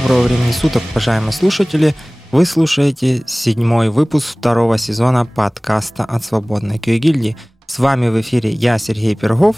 Доброго времени суток, уважаемые слушатели! Вы слушаете седьмой выпуск второго сезона подкаста от Свободной QA С вами в эфире я, Сергей Пергов.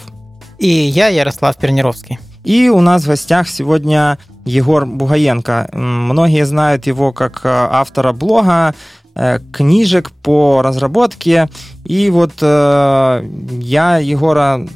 И я, Ярослав Пернировский. И у нас в гостях сегодня Егор Бугаенко. Многие знают его как э, автора блога, э, книжек по разработке. И вот э, я Егора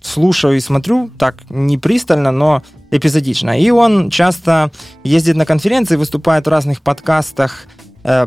слушаю и смотрю, так не пристально, но эпизодично. И он часто ездит на конференции, выступает в разных подкастах, э,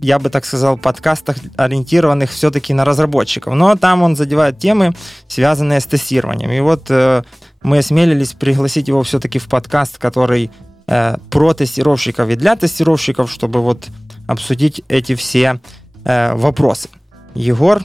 я бы так сказал, подкастах, ориентированных все-таки на разработчиков. Но там он задевает темы, связанные с тестированием. И вот э, мы осмелились пригласить его все-таки в подкаст, который э, про тестировщиков и для тестировщиков, чтобы вот обсудить эти все вопросы. Егор,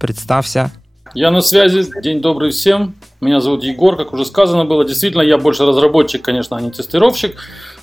представься я на связи. День добрый всем. Меня зовут Егор, как уже сказано было. Действительно, я больше разработчик, конечно, а не тестировщик.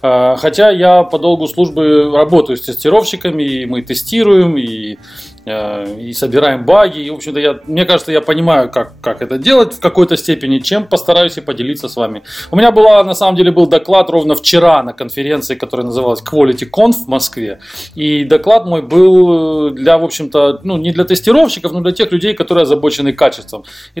А, хотя я по долгу службы работаю с тестировщиками, и мы тестируем, и и собираем баги. И, в общем-то, я, мне кажется, я понимаю, как, как это делать в какой-то степени, чем постараюсь и поделиться с вами. У меня была, на самом деле, был доклад ровно вчера на конференции, которая называлась Quality Conf в Москве. И доклад мой был для, в общем-то, ну, не для тестировщиков, но для тех людей, которые озабочены качеством. И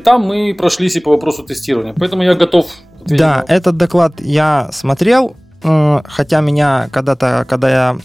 там мы прошлись и по вопросу тестирования. Поэтому я готов. Да, этот доклад я смотрел, э, хотя меня когда-то, когда я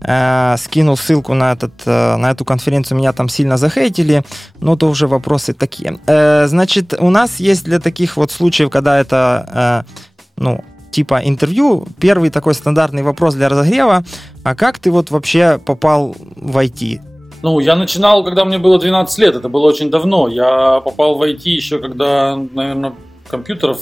э, скинул ссылку на, этот, э, на эту конференцию, меня там сильно захейтили, но то уже вопросы такие. Э, значит, у нас есть для таких вот случаев, когда это, э, ну, типа интервью, первый такой стандартный вопрос для разогрева, а как ты вот вообще попал в IT? Ну, я начинал, когда мне было 12 лет, это было очень давно. Я попал в IT еще, когда, наверное, компьютеров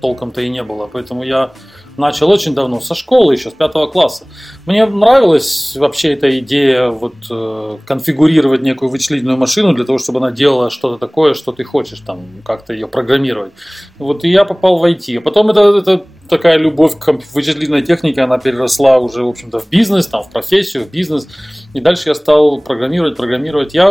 толком-то и не было, поэтому я начал очень давно, со школы еще, с пятого класса. Мне нравилась вообще эта идея вот, э, конфигурировать некую вычислительную машину для того, чтобы она делала что-то такое, что ты хочешь, там, как-то ее программировать. Вот и я попал в IT. Потом это, это такая любовь к вычислительной технике, она переросла уже, в общем-то, в бизнес, там, в профессию, в бизнес. И дальше я стал программировать, программировать. Я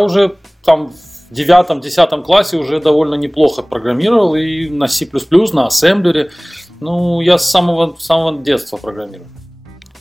уже там в девятом-десятом классе уже довольно неплохо программировал и на C++, на ассемблере. Ну, я с самого, самого детства программирую.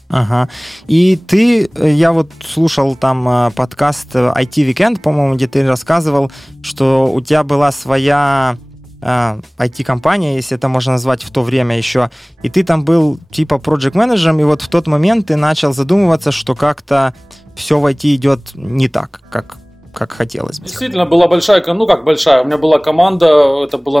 Ага. И ты, я вот слушал там э, подкаст IT Weekend, по-моему, где ты рассказывал, что у тебя была своя IT-компания, э, если это можно назвать в то время еще, и ты там был типа проект менеджером и вот в тот момент ты начал задумываться, что как-то все в IT идет не так, как как хотелось бы. Действительно, была большая, ну как большая, у меня была команда, это было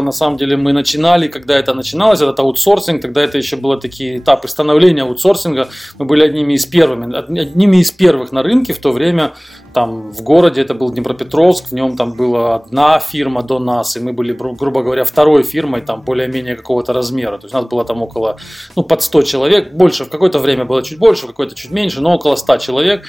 на самом деле, мы начинали, когда это начиналось, этот аутсорсинг, тогда это еще было такие этапы становления аутсорсинга, мы были одними из первыми, одними из первых на рынке в то время, там в городе, это был Днепропетровск, в нем там была одна фирма до нас, и мы были, грубо говоря, второй фирмой, там более-менее какого-то размера, то есть нас было там около, ну под 100 человек, больше, в какое-то время было чуть больше, в какое-то чуть меньше, но около 100 человек,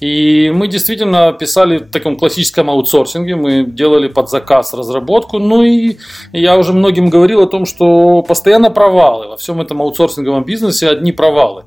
и мы действительно писали в таком классическом аутсорсинге, мы делали под заказ разработку, ну и я уже многим говорил о том, что постоянно провалы, во всем этом аутсорсинговом бизнесе одни провалы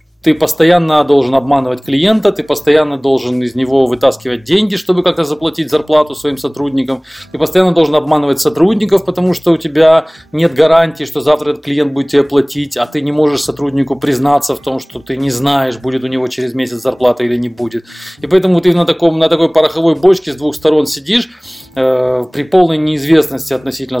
ты постоянно должен обманывать клиента, ты постоянно должен из него вытаскивать деньги, чтобы как-то заплатить зарплату своим сотрудникам, ты постоянно должен обманывать сотрудников, потому что у тебя нет гарантии, что завтра этот клиент будет тебе платить, а ты не можешь сотруднику признаться в том, что ты не знаешь, будет у него через месяц зарплата или не будет. И поэтому ты на, таком, на такой пороховой бочке с двух сторон сидишь, при полной неизвестности относительно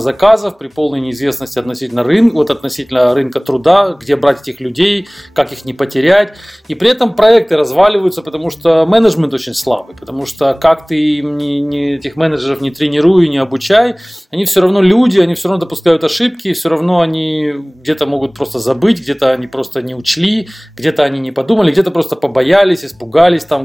заказов, при полной неизвестности относительно рынка, вот относительно рынка труда, где брать этих людей, как их не потерять. И при этом проекты разваливаются, потому что менеджмент очень слабый. Потому что как ты не, не, этих менеджеров не тренируй, не обучай, они все равно люди, они все равно допускают ошибки, все равно они где-то могут просто забыть, где-то они просто не учли, где-то они не подумали, где-то просто побоялись, испугались, там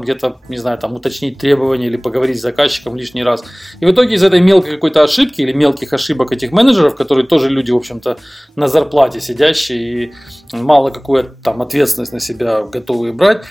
где-то, не знаю, там уточнить требования или поговорить с заказчиком лишний раз. И в итоге из этой мелкой какой-то ошибки или мелких ошибок этих менеджеров, которые тоже люди, в общем-то, на зарплате сидящие и мало какую там ответственность на себя готовые брать,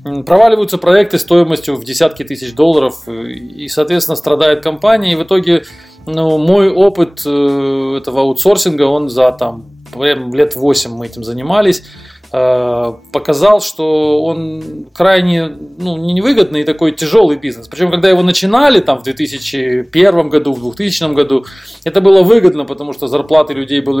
проваливаются проекты стоимостью в десятки тысяч долларов, и, соответственно, страдает компания, и в итоге ну, мой опыт э, этого аутсорсинга, он за там, лет 8 мы этим занимались, э, показал, что он крайне ну, невыгодный и такой тяжелый бизнес. Причем, когда его начинали там в 2001 году, в 2000 году, это было выгодно, потому что зарплаты людей были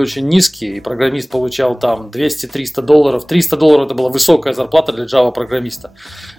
очень низкие, и программист получал там 200-300 долларов. 300 долларов это была высокая зарплата для Java программиста,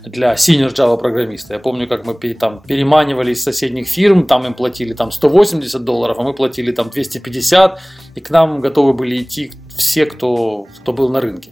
для senior Java программиста. Я помню, как мы там переманивали из соседних фирм, там им платили там 180 долларов, а мы платили там 250, и к нам готовы были идти все, кто, кто был на рынке.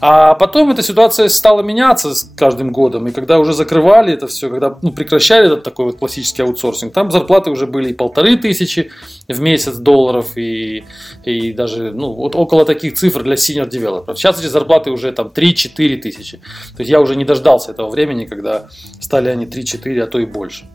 А потом эта ситуация стала меняться с каждым годом. И когда уже закрывали это все, когда ну, прекращали этот такой вот классический аутсорсинг, там зарплаты уже были и полторы тысячи в месяц долларов, и, и даже ну, вот около таких цифр для senior developer. Сейчас эти зарплаты уже там 3-4 тысячи. То есть я уже не дождался этого времени, когда стали они 3-4, а то и больше.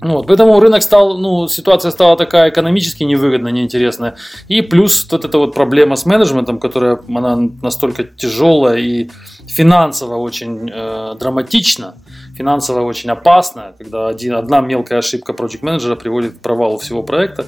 Ну, вот, поэтому рынок стал, ну, ситуация стала такая экономически невыгодная, неинтересная. И плюс вот эта вот проблема с менеджментом, которая она настолько тяжелая и финансово очень э, драматична, финансово очень опасна, когда один, одна мелкая ошибка project менеджера приводит к провалу всего проекта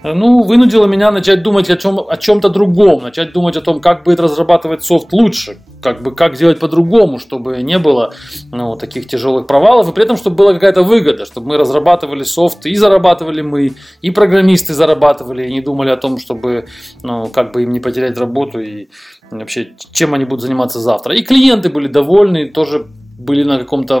ну, вынудило меня начать думать о, чем, о чем-то другом, начать думать о том, как будет разрабатывать софт лучше, как бы как сделать по-другому, чтобы не было ну, таких тяжелых провалов, и при этом, чтобы была какая-то выгода, чтобы мы разрабатывали софт, и зарабатывали мы, и программисты зарабатывали, и не думали о том, чтобы, ну, как бы им не потерять работу, и вообще, чем они будут заниматься завтра. И клиенты были довольны, тоже были на каком-то,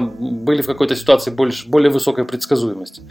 были в какой-то ситуации больше, более высокой предсказуемости.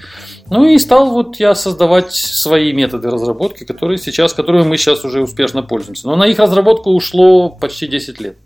Ну и стал вот я создавать свои методы разработки, которые сейчас, которыми мы сейчас уже успешно пользуемся. Но на их разработку ушло почти 10 лет.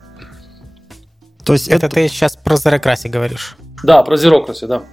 То есть это, это ты сейчас про Zerocracy говоришь? Да, про Zerocracy, да.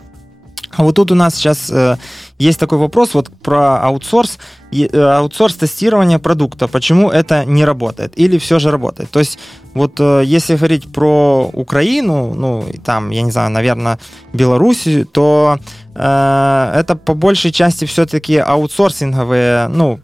А вот тут у нас сейчас э, есть такой вопрос вот про аутсорс, э, аутсорс тестирования продукта. Почему это не работает? Или все же работает? То есть вот э, если говорить про Украину, ну и там, я не знаю, наверное, Белоруссию, то э, это по большей части все-таки аутсорсинговые, ну,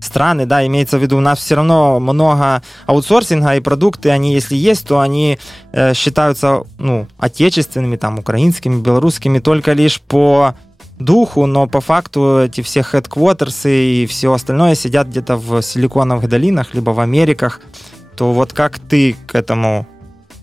страны, да, имеется в виду, у нас все равно много аутсорсинга, и продукты, они, если есть, то они э, считаются, ну, отечественными, там, украинскими, белорусскими, только лишь по духу, но по факту эти все headquarters и все остальное сидят где-то в силиконовых долинах, либо в Америках, то вот как ты к этому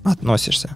относишься?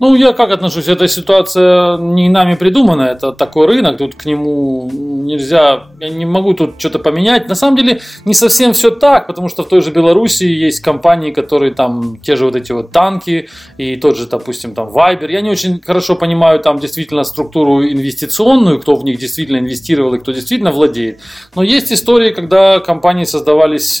Ну, я как отношусь? Эта ситуация не нами придумана, это такой рынок, тут к нему нельзя, я не могу тут что-то поменять. На самом деле не совсем все так, потому что в той же Беларуси есть компании, которые там, те же вот эти вот танки и тот же, допустим, там Viber. Я не очень хорошо понимаю там действительно структуру инвестиционную, кто в них действительно инвестировал и кто действительно владеет. Но есть истории, когда компании создавались,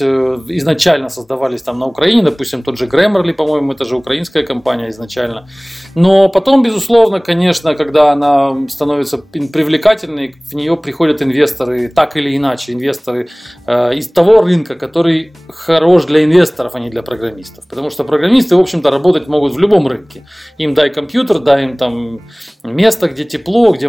э, изначально создавались там на Украине, допустим, тот же Grammarly, по-моему, это же украинская компания изначально. Но потом, безусловно, конечно, когда она становится привлекательной, в нее приходят инвесторы, так или иначе, инвесторы э, из того рынка, который хорош для инвесторов, а не для программистов. Потому что программисты, в общем-то, работать могут в любом рынке. Им дай компьютер, дай им там место, где тепло, где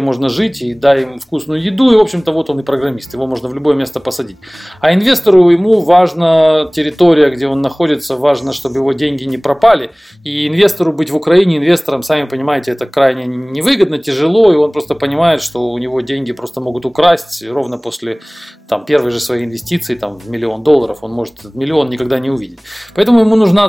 можно жить, и дай им вкусную еду, и, в общем-то, вот он и программист. Его можно в любое место посадить. А инвестору ему важна территория, где он находится, важно, чтобы его деньги не пропали. И инвестору быть в Украине, инвестор инвесторам, сами понимаете, это крайне невыгодно, тяжело, и он просто понимает, что у него деньги просто могут украсть ровно после там, первой же своей инвестиции там, в миллион долларов, он может этот миллион никогда не увидеть. Поэтому ему нужна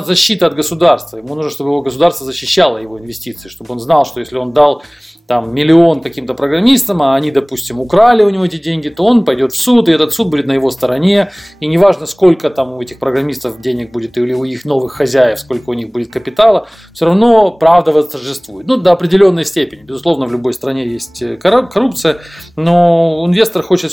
защита от государства, ему нужно, чтобы его государство защищало его инвестиции, чтобы он знал, что если он дал там миллион каким-то программистам, а они, допустим, украли у него эти деньги, то он пойдет в суд, и этот суд будет на его стороне, и неважно, сколько там у этих программистов денег будет, или у их новых хозяев, сколько у них будет капитала, все равно правда восторжествует. Ну, до определенной степени. Безусловно, в любой стране есть э, коррупция, но инвестор хочет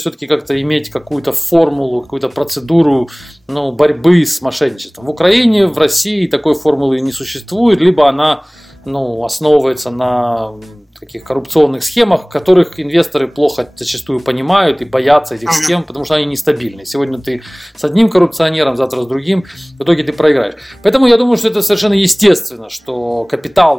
все-таки как-то иметь какую-то формулу, какую-то процедуру ну, борьбы с мошенничеством. В Украине, в России такой формулы не существует, либо она ну, основывается на таких коррупционных схемах, которых инвесторы плохо зачастую понимают и боятся этих схем, потому что они нестабильны. Сегодня ты с одним коррупционером, завтра с другим, в итоге ты проиграешь. Поэтому я думаю, что это совершенно естественно, что капитал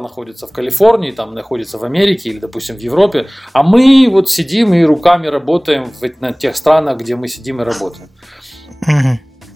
находится в Калифорнии, там находится в Америке или, допустим, в Европе, а мы вот сидим и руками работаем в, на тех странах, где мы сидим и работаем.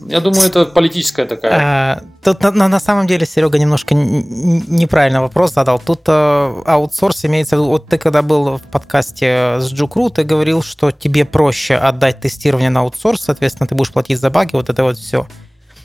Я думаю, это политическая такая. А, тут на, на самом деле Серега немножко неправильно вопрос задал. Тут а, аутсорс имеется в виду. Вот ты когда был в подкасте с Джукру, ты говорил, что тебе проще отдать тестирование на аутсорс, соответственно, ты будешь платить за баги, вот это вот все.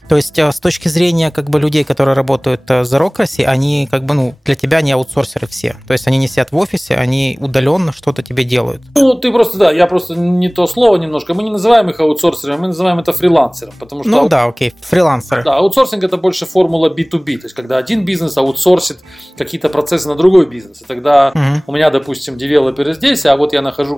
То есть э, с точки зрения как бы людей, которые работают э, за Rocracy, они как бы, ну, для тебя не аутсорсеры все. То есть они не сидят в офисе, они удаленно что-то тебе делают. Ну, ты просто, да, я просто не то слово немножко. Мы не называем их аутсорсерами, мы называем это фрилансером, потому что... Ну да, окей, фрилансеры. Да, аутсорсинг это больше формула B2B, то есть когда один бизнес аутсорсит какие-то процессы на другой бизнес. И тогда угу. у меня, допустим, девелоперы здесь, а вот я нахожу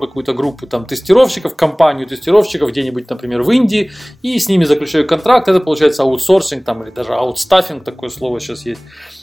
какую-то группу там тестировщиков, компанию тестировщиков где-нибудь, например, в Индии, и с ними заключаю контракт, это получается аутсорсинг там, или даже аутстаффинг, такое слово сейчас есть.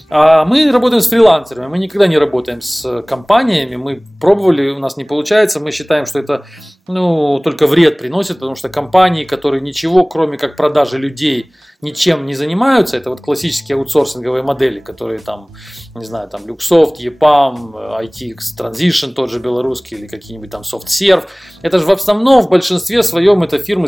А мы работаем с фрилансерами, мы никогда не работаем с компаниями, мы пробовали, у нас не получается, мы считаем, что это ну, только вред приносит, потому что компании, которые ничего, кроме как продажи людей, ничем не занимаются, это вот классические аутсорсинговые модели, которые там, не знаю, там Luxoft, EPAM, ITX Transition, тот же белорусский или какие-нибудь там SoftServe. Это же в основном в большинстве своем это фирмы,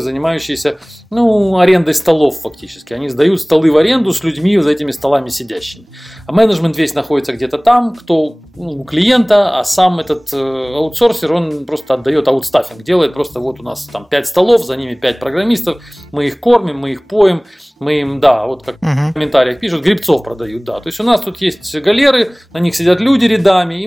занимающиеся, ну, арендой столов фактически. Они сдают столы в аренду с людьми за этими столами сидящими. А менеджмент весь находится где-то там, кто ну, у клиента, а сам этот э, аутсорсер, он просто отдает аутстаффинг, делает просто вот у нас там 5 столов, за ними 5 программистов, мы их кормим, мы их поем, мы им, да, вот как uh-huh. в комментариях пишут, грибцов продают, да. То есть у нас тут есть галеры, на них сидят люди рядами, и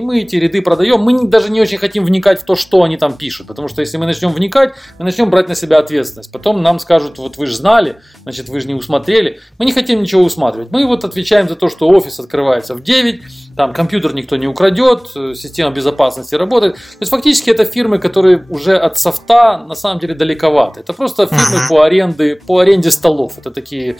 мы эти ряды продаем. Мы даже не очень хотим вникать в то, что они там пишут, потому что если мы начнем вникать, мы начнем брать на себя ответственность. Потом нам скажут, вот вы же знали, значит, вы же не усмотрели. Мы не хотим ничего усматривать. Мы вот отвечаем за то, что офис открывается в 9, там компьютер никто не украдет, система безопасности работает. То есть фактически это фирмы, которые уже от софта на самом деле далековаты. Это просто фирмы uh-huh. по аренде, по аренде столов. Это такие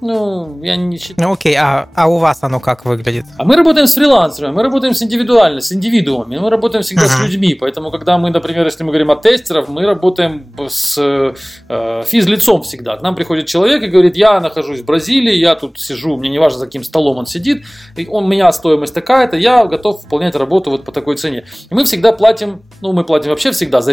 ну, я не считаю. Ну, окей, а, а у вас оно как выглядит? А мы работаем с фрилансерами, мы работаем с индивидуально, с индивидуумами, мы работаем всегда uh-huh. с людьми, поэтому, когда мы, например, если мы говорим о тестерах, мы работаем с э, физлицом всегда. К нам приходит человек и говорит, я нахожусь в Бразилии, я тут сижу, мне не важно, за каким столом он сидит, и он, у меня стоимость такая-то, я готов выполнять работу вот по такой цене. И мы всегда платим, ну, мы платим вообще всегда за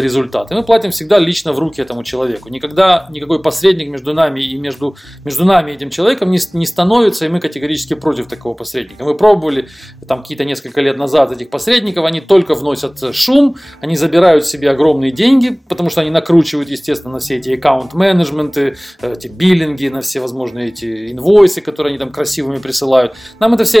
результат, и мы платим всегда лично в руки этому человеку. Никогда никакой посредник между нами и между, между нами, этим человеком, не, не становится, и мы категорически против такого посредника. Мы пробовали там какие-то несколько лет назад этих посредников, они только вносят шум, они забирают себе огромные деньги, потому что они накручивают, естественно, на все эти аккаунт-менеджменты, эти биллинги, на все возможные эти инвойсы, которые они там красивыми присылают. Нам эта вся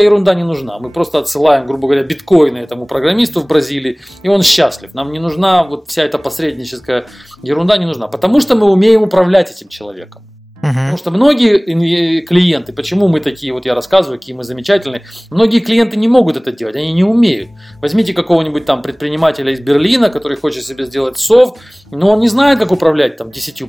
ерунда не нужна. Мы просто отсылаем, грубо говоря, биткоины этому программисту в Бразилии, и он счастлив. Нам не нужна вот вся эта посредническая ерунда не нужна, потому что мы умеем управлять этим человеком. Угу. Потому что многие клиенты, почему мы такие, вот я рассказываю, какие мы замечательные, многие клиенты не могут это делать, они не умеют. Возьмите какого-нибудь там предпринимателя из Берлина, который хочет себе сделать софт, но он не знает, как управлять там 10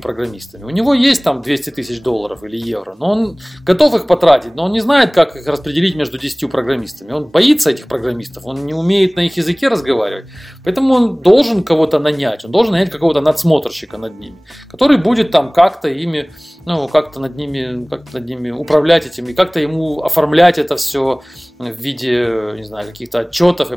программистами. У него есть там 200 тысяч долларов или евро, но он готов их потратить, но он не знает, как их распределить между 10 программистами. Он боится этих программистов, он не умеет на их языке разговаривать. Поэтому он должен кого-то нанять, он должен нанять какого-то надсмотрщика над ними, который будет там как-то ими ну, как-то над ними, как над ними управлять этим и как-то ему оформлять это все в виде, не знаю, каких-то отчетов и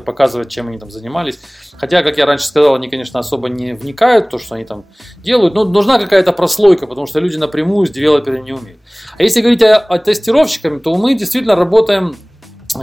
показывать, чем они там занимались. Хотя, как я раньше сказал, они, конечно, особо не вникают в то, что они там делают, но нужна какая-то прослойка, потому что люди напрямую с девелоперами не умеют. А если говорить о, о тестировщиками, то мы действительно работаем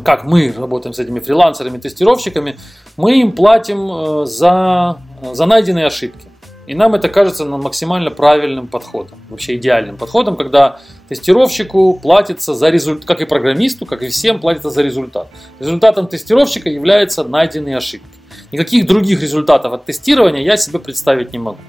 как мы работаем с этими фрилансерами, тестировщиками, мы им платим э, за, за найденные ошибки. И нам это кажется максимально правильным подходом, вообще идеальным подходом, когда тестировщику платится за результат, как и программисту, как и всем платится за результат. Результатом тестировщика являются найденные ошибки. Никаких других результатов от тестирования я себе представить не могу.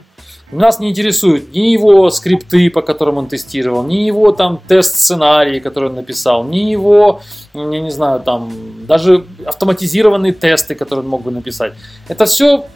Нас не интересуют ни его скрипты, по которым он тестировал, ни его там тест-сценарии, которые он написал, ни его, я не знаю, там, даже автоматизированные тесты, которые он мог бы написать. Это все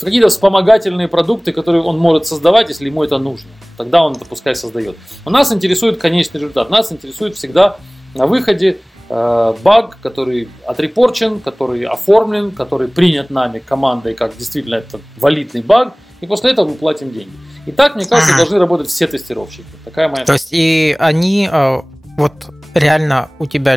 какие-то вспомогательные продукты, которые он может создавать, если ему это нужно. Тогда он это пускай создает. Но нас интересует конечный результат. Нас интересует всегда на выходе э, баг, который отрепорчен, который оформлен, который принят нами командой как действительно это валидный баг, и после этого мы платим деньги. И так, мне кажется, должны работать все тестировщики. Такая моя. То есть и они э, вот реально у тебя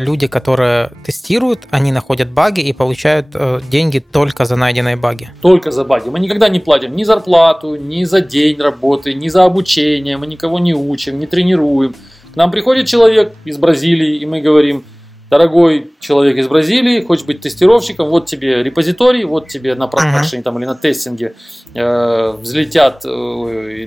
люди, которые тестируют, они находят баги и получают э, деньги только за найденные баги. Только за баги. Мы никогда не платим ни зарплату, ни за день работы, ни за обучение. Мы никого не учим, не тренируем. К нам приходит человек из Бразилии, и мы говорим, дорогой человек из Бразилии, хочешь быть тестировщиком, вот тебе репозиторий, вот тебе на продакшене там, или на тестинге э, взлетят, э,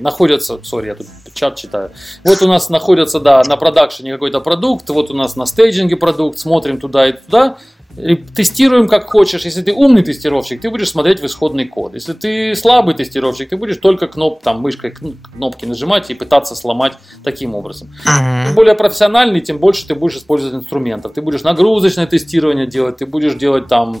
находятся, сори, я тут чат читаю, вот у нас находятся, да, на продакшене какой-то продукт, вот у нас на стейджинге продукт, смотрим туда и туда, тестируем как хочешь. Если ты умный тестировщик, ты будешь смотреть в исходный код. Если ты слабый тестировщик, ты будешь только кноп, там, мышкой кнопки нажимать и пытаться сломать таким образом. Uh-huh. Чем более профессиональный, тем больше ты будешь использовать инструментов. Ты будешь нагрузочное тестирование делать, ты будешь делать там,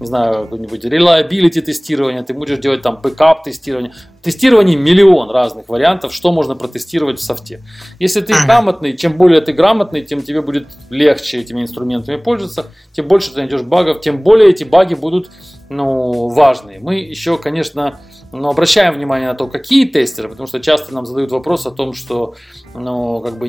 не знаю, какой-нибудь reliability тестирование, ты будешь делать там бэкап тестирование. Тестирований миллион разных вариантов, что можно протестировать в софте. Если ты грамотный, чем более ты грамотный, тем тебе будет легче этими инструментами пользоваться, тем больше ты найдешь багов, тем более эти баги будут ну, важные. Мы еще, конечно, но обращаем внимание на то, какие тестеры, потому что часто нам задают вопрос о том, что ну, как бы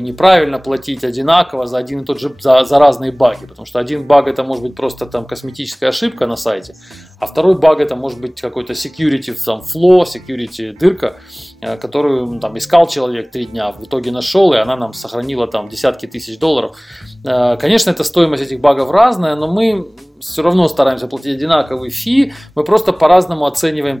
неправильно платить одинаково за один и тот же, за, за разные баги, потому что один баг это может быть просто там косметическая ошибка на сайте, а второй баг это может быть какой-то security там flow, security дырка, э, которую там искал человек три дня, в итоге нашел, и она нам сохранила там десятки тысяч долларов. Э, конечно, эта стоимость этих багов разная, но мы все равно стараемся платить одинаковый фи, мы просто по-разному оцениваем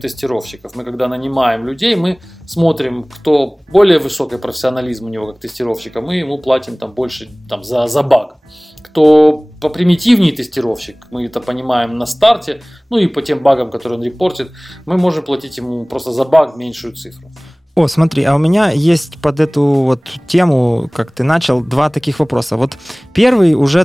тестировщиков. Мы когда нанимаем людей, мы смотрим, кто более высокий профессионализм у него как тестировщика, мы ему платим там больше там, за, за баг. Кто попримитивнее тестировщик, мы это понимаем на старте, ну и по тем багам, которые он репортит, мы можем платить ему просто за баг меньшую цифру. О, смотри, а у меня есть под эту вот тему, как ты начал, два таких вопроса. Вот первый уже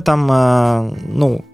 там, э, ну,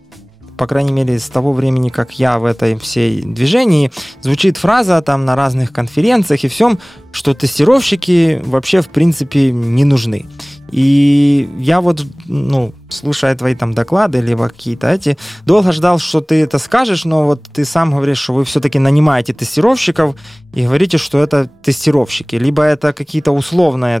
по крайней мере, с того времени, как я в этой всей движении, звучит фраза там на разных конференциях и всем, что тестировщики вообще в принципе не нужны. И я вот, ну, слушая твои там доклады, либо какие-то эти, долго ждал, что ты это скажешь, но вот ты сам говоришь, что вы все-таки нанимаете тестировщиков и говорите, что это тестировщики, либо это какие-то условные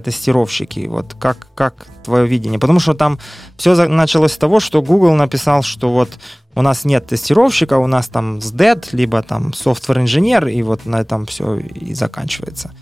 тестировщики. Вот как, как твое видение? Потому что там все началось с того, что Google написал, что вот у нас нет тестировщика, у нас там SDED, либо там софтвер-инженер, и вот на этом все и заканчивается.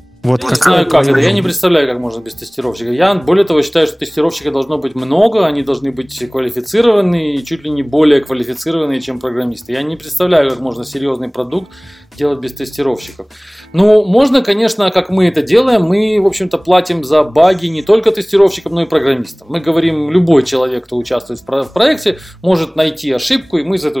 Вот я не знаю, как это. Я не представляю, как можно без тестировщика. Я, более того, считаю, что тестировщика должно быть много, они должны быть квалифицированные и чуть ли не более квалифицированные, чем программисты. Я не представляю, как можно серьезный продукт делать без тестировщиков. Ну, можно, конечно, как мы это делаем, мы, в общем-то, платим за баги не только тестировщикам, но и программистам. Мы говорим, любой человек, кто участвует в проекте, может найти ошибку, и мы за эту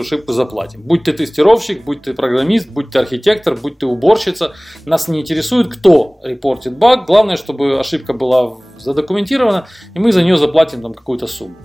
ошибку заплатим. Будь ты тестировщик, будь ты программист, будь ты архитектор, будь ты уборщица, нас не интересует, кто репортит баг. Главное, чтобы ошибка была задокументирована, и мы за нее заплатим там какую-то сумму.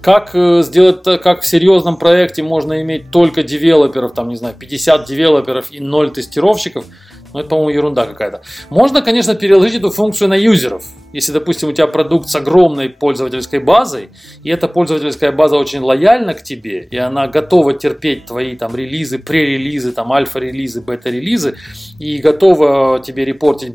Как э, сделать, как в серьезном проекте можно иметь только девелоперов, там, не знаю, 50 девелоперов и 0 тестировщиков – ну, это, по-моему, ерунда какая-то. Можно, конечно, переложить эту функцию на юзеров. Если, допустим, у тебя продукт с огромной пользовательской базой, и эта пользовательская база очень лояльна к тебе, и она готова терпеть твои там релизы, пререлизы, там альфа-релизы, бета-релизы, и готова тебе репортить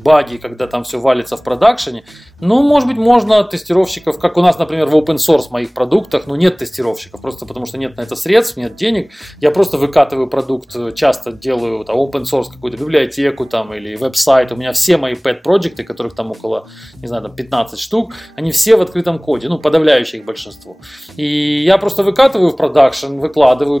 баги, когда там все валится в продакшене, ну, может быть, можно тестировщиков, как у нас, например, в open source моих продуктах, ну, нет тестировщиков, просто потому что нет на это средств, нет денег. Я просто выкатываю продукт, часто делаю там, open source какую-то библиотеку, там или веб-сайт, у меня все мои pet проекты, которых там около, не знаю, там 15 штук, они все в открытом коде, ну, подавляющее их большинство. И я просто выкатываю в продакшн, выкладываю,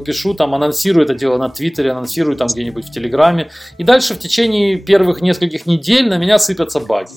пишу, там, анонсирую это дело на Твиттере, анонсирую там где-нибудь в Телеграме. И дальше в течение первых нескольких недель на меня сыпятся баги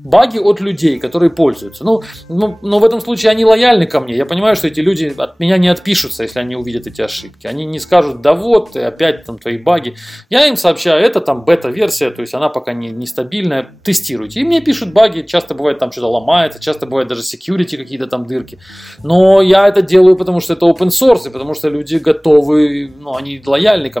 баги от людей, которые пользуются. Ну, ну, но в этом случае они лояльны ко мне. Я понимаю, что эти люди от меня не отпишутся, если они увидят эти ошибки. Они не скажут, да вот, опять там твои баги. Я им сообщаю, это там бета-версия, то есть она пока не, нестабильная, тестируйте. И мне пишут баги, часто бывает там что-то ломается, часто бывает даже security какие-то там дырки. Но я это делаю, потому что это open source, и потому что люди готовы, ну, они лояльны ко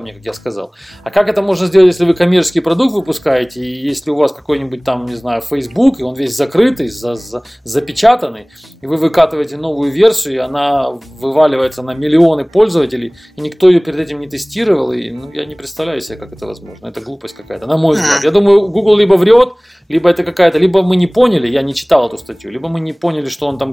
мне, как я сказал. А как это можно сделать, если вы коммерческий продукт выпускаете, и если у вас какой-нибудь там, не знаю, Facebook, ноутбук, и он весь закрытый, за, за, запечатанный, и вы выкатываете новую версию, и она вываливается на миллионы пользователей, и никто ее перед этим не тестировал, и ну, я не представляю себе, как это возможно. Это глупость какая-то, на мой взгляд. Я думаю, Google либо врет, либо это какая-то, либо мы не поняли, я не читал эту статью, либо мы не поняли, что он там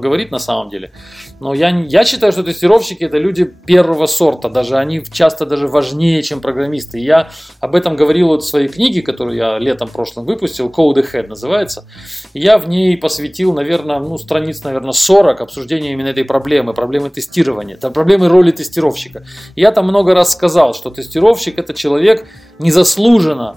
говорит на самом деле. Но я, я считаю, что тестировщики это люди первого сорта, даже они часто даже важнее, чем программисты. И я об этом говорил вот в своей книге, которую я летом прошлым выпустил, Code Ahead называется. И я в ней посвятил, наверное, ну, страниц, наверное, 40 обсуждения именно этой проблемы, проблемы тестирования, проблемы роли тестировщика. И я там много раз сказал, что тестировщик это человек незаслуженно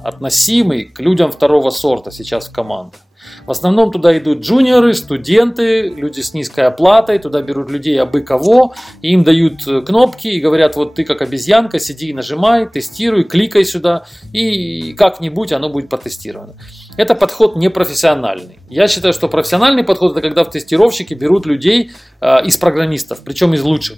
относимый к людям второго сорта сейчас в командах. В основном туда идут джуниоры, студенты, люди с низкой оплатой, туда берут людей абы кого, и им дают э, кнопки и говорят, вот ты как обезьянка, сиди и нажимай, тестируй, кликай сюда, и как-нибудь оно будет протестировано. Это подход непрофессиональный. Я считаю, что профессиональный подход это когда в тестировщики берут людей э, из программистов, причем из лучших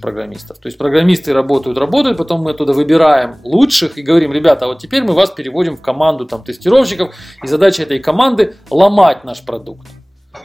программистов. То есть программисты работают, работают, потом мы оттуда выбираем лучших и говорим, ребята, а вот теперь мы вас переводим в команду там, тестировщиков, и задача этой команды ломать наш продукт.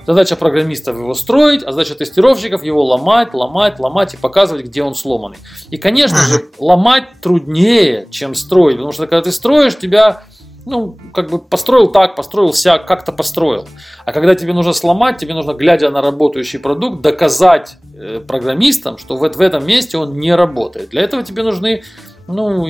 Задача программистов его строить, а задача тестировщиков его ломать, ломать, ломать и показывать, где он сломанный. И, конечно же, ломать труднее, чем строить, потому что когда ты строишь, тебя ну, как бы построил так, построил вся, как-то построил. А когда тебе нужно сломать, тебе нужно, глядя на работающий продукт, доказать э, программистам, что в, в этом месте он не работает. Для этого тебе нужны ну,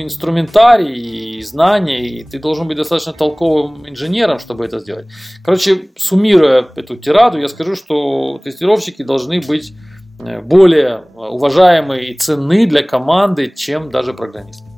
инструментарий и знания, и ты должен быть достаточно толковым инженером, чтобы это сделать. Короче, суммируя эту тираду, я скажу, что тестировщики должны быть э, более уважаемые и ценны для команды, чем даже программисты.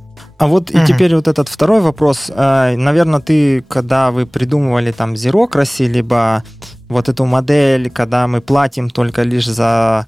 А вот mm-hmm. и теперь вот этот второй вопрос. Э, Наверное, ты, когда вы придумывали там Zerocracy, либо вот эту модель, когда мы платим только лишь за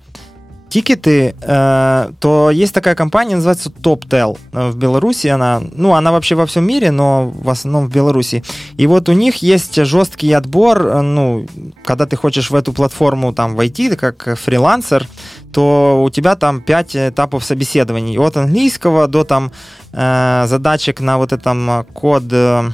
тикеты, э, то есть такая компания, называется TopTel. Э, в Беларуси она, ну, она вообще во всем мире, но в основном в Беларуси. И вот у них есть жесткий отбор, ну, когда ты хочешь в эту платформу там войти, как фрилансер, то у тебя там 5 этапов собеседований. От английского до там э, задачек на вот этом код э,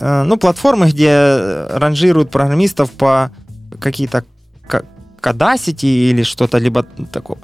ну, платформы, где ранжируют программистов по какие-то Codacity или что-то либо такого.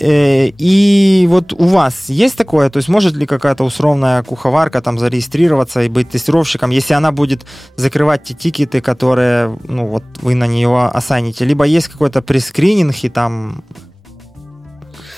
Э, и вот у вас есть такое, то есть может ли какая-то условная куховарка там зарегистрироваться и быть тестировщиком, если она будет закрывать те тикеты, которые, ну вот вы на нее осаните, либо есть какой-то прескрининг и там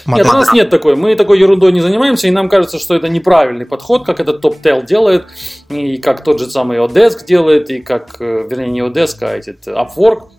Модель. Нет, у нас нет такой. Мы такой ерундой не занимаемся, и нам кажется, что это неправильный подход, как этот TopTel делает, и как тот же самый Odesk делает, и как, э, вернее, не Odesk, а этот Upwork.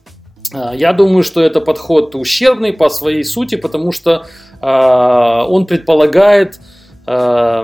А, я думаю, что это подход ущербный по своей сути, потому что э, он предполагает, э,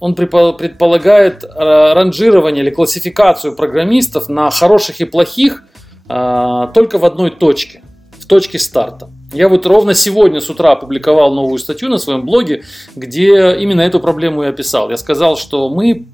он предполагает ранжирование или классификацию программистов на хороших и плохих э, только в одной точке, в точке старта. Я вот ровно сегодня с утра опубликовал новую статью на своем блоге, где именно эту проблему я описал. Я сказал, что мы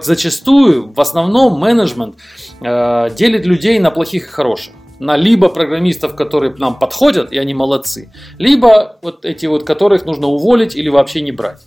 зачастую, в основном менеджмент э, делит людей на плохих и хороших на либо программистов, которые нам подходят, и они молодцы, либо вот эти вот, которых нужно уволить или вообще не брать.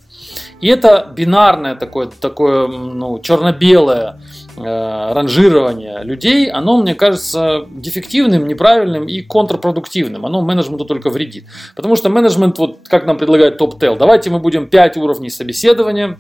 И это бинарное такое, такое ну, черно-белое э, ранжирование людей, оно, мне кажется, дефективным, неправильным и контрпродуктивным. Оно менеджменту только вредит. Потому что менеджмент, вот как нам предлагает TopTel, давайте мы будем 5 уровней собеседования,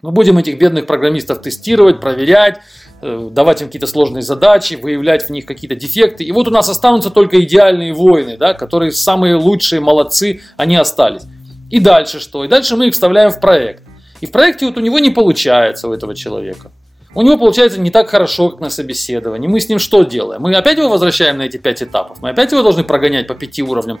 мы будем этих бедных программистов тестировать, проверять, давать им какие-то сложные задачи, выявлять в них какие-то дефекты. И вот у нас останутся только идеальные воины, да, которые самые лучшие, молодцы, они остались. И дальше что? И дальше мы их вставляем в проект. И в проекте вот у него не получается у этого человека. У него получается не так хорошо, как на собеседовании. Мы с ним что делаем? Мы опять его возвращаем на эти пять этапов. Мы опять его должны прогонять по пяти уровням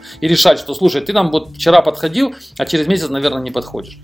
и решать, что, слушай, ты нам вот вчера подходил, а через месяц, наверное, не подходишь.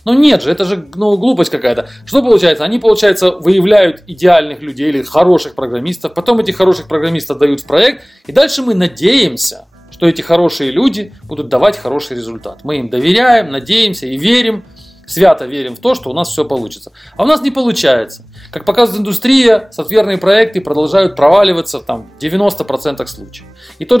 Ну нет же, это же ну, глупость какая-то. Что получается? Они, получается, выявляют идеальных людей или хороших программистов, потом этих хороших программистов дают в проект, и дальше мы надеемся, что эти хорошие люди будут давать хороший результат. Мы им доверяем, надеемся и верим, свято верим в то, что у нас все получится. А у нас не получается. Как показывает индустрия, софтверные проекты продолжают проваливаться там, в 90% случаев. И тот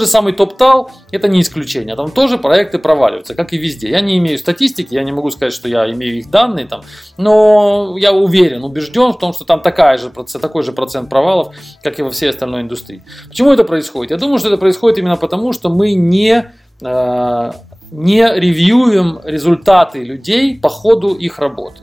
же самый TopTal это не исключение. Там тоже проекты проваливаются, как и везде. Я не имею статистики, я не могу сказать, что я имею их данные, там, но я уверен, убежден в том, что там такая же, такой же процент провалов, как и во всей остальной индустрии. Почему это происходит? Я думаю, что это происходит именно потому, что мы не не ревьюем результаты людей по ходу их работы.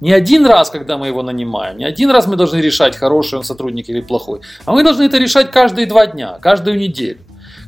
Не один раз, когда мы его нанимаем, не один раз мы должны решать, хороший он сотрудник или плохой, а мы должны это решать каждые два дня, каждую неделю.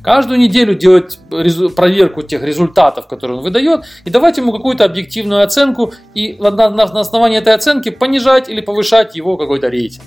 Каждую неделю делать проверку тех результатов, которые он выдает, и давать ему какую-то объективную оценку, и на, основании этой оценки понижать или повышать его какой-то рейтинг.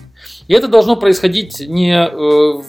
И это должно происходить не э,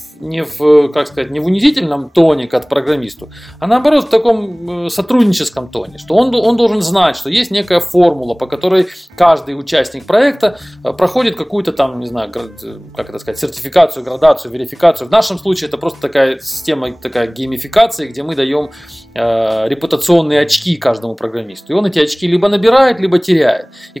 не в, как сказать, не в унизительном тоне к программисту, а наоборот в таком э, сотрудническом тоне, что он, он должен знать, что есть некая формула, по которой каждый участник проекта э, проходит какую-то там, не знаю, э, как это сказать, сертификацию, градацию, верификацию. В нашем случае это просто такая система, такая геймификация, где мы даем э, репутационные очки каждому программисту. И он эти очки либо набирает, либо теряет. И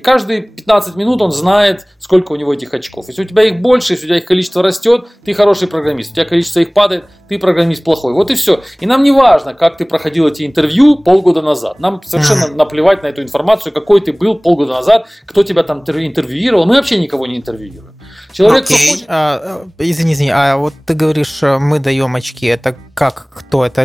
каждые 15 минут он знает, сколько у него этих очков. Если у тебя их больше, если у тебя их количество растет, ты хороший программист у тебя количество их падает, ты программист плохой. Вот и все. И нам не важно, как ты проходил эти интервью полгода назад. Нам совершенно наплевать на эту информацию, какой ты был полгода назад, кто тебя там интервьюировал. Мы вообще никого не интервьюируем. Человек, okay. хочет... а, э, извини, извини, а вот ты говоришь, э, мы даем очки. Это как? Кто? Это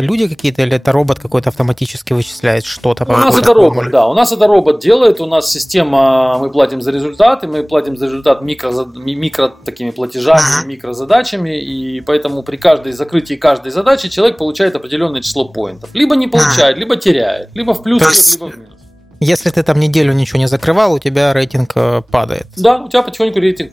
люди какие-то или это робот какой-то автоматически вычисляет что-то? У нас это робот, формуле? да. У нас это робот делает. У нас система, мы платим за результаты, мы платим за результат микро, микро такими платежами, ага. микрозадачами, и поэтому при каждой закрытии каждой задачи человек получает определенное число поинтов. Либо не получает, а. либо теряет. Либо в плюс, либо в минус. Если ты там неделю ничего не закрывал, у тебя рейтинг э, падает. Да, у тебя потихоньку рейтинг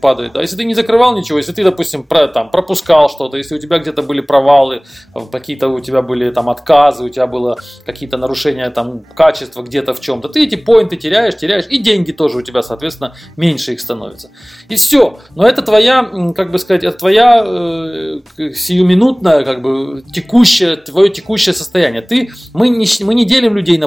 падает. Да. Если ты не закрывал ничего, если ты, допустим, про, там, пропускал что-то, если у тебя где-то были провалы, э, какие-то у тебя были там отказы, у тебя было какие-то нарушения там качества где-то в чем-то, ты эти поинты теряешь, теряешь, и деньги тоже у тебя, соответственно, меньше их становится. И все. Но это твоя, как бы сказать, это твоя э, сиюминутная, как бы текущее, твое текущее состояние. Ты, мы не, мы не делим людей на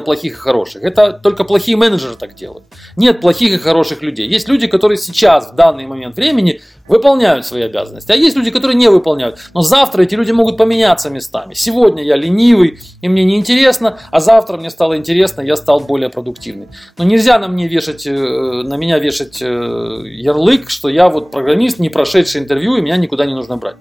плохих и хороших. Это только плохие менеджеры так делают. Нет плохих и хороших людей. Есть люди, которые сейчас, в данный момент времени, выполняют свои обязанности. А есть люди, которые не выполняют. Но завтра эти люди могут поменяться местами. Сегодня я ленивый, и мне не интересно, а завтра мне стало интересно, я стал более продуктивный. Но нельзя на, мне вешать, э, на меня вешать э, ярлык, что я вот программист, не прошедший интервью, и меня никуда не нужно брать.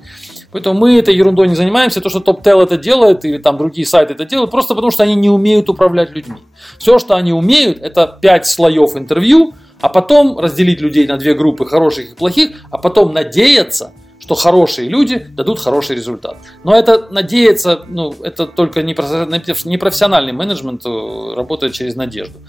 Поэтому мы этой ерундой не занимаемся. То, что TopTel это делает, или там другие сайты это делают, просто потому что они не умеют управлять людьми. Все, что они умеют, это 5 слоев интервью, а потом разделить людей на две группы, хороших и плохих, а потом надеяться, что хорошие люди дадут хороший результат. Но это надеяться, ну, это только непрофессиональный менеджмент э, работает через надежду.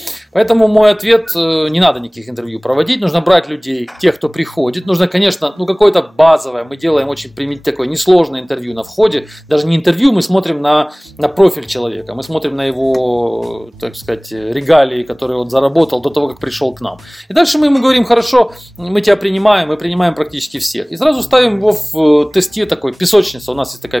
Поэтому мой ответ, э, не надо никаких интервью проводить, нужно брать людей, тех, кто приходит. Нужно, конечно, ну какое-то базовое, мы делаем очень примить такое несложное интервью на входе. Даже не интервью, мы смотрим на, на профиль человека, мы смотрим на его, так сказать, регалии, которые он заработал до того, как пришел к нам. И дальше мы ему говорим, хорошо, мы тебя принимаем, мы принимаем практически всех. И сразу ставим его в э, тесте такой, песочница, у нас есть такая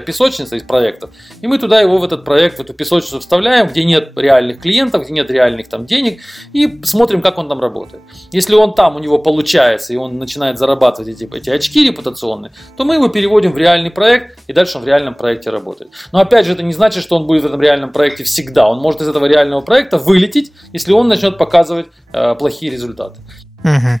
песочница из проектов, и мы туда его в этот проект, в эту песочницу вставляем, где нет реальных клиентов, где нет реальных там денег, и смотрим, как он там работает. Если он там, у него получается, и он начинает зарабатывать эти, эти очки репутационные, то мы его переводим в реальный проект, и дальше он в реальном проекте работает. Но опять же, это не значит, что он будет в этом реальном проекте всегда. Он может из этого реального проекта вылететь, если он начнет показывать э, плохие результаты. Угу.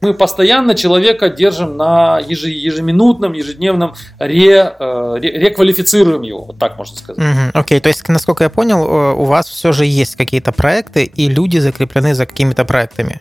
Мы постоянно человека держим на ежеминутном, ежедневном ре, э, ре, реквалифицируем его, вот так можно сказать. Угу. Окей, то есть, насколько я понял, э, у вас все же есть какие-то проекты, и люди закреплены за какими-то проектами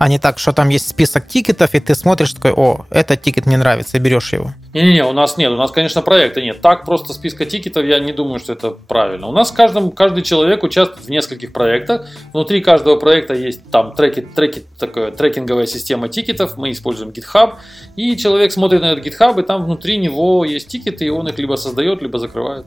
а не так, что там есть список тикетов, и ты смотришь такой, о, этот тикет мне нравится, и берешь его. Не-не-не, у нас нет, у нас, конечно, проекта нет. Так просто списка тикетов, я не думаю, что это правильно. У нас каждом, каждый человек участвует в нескольких проектах. Внутри каждого проекта есть там треки, треки, такая трекинговая система тикетов, мы используем GitHub, и человек смотрит на этот GitHub, и там внутри него есть тикеты, и он их либо создает, либо закрывает.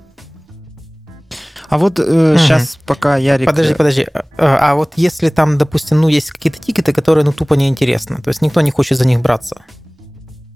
А вот э, угу. сейчас пока Ярик... Подожди, подожди. А, а вот если там, допустим, ну, есть какие-то тикеты, которые, ну, тупо неинтересны, то есть никто не хочет за них браться.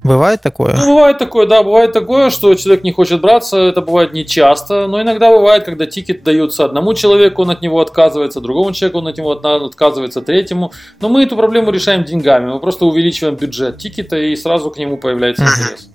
Бывает такое? Ну, бывает такое, да, бывает такое, что человек не хочет браться, это бывает не часто, но иногда бывает, когда тикет даются одному человеку, он от него отказывается, другому человеку он от него отказывается, третьему. Но мы эту проблему решаем деньгами, мы просто увеличиваем бюджет тикета и сразу к нему появляется интерес.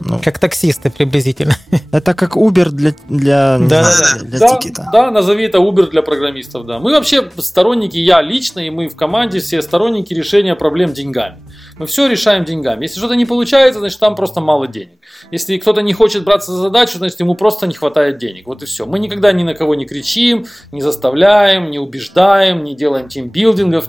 Ну, как таксисты приблизительно. Это как Uber для, для, да, знаю, для, да, тикета. Да, назови это Uber для программистов, да. Мы вообще сторонники, я лично, и мы в команде все сторонники решения проблем деньгами. Мы все решаем деньгами. Если что-то не получается, значит там просто мало денег. Если кто-то не хочет браться за задачу, значит ему просто не хватает денег. Вот и все. Мы никогда ни на кого не кричим, не заставляем, не убеждаем, не делаем тимбилдингов,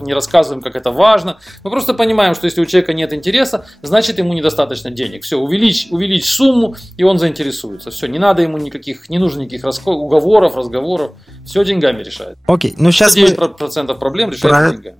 не рассказываем, как это важно. Мы просто понимаем, что если у человека нет интереса, значит ему недостаточно денег. Все, увеличь, увеличь сумму, и он заинтересуется. Все, не надо ему никаких, не нужно никаких уговоров, разговоров. Все деньгами решает. Окей, ну сейчас 9% мы... проблем решается Про... деньгами.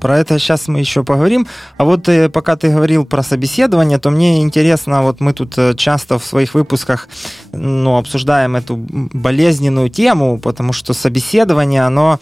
Про это сейчас мы еще поговорим. А вот э, пока ты говорил про собеседование, то мне интересно, вот мы тут э, часто в своих выпусках ну, обсуждаем эту болезненную тему, потому что собеседование, оно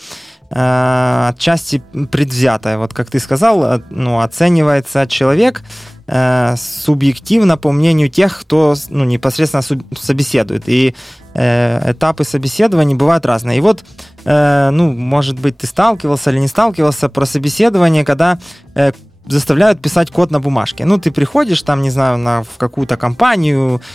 отчасти предвзятое. Вот как ты сказал, э, ну, оценивается человек э, субъективно по мнению тех, кто ну, непосредственно собеседует. И э, этапы собеседования бывают разные. И вот, э, ну, может быть, ты сталкивался или не сталкивался про собеседование, когда э, заставляют писать код на бумажке. Ну, ты приходишь там, не знаю, на, в какую-то компанию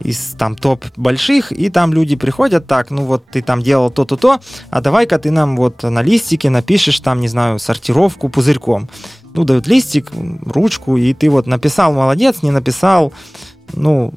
из там топ больших, и там люди приходят, так, ну вот ты там делал то-то, то, а давай-ка ты нам вот на листике напишешь там, не знаю, сортировку пузырьком ну, дают листик, ручку, и ты вот написал, молодец, не написал, ну...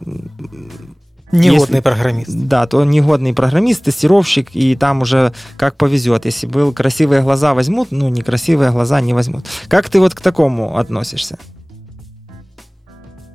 Негодный если, программист. Да, то негодный программист, тестировщик, и там уже как повезет. Если был красивые глаза возьмут, ну, некрасивые глаза не возьмут. Как ты вот к такому относишься?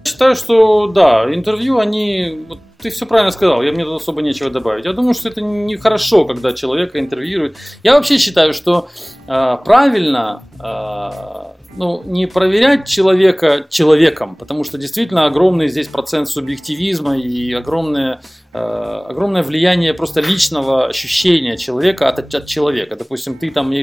Считаю, что да, интервью, они, вот ты все правильно сказал, я мне тут особо нечего добавить. Я думаю, что это нехорошо, когда человека интервьюируют. Я вообще считаю, что э, правильно э, ну, не проверять человека человеком, потому что действительно огромный здесь процент субъективизма и огромное огромное влияние просто личного ощущения человека от, от человека. Допустим, ты там мне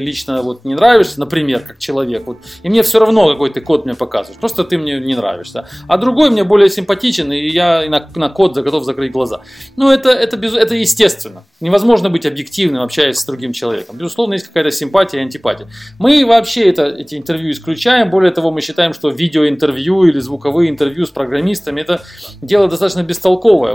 лично вот не нравишься, например, как человек, вот, и мне все равно, какой ты код мне показываешь, просто ты мне не нравишься. А другой мне более симпатичен, и я на, на код готов закрыть глаза. Ну, это, это, без, это естественно. Невозможно быть объективным, общаясь с другим человеком. Безусловно, есть какая-то симпатия и антипатия. Мы вообще это, эти интервью исключаем. Более того, мы считаем, что видеоинтервью или звуковые интервью с программистами это дело достаточно бестолковое,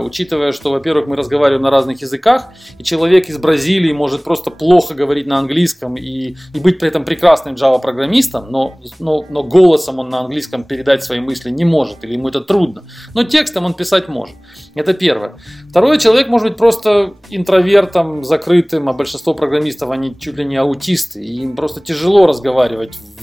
учитывая, что, во-первых, во-первых, мы разговариваем на разных языках, и человек из Бразилии может просто плохо говорить на английском и, и быть при этом прекрасным Java-программистом, но, но, но голосом он на английском передать свои мысли не может, или ему это трудно. Но текстом он писать может. Это первое. Второе, человек может быть просто интровертом, закрытым, а большинство программистов, они чуть ли не аутисты, и им просто тяжело разговаривать в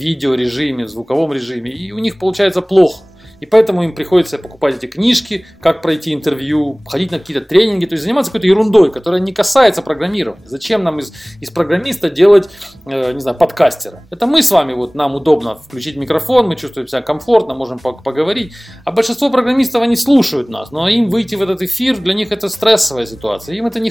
видеорежиме, в звуковом режиме, и у них получается плохо. И поэтому им приходится покупать эти книжки, как пройти интервью, ходить на какие-то тренинги, то есть заниматься какой-то ерундой, которая не касается программирования. Зачем нам из, из программиста делать, э, не знаю, подкастера? Это мы с вами, вот нам удобно включить микрофон, мы чувствуем себя комфортно, можем поговорить. А большинство программистов, они слушают нас, но им выйти в этот эфир, для них это стрессовая ситуация, им это не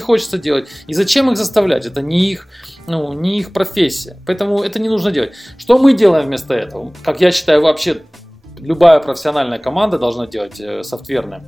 хочется делать. И зачем их заставлять? Это не их, ну, не их профессия. Поэтому это не нужно делать. Что мы делаем вместо этого? Как я считаю, вообще любая профессиональная команда должна делать э, софтверная.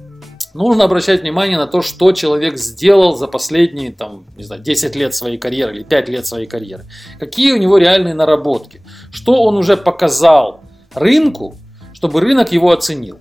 Нужно обращать внимание на то, что человек сделал за последние там, не знаю, 10 лет своей карьеры или 5 лет своей карьеры. Какие у него реальные наработки. Что он уже показал рынку, чтобы рынок его оценил.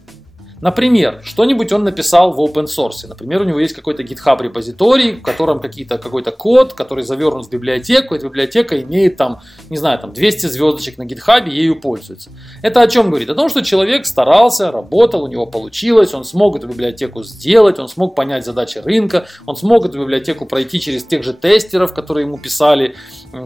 Например, что-нибудь он написал в open source. Например, у него есть какой-то GitHub репозиторий, в котором какие-то, какой-то код, который завернут в библиотеку. Эта библиотека имеет там, не знаю, там 200 звездочек на GitHub, ею пользуется. Это о чем говорит? О том, что человек старался, работал, у него получилось, он смог эту библиотеку сделать, он смог понять задачи рынка, он смог эту библиотеку пройти через тех же тестеров, которые ему писали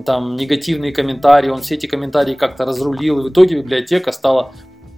там негативные комментарии, он все эти комментарии как-то разрулил, и в итоге библиотека стала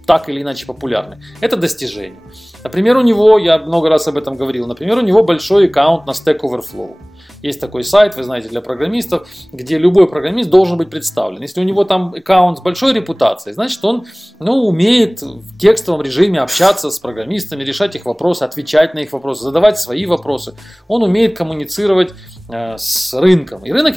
так или иначе популярны. Это достижение. Например, у него, я много раз об этом говорил, например, у него большой аккаунт на Stack Overflow. Есть такой сайт, вы знаете, для программистов, где любой программист должен быть представлен. Если у него там аккаунт с большой репутацией, значит он ну, умеет в текстовом режиме общаться с программистами, решать их вопросы, отвечать на их вопросы, задавать свои вопросы. Он умеет коммуницировать с рынком. И рынок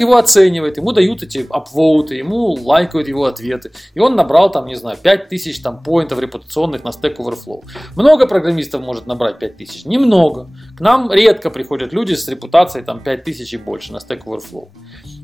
его оценивает, ему дают эти апвоуты, ему лайкают его ответы. И он набрал там, не знаю, 5000 там поинтов репутационных на Stack Overflow. Много программистов может набрать 5000? Немного. К нам редко приходят люди с репутацией там 5000 тысяч и больше на Stack Overflow.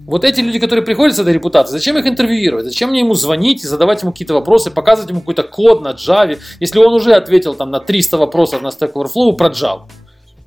Вот эти люди, которые приходят с этой репутацией, зачем их интервьюировать? Зачем мне ему звонить и задавать ему какие-то вопросы, показывать ему какой-то код на Java, если он уже ответил там на 300 вопросов на Stack Overflow про Java?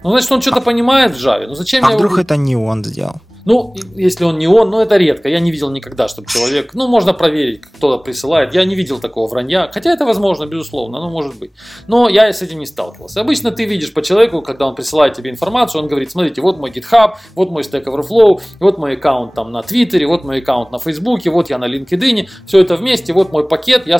Ну, значит, он что-то понимает в Java. Ну, зачем а я вдруг его... это не он сделал? Ну, если он не он, но это редко. Я не видел никогда, чтобы человек... Ну, можно проверить, кто-то присылает. Я не видел такого вранья. Хотя это возможно, безусловно, ну, может быть. Но я с этим не сталкивался. Обычно ты видишь по человеку, когда он присылает тебе информацию, он говорит, смотрите, вот мой GitHub, вот мой Stack Overflow, вот мой аккаунт там на Твиттере, вот мой аккаунт на Фейсбуке, вот я на LinkedIn. Все это вместе, вот мой пакет, я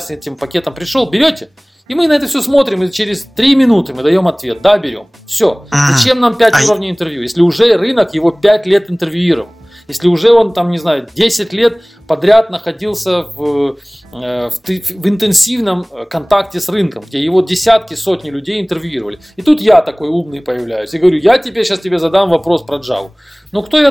с этим пакетом пришел, берете? И мы на это все смотрим, и через 3 минуты мы даем ответ. Да, берем. Все. Зачем нам 5 уровней интервью, если уже рынок его 5 лет интервьюировал? Если уже он там, не знаю, 10 лет подряд находился в, э, в, в интенсивном контакте с рынком, где его десятки, сотни людей интервьюировали. И тут я такой умный появляюсь и говорю, я тебе сейчас тебе задам вопрос про Java. Ну кто я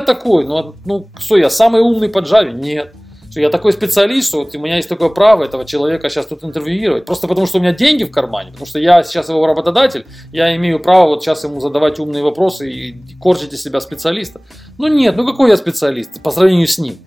такой? Ну, ну что я, самый умный по Java? Нет что я такой специалист, вот у меня есть такое право этого человека сейчас тут интервьюировать. Просто потому, что у меня деньги в кармане, потому что я сейчас его работодатель, я имею право вот сейчас ему задавать умные вопросы и корчить из себя специалиста. Ну нет, ну какой я специалист по сравнению с ним?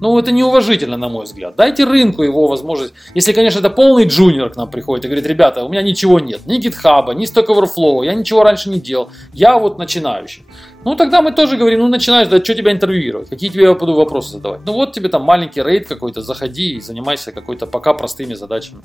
Ну, это неуважительно, на мой взгляд. Дайте рынку его возможность. Если, конечно, это полный джуниор к нам приходит и говорит, ребята, у меня ничего нет, ни GitHub, ни Overflow, я ничего раньше не делал, я вот начинающий. Ну, тогда мы тоже говорим, ну, начинаешь, да, что тебя интервьюировать, какие тебе я буду вопросы задавать. Ну, вот тебе там маленький рейд какой-то, заходи и занимайся какой-то пока простыми задачами.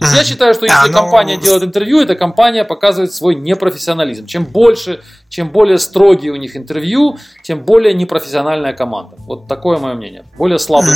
Я считаю, что если а, ну... компания делает интервью, эта компания показывает свой непрофессионализм. Чем больше, чем более строгие у них интервью, тем более непрофессиональная команда. Вот такое мое мнение. Более слабый.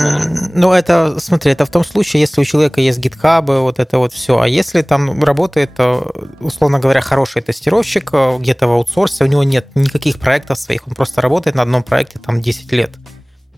Ну, это, смотри, это в том случае, если у человека есть GitHub, вот это вот все. А если там работает, э, условно говоря, хороший тестировщик э, где-то в аутсорсе, у него нет никаких проектов своих, он просто работает на одном проекте там 10 лет.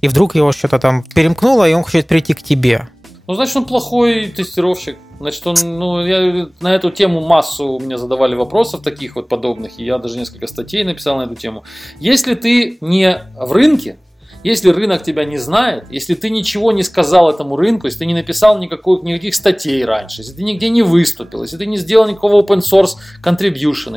И вдруг его что-то там перемкнуло, и он хочет прийти к тебе. Ну, значит, он плохой тестировщик. Значит, он, ну, я на эту тему массу мне задавали вопросов таких вот подобных, и я даже несколько статей написал на эту тему. Если ты не в рынке, если рынок тебя не знает, если ты ничего не сказал этому рынку, если ты не написал никаких, никаких статей раньше, если ты нигде не выступил, если ты не сделал никакого open source contribution,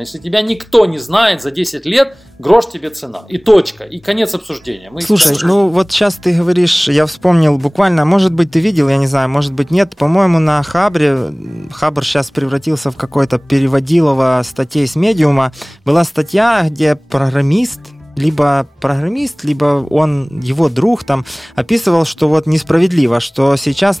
если тебя никто не знает за 10 лет, грош тебе цена. И точка. И конец обсуждения. Мы Слушай, сейчас... ну вот сейчас ты говоришь, я вспомнил буквально, может быть ты видел, я не знаю, может быть нет, по-моему на Хабре, Хабр сейчас превратился в какой-то переводилово статей с медиума, была статья, где программист, либо программист, либо он, его друг там описывал, что вот несправедливо, что сейчас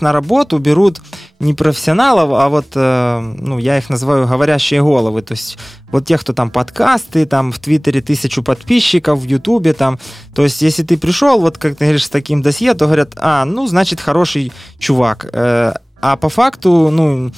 на работу берут не профессионалов, а вот, э, ну, я их называю говорящие головы, то есть вот тех, кто там подкасты, там в Твиттере тысячу подписчиков, в Ютубе там, то есть если ты пришел, вот как ты говоришь, с таким досье, то говорят, а, ну, значит, хороший чувак, э, а по факту, ну,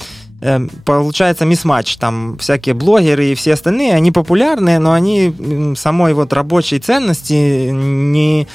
получается мисс-матч. Там всякие блогеры и все остальные, они популярные, но они самой вот рабочей ценности не,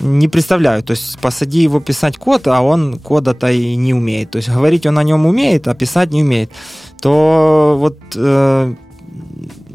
не представляют. То есть посади его писать код, а он кода-то и не умеет. То есть говорить он о нем умеет, а писать не умеет. То вот э,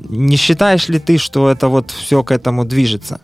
не считаешь ли ты, что это вот все к этому движется?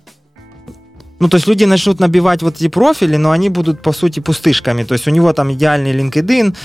Ну, то есть люди начнут набивать вот эти профили, но они будут, по сути, пустышками. То есть у него там идеальный LinkedIn,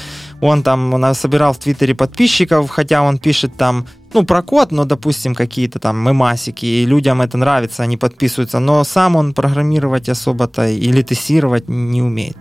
он там он собирал в Твиттере подписчиков, хотя он пишет там, ну, про код, но, допустим, какие-то там мемасики, и людям это нравится, они подписываются, но сам он программировать особо-то или тестировать не умеет.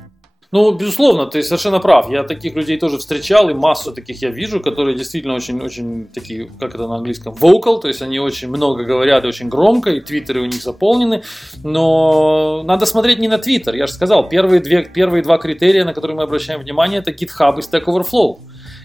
Ну, безусловно, ты совершенно прав. Я таких людей тоже встречал, и массу таких я вижу, которые действительно очень-очень такие, как это на английском, vocal, то есть они очень много говорят и очень громко, и твиттеры у них заполнены. Но надо смотреть не на твиттер. Я же сказал, первые, две, первые два критерия, на которые мы обращаем внимание, это GitHub и Stack Overflow.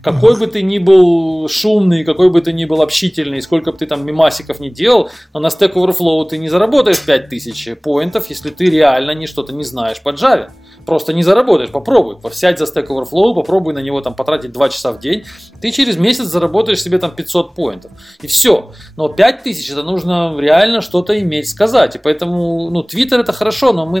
Какой бы ты ни был шумный, какой бы ты ни был общительный, сколько бы ты там мимасиков не делал, но на Stack Overflow ты не заработаешь 5000 поинтов, если ты реально не что-то не знаешь по Java просто не заработаешь. Попробуй. Сядь за Stack Overflow, попробуй на него там потратить 2 часа в день. Ты через месяц заработаешь себе там 500 поинтов. И все. Но 5000 это нужно реально что-то иметь сказать. И поэтому, ну, Twitter это хорошо, но мы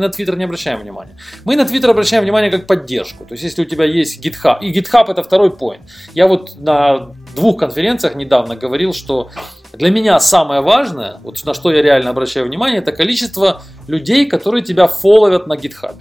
на Twitter не обращаем внимания. Мы на Twitter обращаем внимание как поддержку. То есть, если у тебя есть GitHub, и GitHub это второй поинт. Я вот на двух конференциях недавно говорил, что для меня самое важное, вот на что я реально обращаю внимание, это количество людей, которые тебя фолловят на GitHub.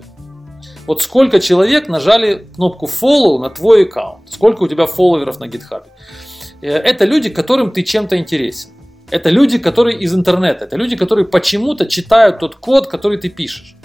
Вот сколько человек нажали кнопку follow на твой аккаунт, сколько у тебя фолловеров на GitHub. Э, это люди, которым ты чем-то интересен. Это люди, которые из интернета. Это люди, которые почему-то читают тот код, который ты пишешь.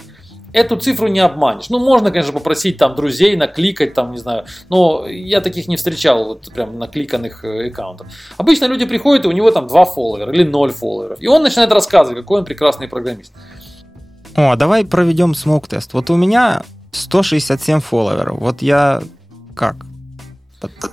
Эту цифру не обманешь. Ну, можно, конечно, попросить там друзей накликать, там, не знаю, но я таких не встречал, вот прям накликанных э, аккаунтов. Обычно люди приходят, и у него там два фолловера или ноль фолловеров. И он начинает рассказывать, какой он прекрасный программист. О, давай проведем smoke test. Вот у меня 167 фолловеров. Вот я как?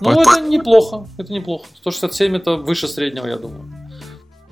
Ну, это неплохо. Это неплохо. 167 это выше среднего, я думаю.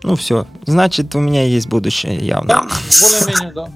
Ну все, значит, у меня есть будущее явно. Да, более-менее, да.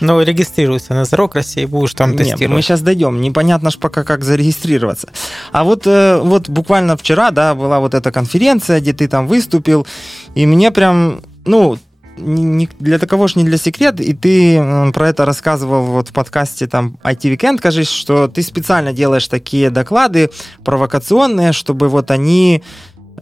Ну, регистрируйся на Zerocracy, будешь там Нет, тестировать. мы сейчас дойдем. Непонятно ж пока, как зарегистрироваться. А вот, э, вот буквально вчера, да, была вот эта конференция, где ты там выступил, и мне прям, ну, для такого ж не для секрет, и ты про это рассказывал вот в подкасте там IT Weekend, кажется, что ты специально делаешь такие доклады провокационные, чтобы вот они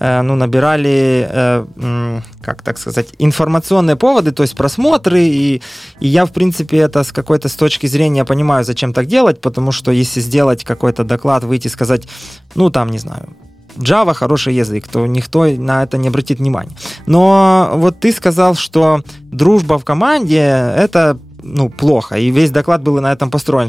ну, набирали, э, как так сказать, информационные поводы, то есть просмотры, и, и я, в принципе, это с какой-то с точки зрения понимаю, зачем так делать, потому что если сделать какой-то доклад, выйти и сказать, ну, там, не знаю, Java хороший язык, то никто на это не обратит внимания. Но вот ты сказал, что дружба в команде — это ну, плохо. И весь доклад был на этом построен,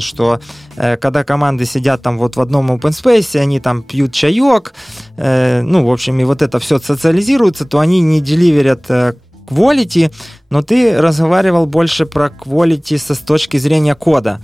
что э, когда команды сидят там вот в одном open space, они там пьют чаек, э, ну, в общем, и вот это все социализируется, то они не деливерят э, quality, но ты разговаривал больше про quality со с точки зрения кода.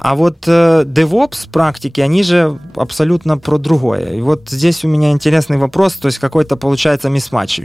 А вот э, DevOps практики, они же абсолютно про другое. И вот здесь у меня интересный вопрос, то есть какой-то получается мисс-матч.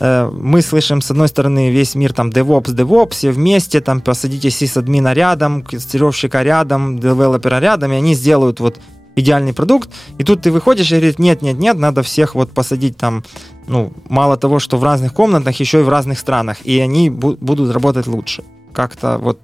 Э, мы слышим, с одной стороны, весь мир там DevOps, DevOps, все вместе, там посадите сисадмина рядом, тестировщика рядом, девелопера рядом, и они сделают вот идеальный продукт, и тут ты выходишь и говоришь, нет, нет, нет, надо всех вот посадить там, ну, мало того, что в разных комнатах, еще и в разных странах, и они бу- будут работать лучше. Как-то вот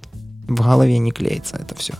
в голове не клеится это все.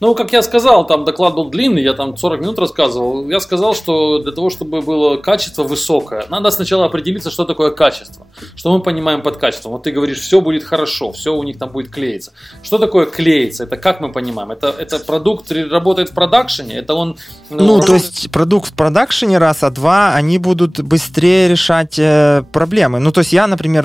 Ну, как я сказал, там доклад был длинный, я там 40 минут рассказывал. Я сказал, что для того, чтобы было качество высокое, надо сначала определиться, что такое качество. Что мы понимаем под качеством. Вот ты говоришь, все будет хорошо, все у них там будет клеиться. Что такое клеиться? Это как мы понимаем? Это, это продукт работает в продакшене? Это он... Ну, ну то есть продукт в продакшене раз, а два, они будут быстрее решать э, проблемы. Ну, то есть я, например,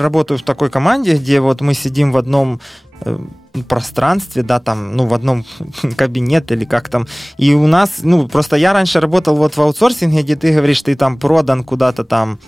работаю в такой команде, где вот мы сидим в одном э, пространстве, да, там, ну, в одном кабинете или как там. И у нас, ну, просто я раньше работал вот в аутсорсинге, где ты говоришь, ты там продан куда-то там,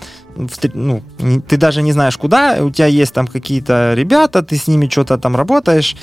ну, ты даже не знаешь куда, у тебя есть там какие-то ребята, ты с ними что-то там работаешь,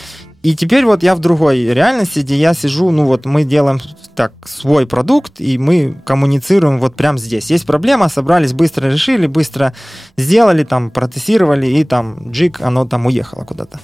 и теперь вот я в другой реальности, где я сижу, ну вот мы делаем так свой продукт, и мы коммуницируем вот прямо здесь. Есть проблема, собрались, быстро решили, быстро сделали, там, протестировали, и там джик, оно там уехало куда-то.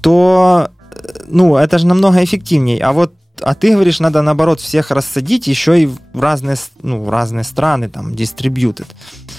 То, ну, это же намного эффективнее. А вот а ты говоришь, надо наоборот всех рассадить еще и в разные, ну, в разные страны, там, distributed.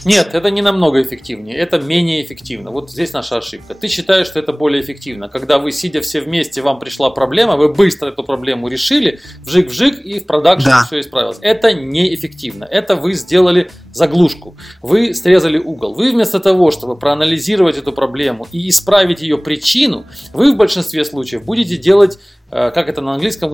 Нет, это не намного эффективнее, это менее эффективно. Вот здесь наша ошибка. Ты считаешь, что это более эффективно. Когда вы, сидя все вместе, вам пришла проблема, вы быстро эту проблему решили, вжик-вжик, и в продакшн да. все исправилось. Это неэффективно. Это вы сделали заглушку. Вы срезали угол. Вы вместо того, чтобы проанализировать эту проблему и исправить ее причину, вы в большинстве случаев будете делать Э, как это на английском,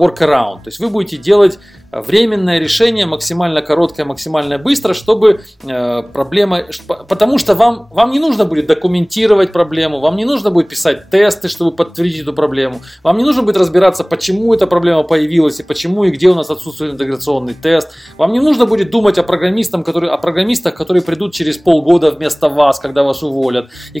workaround. То есть вы будете делать временное решение, максимально короткое, максимально быстро, чтобы э, проблема... Потому что вам, вам не нужно будет документировать проблему, вам не нужно будет писать тесты, чтобы подтвердить эту проблему, вам не нужно будет разбираться, почему эта проблема появилась и почему и где у нас отсутствует интеграционный тест. Вам не нужно будет думать о, программистах, которые, о программистах, которые придут через полгода вместо вас, когда вас уволят, и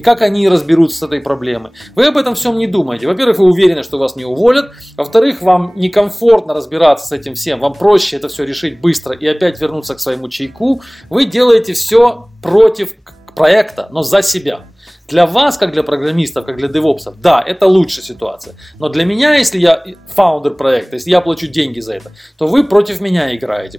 как они разберутся с этой проблемой. Вы об этом всем не думаете. Во-первых, вы уверены, что вас не уволят. Во-вторых, вам некомфортно разбираться с этим всем. Вам проще это все решить быстро и опять вернуться к своему чайку, вы делаете все против проекта, но за себя. Для вас, как для программистов, как для девопсов, да, это лучшая ситуация. Но для меня, если я фаундер проекта, если я плачу деньги за это, то вы против меня играете,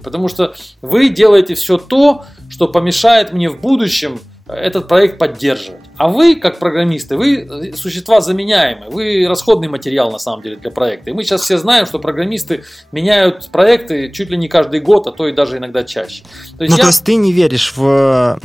потому что вы делаете все то, что помешает мне в будущем этот проект поддерживать. А вы, как программисты, вы существа заменяемые, вы расходный материал на самом деле для проекта. И мы сейчас все знаем, что программисты меняют проекты чуть ли не каждый год, а то и даже иногда чаще. То есть ну, я... то есть ты не веришь в...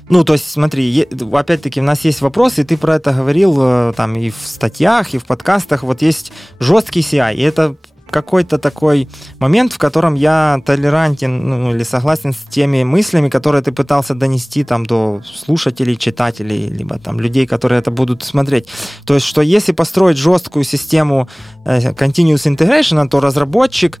Ну, то есть смотри, опять-таки у нас есть вопросы, и ты про это говорил э, там и в статьях, и в подкастах. Вот есть жесткий CI, и это какой-то такой момент, в котором я толерантен ну, или согласен с теми мыслями, которые ты пытался донести там до слушателей, читателей, либо там людей, которые это будут смотреть. То есть, что если построить жесткую систему э, continuous integration, то разработчик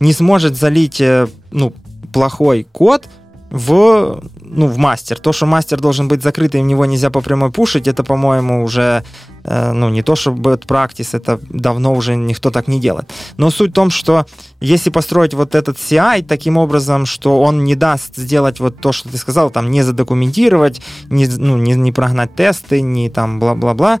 не сможет залить э, ну, плохой код, в, ну, в мастер. То, что мастер должен быть закрытый, в него нельзя по прямой пушить, это, по-моему, уже э, ну, не то, что bad practice, это давно уже никто так не делает. Но суть в том, что если построить вот этот CI таким образом, что он не даст сделать вот то, что ты сказал, там, не задокументировать, не, ну, не, не прогнать тесты, не там бла-бла-бла,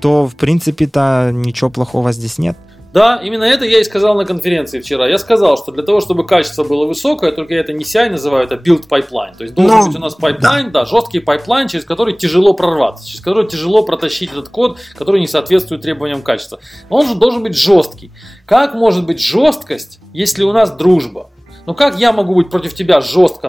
то, в принципе-то, ничего плохого здесь нет. Да, именно это я и сказал на конференции вчера. Я сказал, что для того, чтобы качество было высокое, только я это не CI называю, это build pipeline. То есть должен ну, быть у нас пайплайн, да. да, жесткий пайплайн, через который тяжело прорваться, через который тяжело протащить этот код, который не соответствует требованиям качества. Он же должен быть жесткий. Как может быть жесткость, если у нас дружба? Ну как я могу быть против тебя жестко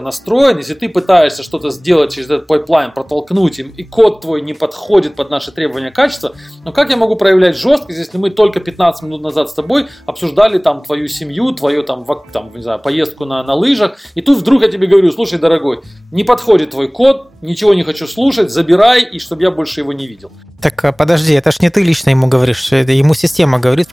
настроен, если ты пытаешься что-то сделать через этот пайплайн, протолкнуть им, и код твой не подходит под наши требования качества, но как я могу проявлять жесткость, если мы только 15 минут назад с тобой обсуждали там твою семью, твою там, там не знаю, поездку на, на лыжах, и тут вдруг я тебе говорю, слушай, дорогой, не подходит твой код, ничего не хочу слушать, забирай, и чтобы я больше его не видел. Так а, подожди, это ж не ты лично ему говоришь, это ему система говорит, в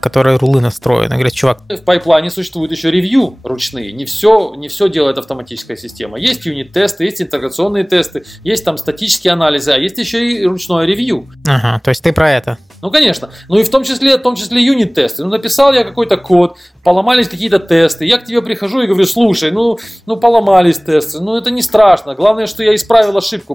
которой рулы настроены. Говорит, чувак... В пайплайне существуют еще ревью ручные, не все, не все делает автоматическая система. Есть юнит-тесты, есть интеграционные тесты, есть там статические анализы, а есть еще и ручное ревью. Ага, то есть ты про это. Ну, конечно. Ну и в том числе, в том числе юнит-тесты. Ну, написал я какой-то код, поломались какие-то тесты. Я к тебе прихожу и говорю, слушай, ну, ну поломались тесты. Ну, это не страшно. Главное, что я исправил ошибку.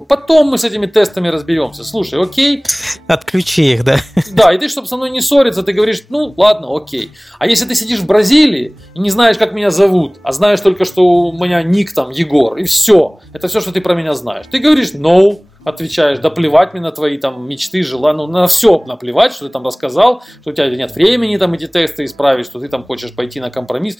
Потом мы с этими тестами разберемся. Слушай, окей. Отключи их, да? Да, и ты, чтобы со мной не ссориться, ты говоришь, ну, ладно, окей. А если ты сидишь в Бразилии и не знаешь, как меня зовут, а знаешь только, что у меня ник там Егор, и все. Это все, что ты про меня знаешь. Ты говоришь, no, отвечаешь, да плевать мне на твои там мечты, желания, ну на все наплевать, что ты там рассказал, что у тебя нет времени там эти тесты исправить, что ты там хочешь пойти на компромисс.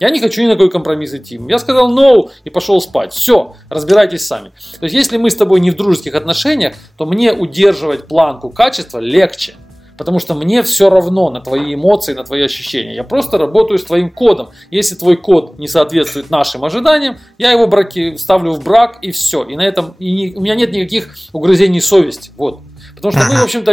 Я не хочу ни на какой компромисс идти. Я сказал no и пошел спать. Все, разбирайтесь сами. То есть если мы с тобой не в дружеских отношениях, то мне удерживать планку качества легче. Потому что мне все равно на твои эмоции, на твои ощущения. Я просто работаю с твоим кодом. Если твой код не соответствует нашим ожиданиям, я его браки, ставлю в брак и все. И на этом и не, у меня нет никаких угрызений совести. Вот. Потому что мы, в общем-то,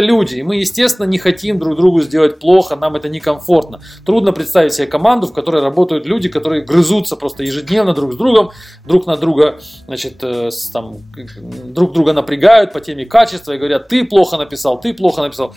люди, и мы, естественно, не хотим друг другу сделать плохо, нам это некомфортно. Трудно представить себе команду, в которой работают люди, которые грызутся просто ежедневно друг с другом, друг на друга, значит, э, там, друг друга напрягают по теме качества и говорят, ты плохо написал, ты плохо написал.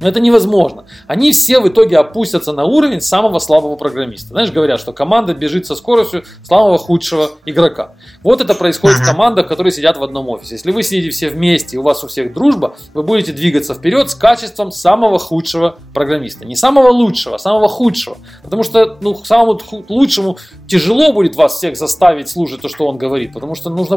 Но это невозможно. Они все в итоге опустятся на уровень самого слабого программиста. Знаешь, говорят, что команда бежит со скоростью самого худшего игрока. Вот это происходит в командах, которые сидят в одном офисе. Если вы сидите все вместе, и у вас у всех дружба, вы будете двигаться вперед с качеством самого худшего программиста. Не самого лучшего, а самого худшего. Потому что ну, самому лучшему тяжело будет вас всех заставить слушать то, что он говорит. Потому что нужно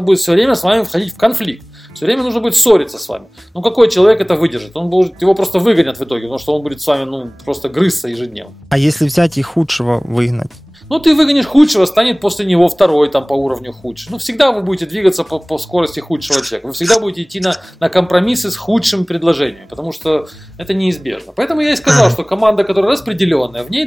будет все время с вами входить в конфликт. Все время нужно будет ссориться с вами. Ну какой человек это выдержит? Он будет, его просто выгонят в итоге, потому что он будет с вами ну, просто грызться ежедневно. А если взять и худшего выгнать? Ну, ты выгонишь худшего, станет после него второй там по уровню худший. Ну, всегда вы будете двигаться по, по скорости худшего человека. Вы всегда будете идти на, на компромиссы с худшим предложением, потому что это неизбежно. Поэтому я и сказал, что команда, которая распределенная, в ней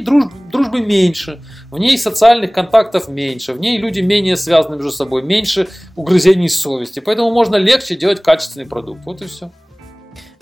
дружбы, дружбы меньше, в ней социальных контактов меньше, в ней люди менее связаны между собой, меньше угрызений совести. Поэтому можно легче делать качественный продукт. Вот и все.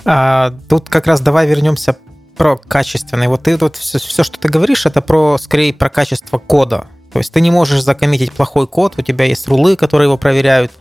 А, тут как раз давай вернемся про качественный. Вот ты тут все, все, что ты говоришь, это про скорее про качество кода. То есть ты не можешь закоммитить плохой код, у тебя есть рулы, которые его проверяют.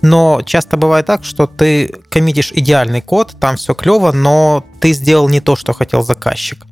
Но часто бывает так, что ты коммитишь идеальный код, там все клево, но ты сделал не то, что хотел заказчик.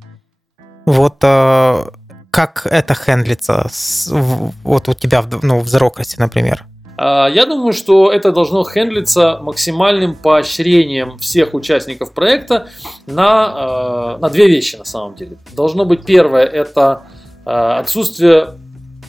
Вот э, как это хендлится с, вот у тебя ну, в Zerocracy, например? А, я думаю, что это должно хендлиться максимальным поощрением всех участников проекта на, а, на две вещи на самом деле. Должно быть первое, это а, отсутствие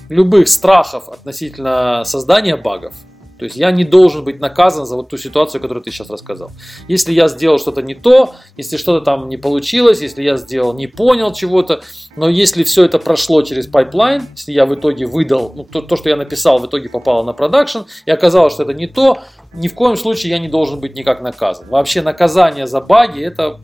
любых страхов относительно создания багов. То есть я не должен быть наказан за вот ту ситуацию, которую ты сейчас рассказал. Если я сделал что-то не то, если что-то там не получилось, если я сделал, не понял чего-то, но если все это прошло через пайплайн, если я в итоге выдал, ну, то, то, что я написал, в итоге попало на продакшн, и оказалось, что это не то, ни в коем случае я не должен быть никак наказан. Вообще наказание за баги это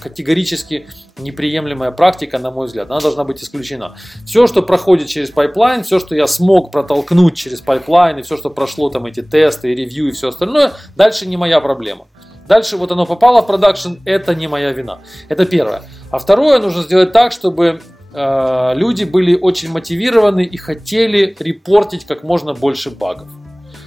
категорически неприемлемая практика, на мой взгляд. Она должна быть исключена. Все, что проходит через пайплайн, все, что я смог протолкнуть через пайплайн, и все, что прошло там эти тесты, и ревью и все остальное, дальше не моя проблема. Дальше вот оно попало в продакшн, это не моя вина. Это первое. А второе, нужно сделать так, чтобы э, люди были очень мотивированы и хотели репортить как можно больше багов.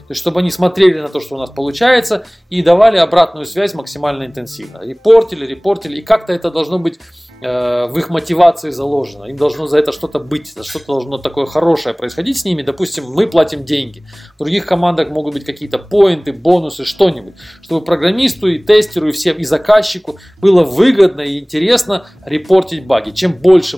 То есть, чтобы они смотрели на то, что у нас получается, и давали обратную связь максимально интенсивно. Репортили, репортили, и как-то это должно быть э, в их мотивации заложено. Им должно за это что-то быть, за что-то должно такое хорошее происходить с ними. Допустим, мы платим деньги. В других командах могут быть какие-то поинты, бонусы, что-нибудь. Чтобы программисту и тестеру, и всем, и заказчику было выгодно и интересно репортить баги. Чем больше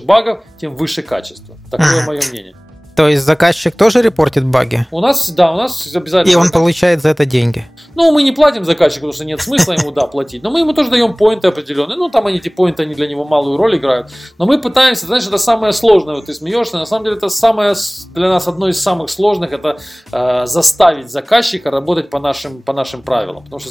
багов, тем выше качество. Такое мое мнение. То есть заказчик тоже репортит баги? У нас, да, у нас обязательно... И он получает за это деньги? Ну, мы не платим заказчику, потому что нет смысла ему, да, платить. Но мы ему тоже даем поинты определенные. Ну, там они, эти поинты, они для него малую роль играют. Но мы пытаемся, знаешь, это самое сложное. Вот ты смеешься, на самом деле это самое, для нас одно из самых сложных, это э, заставить заказчика работать по нашим, по нашим правилам. Потому что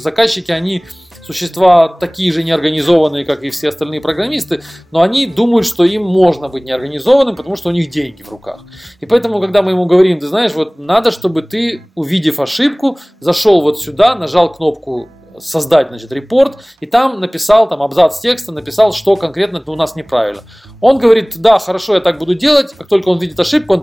заказчики, они существа такие же неорганизованные, как и все остальные программисты, но они думают, что им можно быть неорганизованным, потому что у них деньги в руках. И поэтому, когда мы ему говорим, ты знаешь, вот надо, чтобы ты, увидев ошибку, зашел вот сюда, нажал кнопку создать, значит, репорт, и там написал, там, абзац текста, написал, что конкретно у нас неправильно. Он говорит, да, хорошо, я так буду делать, как только он видит ошибку, он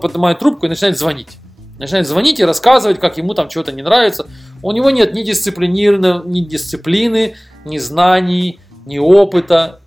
поднимает трубку и начинает звонить начинает звонить и рассказывать, как ему там чего-то не нравится. У него нет ни дисциплины, ни дисциплины, ни знаний, ни опыта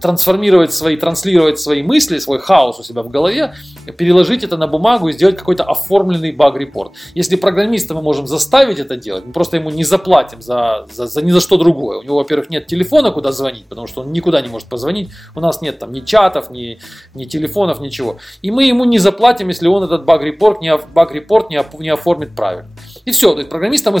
трансформировать свои, транслировать свои мысли, свой хаос у себя в голове, переложить это на бумагу и сделать какой-то оформленный баг-репорт. Если программиста мы можем заставить это делать, мы просто ему не заплатим за, за, за ни за что другое. У него, во-первых, нет телефона, куда звонить, потому что он никуда не может позвонить. У нас нет там ни чатов, ни, ни телефонов, ничего. И мы ему не заплатим, если он этот баг-репорт не, баг-репорт не, не оформит правильно. И все, то есть программиста мы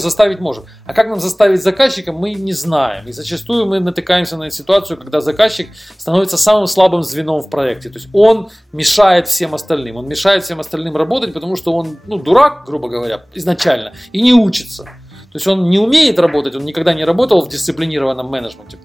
заставить можем. А как нам заставить заказчика, мы не знаем. И зачастую мы натыкаемся на ситуацию, когда заказчик становится самым слабым звеном в проекте. То есть он мешает всем остальным. Он мешает всем остальным работать, потому что он, ну, дурак, грубо говоря, изначально, и не учится. То есть он не умеет работать, он никогда не работал в дисциплинированном менеджменте.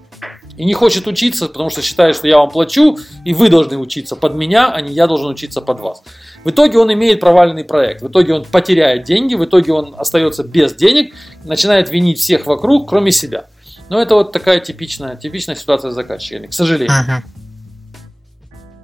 И не хочет учиться, потому что считает, что я вам плачу, и вы должны учиться под меня, а не я должен учиться под вас. В итоге он имеет провальный проект. В итоге он потеряет деньги, в итоге он остается без денег, начинает винить всех вокруг, кроме себя. Но это вот такая типичная, типичная ситуация с заказчиками, к сожалению. Ага.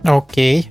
Окей.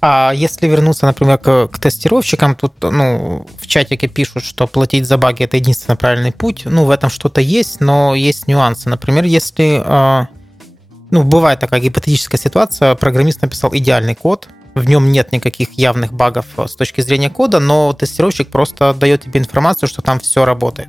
А если вернуться, например, к, к тестировщикам, тут ну, в чатике пишут, что платить за баги это единственный правильный путь. Ну, в этом что-то есть, но есть нюансы. Например, если а, ну, бывает такая гипотетическая ситуация, программист написал идеальный код, в нем нет никаких явных багов с точки зрения кода, но тестировщик просто дает тебе информацию, что там все работает.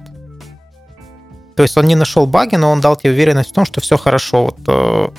То есть он не нашел баги, но он дал тебе уверенность в том, что все хорошо. Вот, э,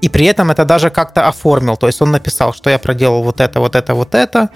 и при этом это даже как-то оформил. То есть он написал, что я проделал вот это, вот это, вот это,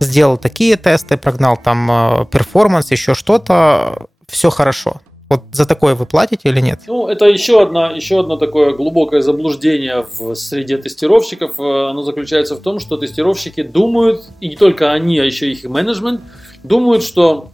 сделал такие тесты, прогнал там э, перформанс, еще что-то, все хорошо. Вот за такое вы платите или нет? Ну, это еще, одно, еще одно такое глубокое заблуждение в среде тестировщиков. Э, оно заключается в том, что тестировщики думают, и не только они, а еще их менеджмент, думают, что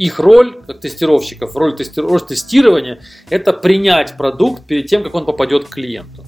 их роль, как тестировщиков, роль, тести, роль тестирования, это принять продукт перед тем, как он попадет к клиенту.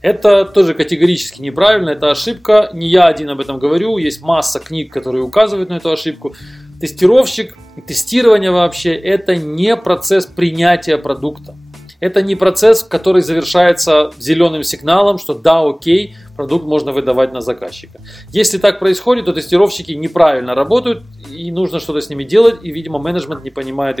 Это тоже категорически неправильно, это ошибка. Не я один об этом говорю, есть масса книг, которые указывают на эту ошибку. Тестировщик, тестирование вообще, это не процесс принятия продукта. Это не процесс, который завершается зеленым сигналом, что да, окей, продукт можно выдавать на заказчика. Если так происходит, то тестировщики неправильно работают, и нужно что-то с ними делать, и, видимо, менеджмент не понимает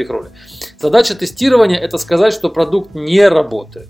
их роли. Задача тестирования – это сказать, что продукт не работает.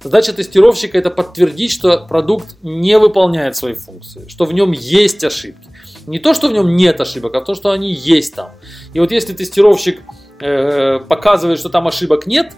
Задача тестировщика это подтвердить, что продукт не выполняет свои функции, что в нем есть ошибки. Не то, что в нем нет ошибок, а то, что они есть там. И вот если тестировщик э, показывает, что там ошибок нет,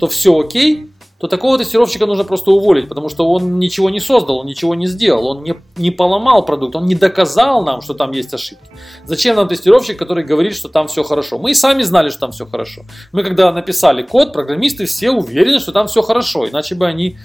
что все окей, то такого тестировщика нужно просто уволить, потому что он ничего не создал, он ничего не сделал, он не, не поломал продукт, он не доказал нам, что там есть ошибки. Зачем нам тестировщик, который говорит, что там все хорошо? Мы и сами знали, что там все хорошо. Мы когда написали код, программисты все уверены, что там все хорошо, иначе бы они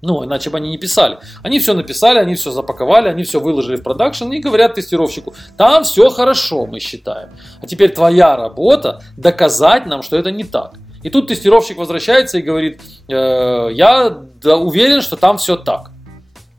ну, иначе бы они не писали. Они все написали, они все запаковали, они все выложили в продакшн и говорят тестировщику, там все хорошо, мы считаем. А теперь твоя работа доказать нам, что это не так. И тут тестировщик возвращается и говорит, э, я да, уверен, что там все так.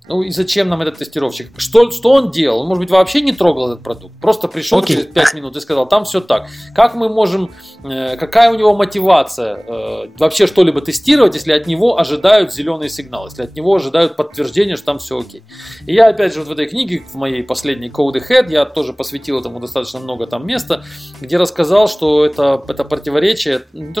Ну и зачем нам этот тестировщик? Что, что он делал? Он, может быть, вообще не трогал этот продукт. Просто пришел okay. через 5 минут и сказал, там все так. Как мы можем, э, какая у него мотивация э, вообще что-либо тестировать, если от него ожидают зеленый сигнал, если от него ожидают подтверждение, что там все окей. И я, опять же, вот в этой книге, в моей последней Code Ahead, я тоже посвятил этому достаточно много там места, где рассказал, что это, это противоречие, не то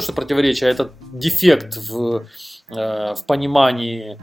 что противоречие, а это дефект в, э, в понимании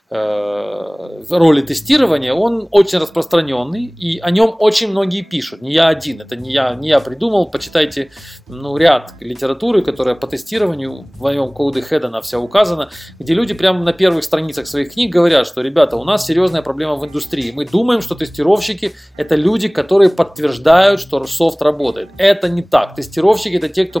роли тестирования, он очень распространенный, и о нем очень многие пишут. Не я один, это не я, не я придумал. Почитайте ну, ряд литературы, которая по тестированию, в моем коде Head она вся указана, где люди прямо на первых страницах своих книг говорят, что, ребята, у нас серьезная проблема в индустрии. Мы думаем, что тестировщики это люди, которые подтверждают, что софт работает. Это не так. Тестировщики это те, кто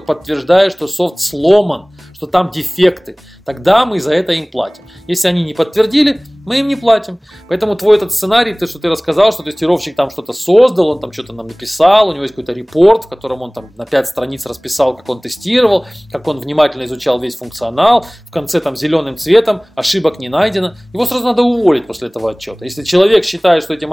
подтверждает, что софт сломан, что там дефекты. Тогда мы за это им платим. Если они не подтвердили, подтвердили, мы им не платим. Поэтому твой этот сценарий, ты, что ты рассказал, что тестировщик там что-то создал, он там что-то нам написал, у него есть какой-то репорт, в котором он там на 5 страниц расписал, как он тестировал, как он внимательно изучал весь функционал, в конце там зеленым цветом, ошибок не найдено. Его сразу надо уволить после этого отчета. Если человек считает, что этим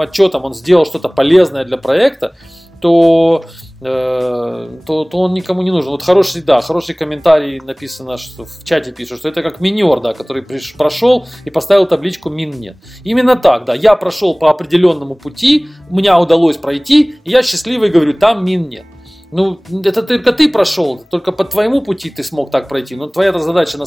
отчетом он сделал что-то полезное для проекта, то Э, то, то он никому не нужен. Вот хороший, да, хороший комментарий написано, что в чате пишут, что это как минер, да, который приш, прошел и поставил табличку мин нет. Именно так, да, я прошел по определенному пути, меня удалось пройти, и я счастливый говорю, там мин нет. Ну, это только ты прошел, только по твоему пути ты смог так пройти. Но твоя задача на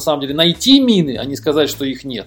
самом деле найти мины, а не сказать, что их нет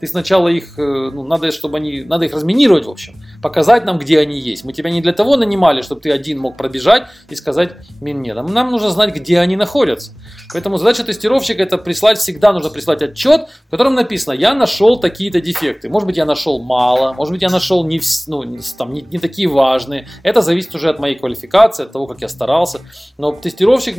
ты сначала их, э, ну, надо, чтобы они, надо их разминировать, в общем, показать нам, где они есть. Мы тебя не для того нанимали, чтобы ты один мог пробежать и сказать, мин нет. Нам нужно знать, где они находятся. Поэтому задача тестировщика это прислать, всегда нужно прислать отчет, в котором написано, я нашел такие-то дефекты. Может быть, я нашел мало, может быть, я нашел не, ну, там, не, не такие важные. Это зависит уже от моей квалификации, от того, как я старался. Но тестировщик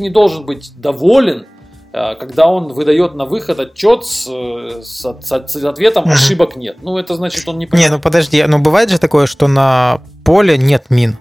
не должен быть доволен, когда он выдает на выход отчет с, с, с, с ответом ошибок нет. Ну, это значит, он не Не, ну подожди, но бывает же такое, что на поле нет мин.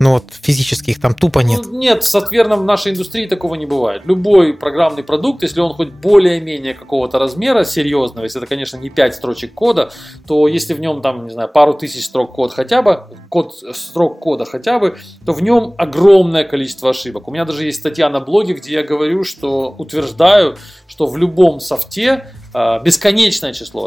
Ну вот физических там тупо нет. Ну, нет, соответственно, в нашей индустрии такого не бывает. Любой программный продукт, если он хоть более-менее какого-то размера серьезного, если это, конечно, не 5 строчек кода, то если в нем там, не знаю, пару тысяч строк код хотя бы, код, строк кода хотя бы, то в нем огромное количество ошибок. У меня даже есть статья на блоге, где я говорю, что утверждаю, что в любом софте бесконечное число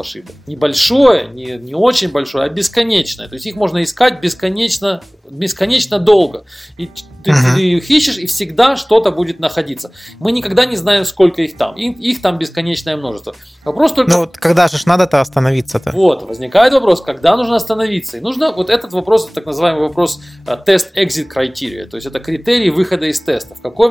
ошибок. Небольшое, не, не очень большое, а бесконечное. То есть их можно искать бесконечно, бесконечно долго. И ты, uh-huh. ты их ищешь, и всегда что-то будет находиться. Мы никогда не знаем, сколько их там. И, их там бесконечное множество. Вопрос только... Ну, когда же надо-то остановиться-то? Вот, возникает вопрос, когда нужно остановиться. И нужно, вот этот вопрос, так называемый вопрос тест-exit а, criteria. То есть это критерий выхода из теста. В какой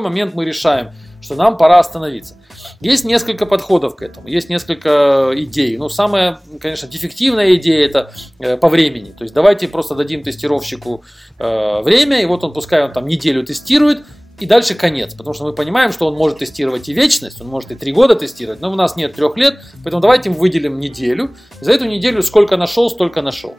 момент мы решаем, что нам пора остановиться. Есть несколько подходов к этому, есть несколько идей. Ну, самая, конечно, дефективная идея это э, по времени. То есть давайте просто дадим тестировщику э, время, и вот он пускай он там неделю тестирует, и дальше конец, потому что мы понимаем, что он может тестировать и вечность, он может и три года тестировать, но у нас нет трех лет, поэтому давайте им выделим неделю. За эту неделю сколько нашел, столько нашел.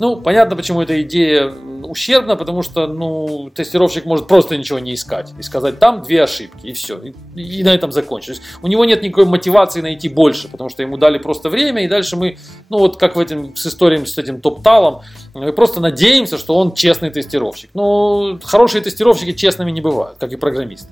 Ну, понятно, почему эта идея ущербна, потому что, ну, тестировщик может просто ничего не искать и сказать, там две ошибки, и все, и, и на этом закончилось. У него нет никакой мотивации найти больше, потому что ему дали просто время, и дальше мы, ну, вот как в этом, с историей с этим топ-талом, мы просто надеемся, что он честный тестировщик. Но хорошие тестировщики честными не бывают, как и программисты.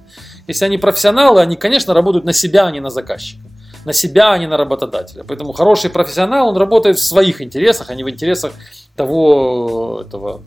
Если они профессионалы, они, конечно, работают на себя, а не на заказчика на себя, а не на работодателя. Поэтому хороший профессионал, он работает в своих интересах, а не в интересах того этого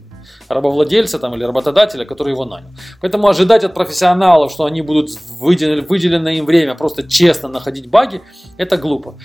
рабовладельца там, или работодателя, который его нанял. Поэтому ожидать от профессионалов, что они будут в выделенное им время просто честно находить баги, это глупо.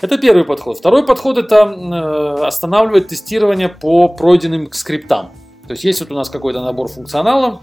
Это первый подход. Второй подход это э, останавливать тестирование по пройденным скриптам. То есть есть вот у нас какой-то набор функционала,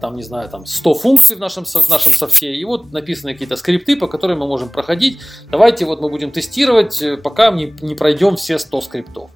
там, не знаю, там 100 функций в нашем, в нашем софте, и вот написаны какие-то скрипты, по которым мы можем проходить. Давайте вот мы будем тестировать, э, пока не, не пройдем все 100 скриптов.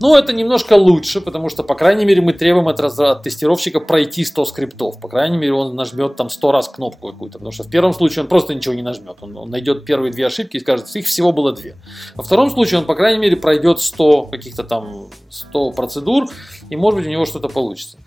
Ну, это немножко лучше, потому что, по крайней мере, мы требуем от, от тестировщика пройти 100 скриптов. По крайней мере, он нажмет там 100 раз кнопку какую-то. Потому что в первом случае он просто ничего не нажмет. Он, он найдет первые две ошибки и скажет, их всего было две. Во втором случае он, по крайней мере, пройдет 100 каких-то там 100 процедур, и, может быть, у него что-то получится.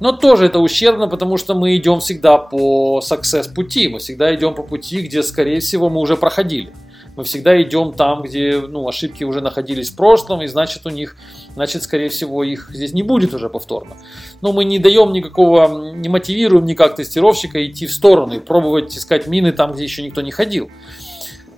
Но тоже это ущербно, потому что мы идем всегда по success пути. Мы всегда идем по пути, где, скорее всего, мы уже проходили. Мы всегда идем там, где ну, ошибки уже находились в прошлом, и значит у них, значит, скорее всего, их здесь не будет уже повторно. Но мы не даем никакого, не мотивируем никак тестировщика идти в сторону и пробовать искать мины там, где еще никто не ходил.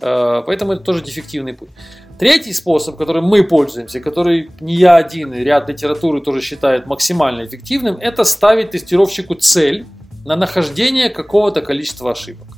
Э, поэтому это тоже дефективный путь. Третий способ, которым мы пользуемся, который не я один, и ряд литературы тоже считает максимально эффективным, это ставить тестировщику цель на нахождение какого-то количества ошибок.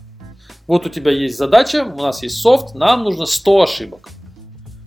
Вот у тебя есть задача, у нас есть софт, нам нужно 100 ошибок.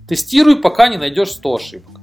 Тестируй, пока не найдешь 100 ошибок.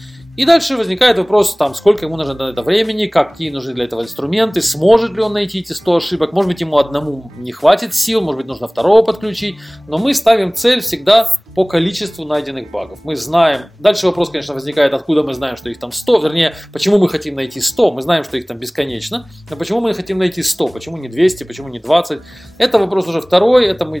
И дальше возникает вопрос, там, сколько ему нужно на это времени, какие нужны для этого инструменты, сможет ли он найти эти 100 ошибок, может быть ему одному не хватит сил, может быть нужно второго подключить, но мы ставим цель всегда по количеству найденных багов. Мы знаем, дальше вопрос, конечно, возникает, откуда мы знаем, что их там 100, вернее, почему мы хотим найти 100, мы знаем, что их там бесконечно, но почему мы хотим найти 100, почему не 200, почему не 20, это вопрос уже второй, это мы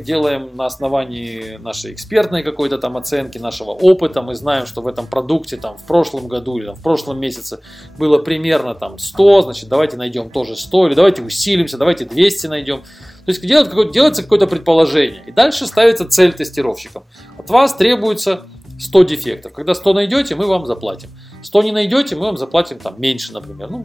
делаем на основании нашей экспертной какой-то там оценки, нашего опыта, мы знаем, что в этом продукте там в прошлом году или там, в прошлом месяце было примерно там 100, значит, давайте найдем тоже 100, или давайте усилимся, давайте 200 найдем. То есть делается делается какое-то предположение. И дальше ставится цель тестировщикам. От вас требуется 100 дефектов. Когда 100 найдете, мы вам заплатим. 100 не найдете, мы вам заплатим там меньше, например. Ну,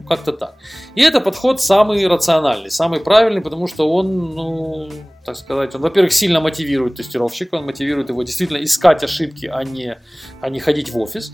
как-то так. И это подход самый рациональный, самый правильный, потому что он, ну, так сказать, он, во-первых, сильно мотивирует тестировщика, он мотивирует его действительно искать ошибки, а не, а не ходить в офис.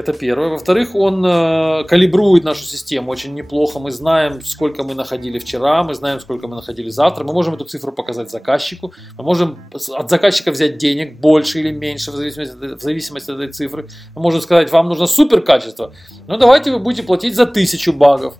Это первое. Во-вторых, он э, калибрует нашу систему очень неплохо. Мы знаем, сколько мы находили вчера, мы знаем, сколько мы находили завтра. Мы можем эту цифру показать заказчику. Мы можем от заказчика взять денег больше или меньше в зависимости, в зависимости от этой цифры. Мы можем сказать, вам нужно супер качество. Ну давайте вы будете платить за тысячу багов.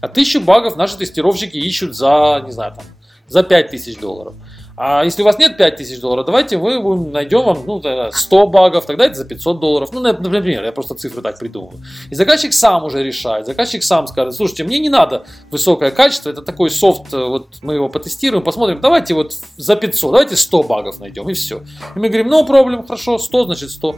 А тысячу багов наши тестировщики ищут за, не знаю, там, за 5000 долларов. А если у вас нет 5000 долларов, давайте мы найдем вам ну, 100 багов, тогда это за 500 долларов. Ну, например, я просто цифры так придумываю. И заказчик сам уже решает. Заказчик сам скажет, слушайте, мне не надо высокое качество, это такой софт, э, вот мы его потестируем, посмотрим, давайте вот за 500, давайте 100 багов найдем, и все. И мы говорим, ну, проблем, хорошо, 100, значит 100.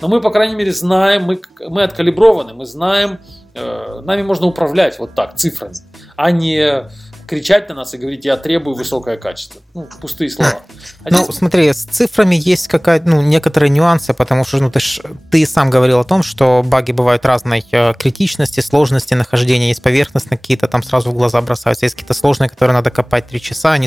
Но мы, по крайней мере, знаем, мы, мы откалиброваны, мы знаем, э, нами можно управлять вот так, цифрами, а не кричать на нас и говорить, я требую высокое качество. Ну, пустые слова. А ну, здесь... смотри, с цифрами есть какая ну, некоторые нюансы, потому что ну, ты, ж, ты сам говорил о том, что баги бывают разной э, критичности, сложности нахождения. Есть поверхностные какие-то, там сразу в глаза бросаются. Есть какие-то сложные, которые надо копать 3 часа, они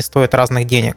стоят разных денег.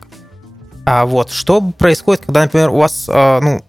А вот что происходит, когда, например, у вас э, ну,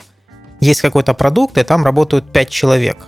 есть какой-то продукт, и там работают 5 человек.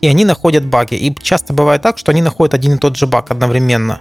И они находят баги. И часто бывает так, что они находят один и тот же баг одновременно.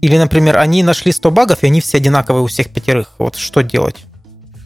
Или, например, они нашли 100 багов, и они все одинаковые у всех пятерых. Вот что делать?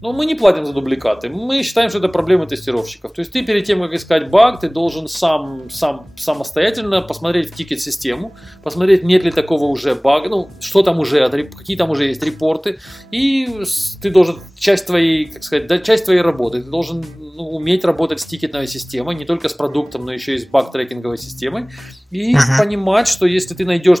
Но мы не платим за дубликаты. Мы считаем, что это проблема тестировщиков. То есть ты перед тем, как искать баг, ты должен сам, сам самостоятельно посмотреть в тикет-систему, посмотреть, нет ли такого уже бага, ну, что там уже, какие там уже есть репорты. И ты должен, часть твоей, как сказать, да, часть твоей работы, ты должен ну, уметь работать с тикетной системой, не только с продуктом, но еще и с баг-трекинговой системой. И uh-huh. понимать, что если ты найдешь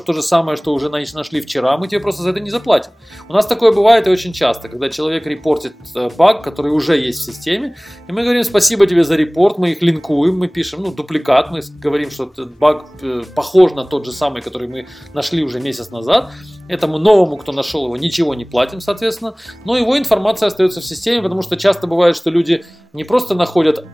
то же самое, что уже нашли вчера, мы тебе просто за это не заплатим. У нас такое бывает и очень часто, когда человек репортит баг, который уже есть в системе. И мы говорим спасибо тебе за репорт, мы их линкуем, мы пишем, ну, дупликат, мы говорим, что этот баг э, похож на тот же самый, который мы нашли уже месяц назад. Этому новому, кто нашел его, ничего не платим, соответственно. Но его информация остается в системе, потому что часто бывает, что люди не просто находят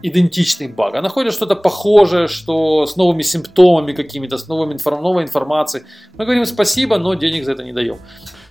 идентичный баг, а находят что-то похожее, что с новыми симптомами какими-то, с новыми, новой информацией. Мы говорим спасибо, но денег за это не даем.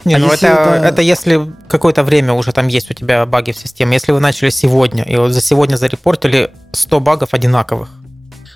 Не, а ну это, это... это если какое-то время уже там есть у тебя баги в системе. Если вы начали сегодня, и вот за сегодня зарепортили 100 багов одинаковых.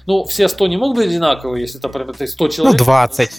Ну, все 100 не могут быть одинаковые, если это, это 100 человек. Ну, 20.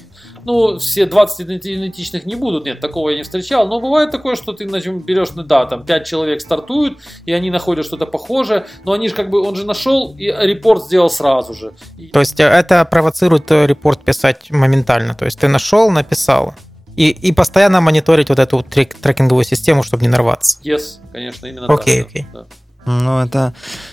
Ну, все 20 идентичных не будут, нет, такого я не встречал. Но бывает такое, что ты значит, берешь, ну да, там 5 человек стартуют, и они находят что-то похожее, но они же как бы, он же нашел и репорт сделал сразу же. То есть э, это провоцирует э, репорт писать моментально. То есть ты нашел, написал. И, и постоянно мониторить вот эту трек, трекинговую систему, чтобы не нарваться. Yes, конечно, именно okay, так. Окей, да. Ну, это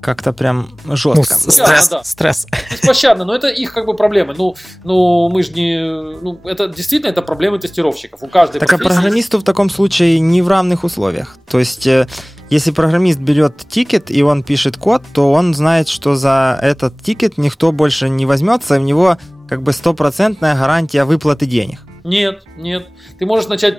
как-то прям жестко. Ну, стресс, да, да. стресс. Беспощадно, но это их как бы проблемы. Ну, ну, мы же не... Ну, это действительно это проблемы тестировщиков. У каждой Так а программисту в таком случае не в равных условиях. То есть, э, если программист берет тикет и он пишет код, то он знает, что за этот тикет никто больше не возьмется, и у него как бы стопроцентная гарантия выплаты денег. Нет, нет. Ты можешь начать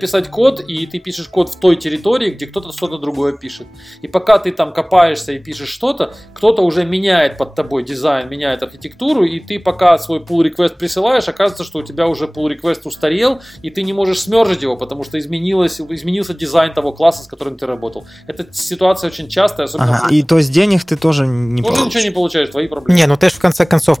писать код, и ты пишешь код в той территории, где кто-то что-то другое пишет. И пока ты там копаешься и пишешь что-то, кто-то уже меняет под тобой дизайн, меняет архитектуру, и ты пока свой pull request присылаешь, оказывается, что у тебя уже pull request устарел, и ты не можешь смержить его, потому что изменилось, изменился дизайн того класса, с которым ты работал. Эта ситуация очень частая, особенно... Ага, и то есть денег ты тоже не тоже получишь. ничего не получаешь, твои проблемы. Не, ну ты же в конце концов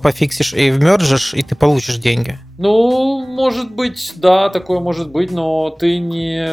пофиксишь и вмержишь, и ты получишь деньги. Ну, может быть, да, такое может быть, но ты не,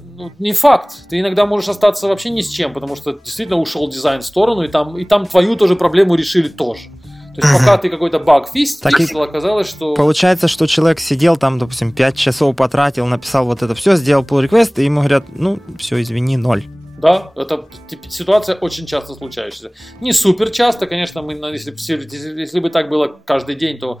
ну, не факт. Ты иногда можешь остаться вообще ни с чем, потому что действительно ушел дизайн в сторону, и там, и там твою тоже проблему решили тоже. То есть, пока ты какой-то баг фист, так фиксил, оказалось, что... Получается, что человек сидел там, допустим, 5 часов потратил, написал вот это все, сделал pull request, и ему говорят, ну, все, извини, ноль. Да, это ситуация очень часто случающаяся. Не супер часто, конечно, мы, если, если бы так было каждый день, то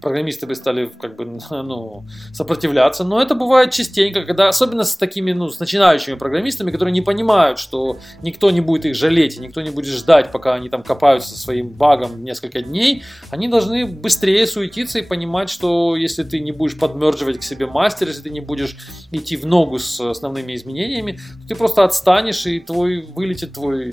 программисты бы стали как бы ну, сопротивляться. Но это бывает частенько, когда особенно с такими ну, с начинающими программистами, которые не понимают, что никто не будет их жалеть, никто не будет ждать, пока они там копаются со своим багом несколько дней, они должны быстрее суетиться и понимать, что если ты не будешь подмерживать к себе мастер, если ты не будешь идти в ногу с основными изменениями, то ты просто отстанешь и и твой вылетит твой,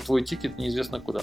твой тикет неизвестно куда.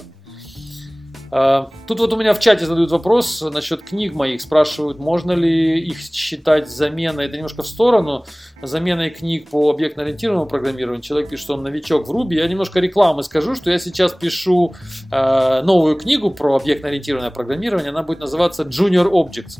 А, тут вот у меня в чате задают вопрос насчет книг моих. Спрашивают, можно ли их считать заменой, это немножко в сторону, заменой книг по объектно-ориентированному программированию. Человек пишет, что он новичок в Ruby. Я немножко рекламы скажу, что я сейчас пишу э, новую книгу про объектно-ориентированное программирование. Она будет называться Junior Objects.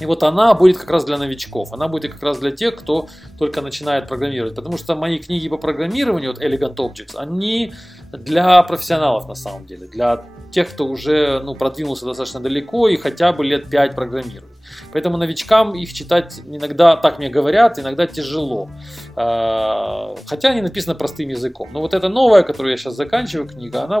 И вот она будет как раз для новичков, она будет как раз для тех, кто только начинает программировать. Потому что мои книги по программированию, вот Elegant Objects, они для профессионалов на самом деле, для тех, кто уже ну, продвинулся достаточно далеко и хотя бы лет 5 программирует. Поэтому новичкам их читать иногда, так мне говорят, иногда тяжело. А, хотя они написаны простым языком. Но вот эта новая, которую я сейчас заканчиваю, книга, она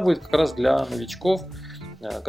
будет как раз для новичков,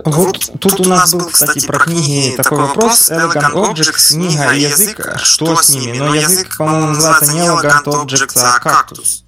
вот тут, у нас был, кстати, про книги. такой вопрос. Elegant Objects, книга и язык, что с ними? Но язык, по-моему, называется не Elegant Objects, а Cactus.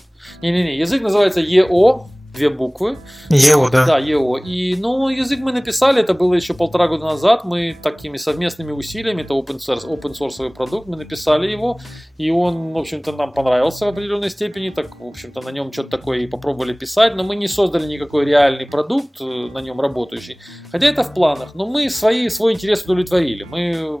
Не-не-не, язык называется EO, две буквы. ЕО, да. Да, ЕО. И, ну, язык мы написали, это было еще полтора года назад, мы такими совместными усилиями, это open source, open source продукт, мы написали его, и он, в общем-то, нам понравился в определенной степени, так, в общем-то, на нем что-то такое и попробовали писать, но мы не создали никакой реальный продукт э, на нем работающий, хотя это в планах, но мы свои, свой интерес удовлетворили, мы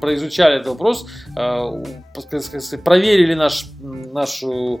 произучали этот вопрос, э, проверили наш, нашу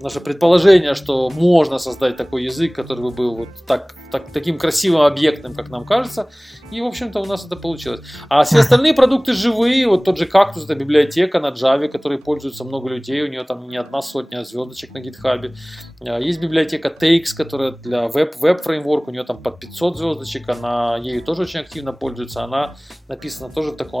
наше предположение, что можно создать такой язык, который бы был вот так, так, таким красивым объектным, как нам кажется. И, в общем-то, у нас это получилось. А все остальные продукты живые. Вот тот же кактус, это библиотека на Java, которой пользуются много людей. У нее там не одна сотня звездочек на гитхабе. А, есть библиотека Takes, которая для веб-фреймворк. У нее там под 500 звездочек. Она ею тоже очень активно пользуется. Она написана тоже в таком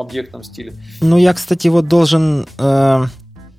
объектном стиле. Ну, я, кстати, вот должен... Э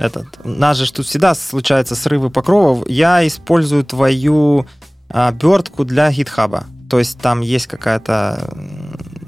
этот, нас же тут всегда случаются срывы покровов. Я использую твою обертку для гитхаба. То есть там есть какая-то...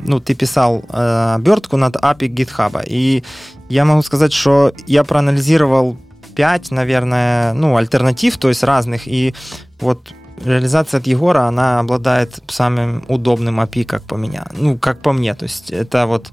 Ну, ты писал э, обертку над API гитхаба. И я могу сказать, что я проанализировал 5, наверное, ну, альтернатив, то есть разных. И вот реализация от Егора, она обладает самым удобным API, как по меня. Ну, как по мне. То есть это вот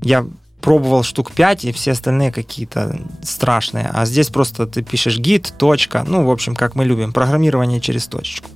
я пробовал штук 5, и все остальные какие-то страшные. А здесь просто ты пишешь git, точка, ну, в общем, как мы любим, программирование через точечку.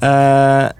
Э,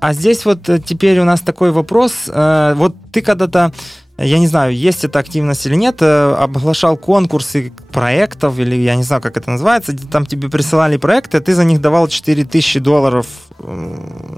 а здесь вот э, теперь у нас такой вопрос. Э, вот ты когда-то я не знаю, есть эта активность или нет, обглашал конкурсы проектов, или я не знаю, как это называется, там тебе присылали проекты, ты за них давал 4000 долларов,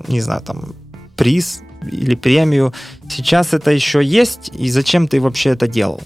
не знаю, там, приз, или премию. Сейчас это еще есть, и зачем ты вообще это делал?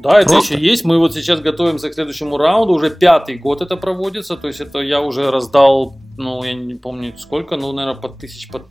Да, это Просто? еще есть. Мы вот сейчас готовимся к следующему раунду. Уже пятый год это проводится. То есть это я уже раздал, ну, я не помню сколько, ну, наверное, под тысяч, под,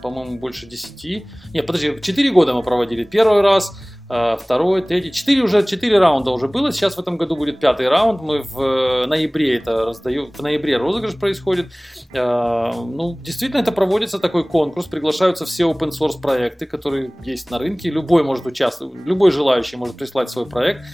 по-моему, больше десяти. Нет, подожди, четыре года мы проводили. Первый раз, второй, третий, четыре уже, четыре раунда уже было, сейчас в этом году будет пятый раунд, мы в э, ноябре это раздаем, в ноябре розыгрыш происходит, э, ну, действительно это проводится такой конкурс, приглашаются все open source проекты, которые есть на рынке, любой может участвовать, любой желающий может прислать свой проект,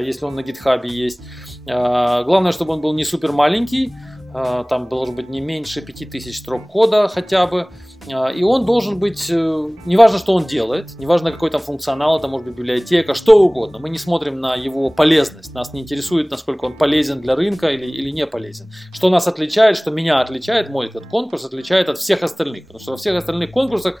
если он на гитхабе есть, главное, чтобы он был не супер маленький, там должен быть не меньше 5000 строк кода хотя бы, и он должен быть, э, неважно, что он делает, неважно, какой там функционал, это может быть библиотека, что угодно. Мы не смотрим на его полезность. Нас не интересует, насколько он полезен для рынка или, или не полезен. Что нас отличает, что меня отличает, мой этот конкурс отличает от всех остальных. Потому что во всех остальных конкурсах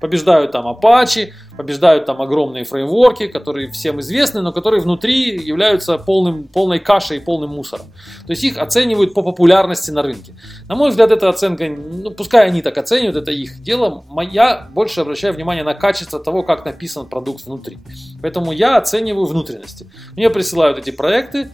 побеждают там Apache, побеждают там огромные фреймворки, которые всем известны, но которые внутри являются полным, полной кашей и полным мусором. То есть их оценивают по популярности на рынке. На мой взгляд, эта оценка, ну пускай они так оценивают, это их дело, я больше обращаю внимание на качество того, как написан продукт внутри. Поэтому я оцениваю внутренности. Мне присылают эти проекты,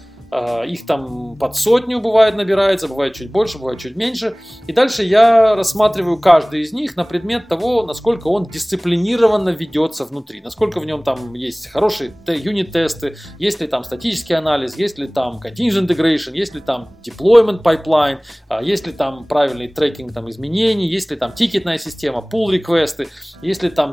их там под сотню бывает набирается, бывает чуть больше, бывает чуть меньше. И дальше я рассматриваю каждый из них на предмет того, насколько он дисциплинированно ведется внутри, насколько в нем там есть хорошие юнит-тесты, есть ли там статический анализ, есть ли там contingent integration, есть ли там deployment pipeline, а, есть ли там правильный трекинг там, изменений, есть ли там тикетная система, pull реквесты есть ли там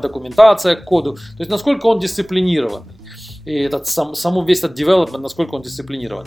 документация к коду. То есть насколько он дисциплинированный и этот сам, саму весь этот development, насколько он дисциплинирован.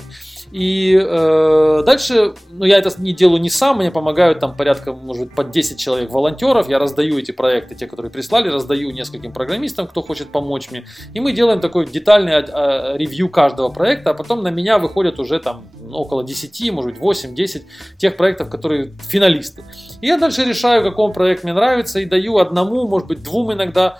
И э, дальше, ну я это не делаю не сам, мне помогают там порядка, может под 10 человек волонтеров, я раздаю эти проекты, те, которые прислали, раздаю нескольким программистам, кто хочет помочь мне, и мы делаем такой детальный а, а, ревью каждого проекта, а потом на меня выходят уже там около 10, может быть 8-10 тех проектов, которые финалисты. И я дальше решаю, какой проект мне нравится, и даю одному, может быть двум иногда,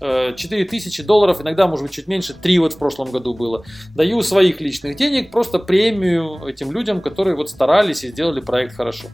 4000 э, долларов, иногда, может быть, чуть меньше, 3 вот прошлом году было. Даю своих личных денег, просто премию этим людям, которые вот старались и сделали проект хорошо.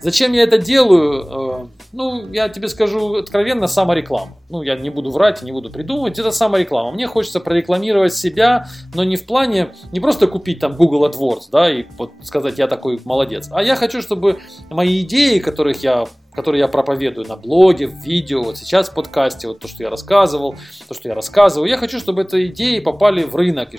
Зачем я это делаю? Э, ну, я тебе скажу откровенно, самореклама. Ну, я не буду врать, не буду придумывать, это самореклама. Мне хочется прорекламировать себя, но не в плане, не просто купить там Google AdWords, да, и вот сказать, я такой молодец, а я хочу, чтобы мои идеи, которых я которые я проповедую на блоге, в видео, вот сейчас в подкасте, вот то, что я рассказывал, то, что я рассказываю. Я хочу, чтобы эти идеи попали в рынок, и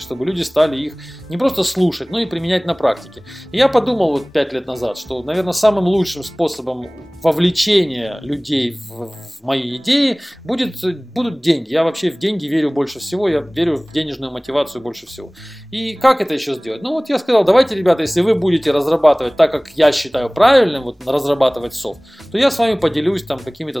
чтобы люди стали их не просто слушать, но и применять на практике. И я подумал вот пять лет назад, что, наверное, самым лучшим способом вовлечения людей в, в мои идеи будет, будут деньги. Я вообще в деньги верю больше всего, я верю в денежную мотивацию больше всего. И как это еще сделать? Ну вот я сказал, давайте, ребята, если вы будете разрабатывать так, как я считаю правильным, вот разрабатывать софт, то я с вами поделюсь там какими-то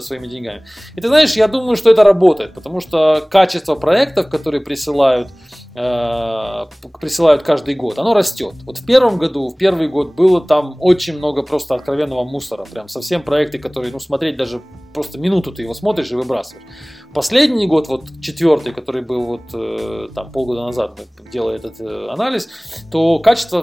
своими деньгами. И ты знаешь, я думаю, что это работает, потому что качество проектов, которые присылают, э, присылают каждый год, оно растет. Вот в первом году, в первый год было там очень много просто откровенного мусора, прям совсем проекты, которые, ну, смотреть даже просто минуту ты его смотришь и выбрасываешь. Последний год, вот четвертый, который был вот э, там полгода назад, мы делали этот э, анализ, то качество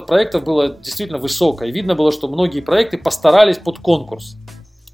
проектов было действительно высокое. Видно было, что многие проекты постарались под конкурс.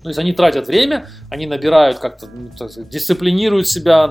То есть они тратят время, они набирают как-то, ну, дисциплинируют себя,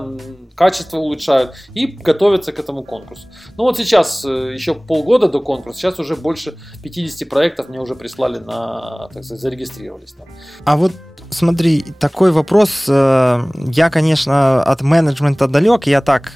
качество улучшают и готовятся к этому конкурсу. Ну вот сейчас э, еще полгода до конкурса, сейчас уже больше 50 проектов мне уже прислали на, так сказать, зарегистрировались там. А вот смотри, такой вопрос. Э, я, конечно, от менеджмента далек, я так,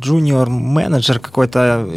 джуниор менеджер какой-то.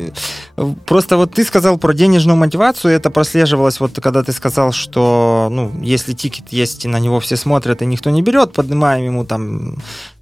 Просто вот ты сказал про денежную мотивацию, это прослеживалось вот когда ты сказал, что ну, если тикет есть и на него все смотрят, и никто не берет, поднимаем ему там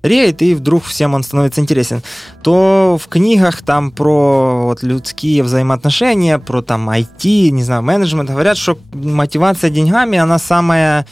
рейд, и вдруг всем он становится интересен, то в книгах там про вот людские взаимоотношения, про там IT, не знаю, менеджмент, говорят, что мотивация деньгами, она самая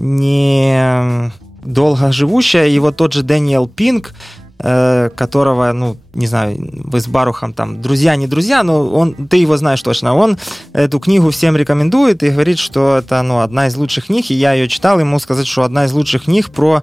не долго живущая, и вот тот же Дэниел Пинк, э, которого, ну, не знаю, вы с Барухом там друзья, не друзья, но он, ты его знаешь точно, он эту книгу всем рекомендует и говорит, что это, ну, одна из лучших книг, и я ее читал, ему сказать, что одна из лучших книг про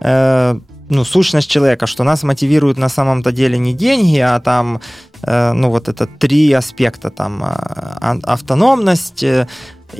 э, ну, сущность человека, что нас мотивирует на самом-то деле не деньги, а там, э, ну, вот это три аспекта, там, э, автономность, э,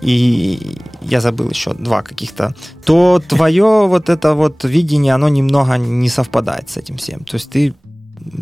и я забыл еще два каких-то, то твое вот это вот видение, оно немного не совпадает с этим всем. То есть ты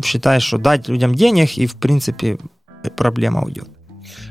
считаешь, что дать людям денег, и в принципе проблема уйдет.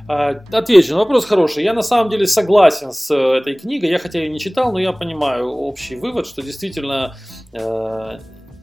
А, отвечу, на вопрос хороший. Я на самом деле согласен с э, этой книгой. Я хотя ее не читал, но я понимаю общий вывод, что действительно э,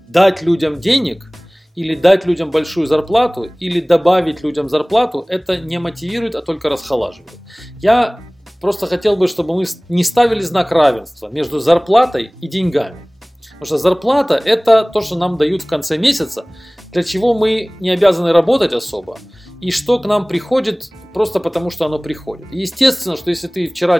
дать людям денег или дать людям большую зарплату, или добавить людям зарплату, это не мотивирует, а только расхолаживает. Я просто хотел бы, чтобы мы не ставили знак равенства между зарплатой и деньгами. Потому что зарплата – это то, что нам дают в конце месяца, для чего мы не обязаны работать особо и что к нам приходит просто потому, что оно приходит. естественно, что если ты вчера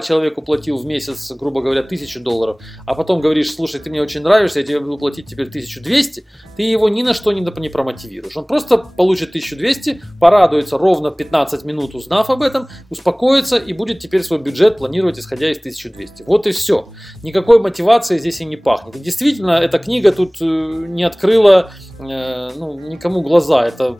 человеку платил в месяц, грубо говоря, 1000 долларов, а потом говоришь, слушай, ты мне очень нравишься, я тебе буду платить теперь 1200, ты его ни на что не, не промотивируешь. Он просто получит 1200, порадуется ровно 15 минут, узнав об этом, успокоится и будет теперь свой бюджет планировать, исходя из 1200. Вот и все. Никакой мотивации здесь и не пахнет. И действительно, эта книга тут э, не открыла э, ну, никому глаза. Это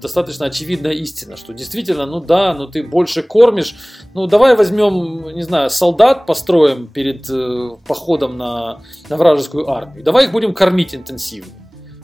достаточно очевидная истина что действительно, ну да, ну ты больше кормишь. Ну давай возьмем, не знаю, солдат построим перед э, походом на, на вражескую армию. Давай их будем кормить интенсивно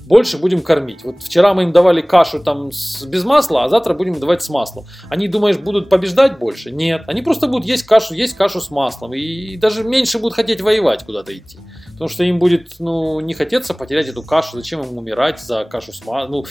больше будем кормить. Вот вчера мы им давали кашу там с, без масла, а завтра будем давать с маслом. Они, думаешь, будут побеждать больше? Нет. Они просто будут есть кашу, есть кашу с маслом. И, и даже меньше будут хотеть воевать куда-то идти. Потому что им будет, ну, не хотеться потерять эту кашу. Зачем им умирать за кашу с маслом? Ну,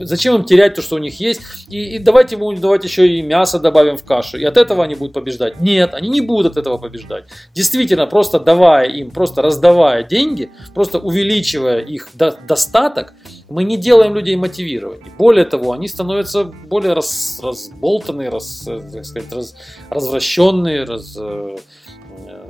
зачем им терять то, что у них есть? И, и давайте ему давать еще и мясо добавим в кашу. И от этого они будут побеждать. Нет, они не будут от этого побеждать. Действительно, просто давая им, просто раздавая деньги, просто увеличивая их до, достаток, мы не делаем людей мотивированнее. Более того, они становятся более раз, разболтанные, раз, так сказать, раз, развращенные, раз, э,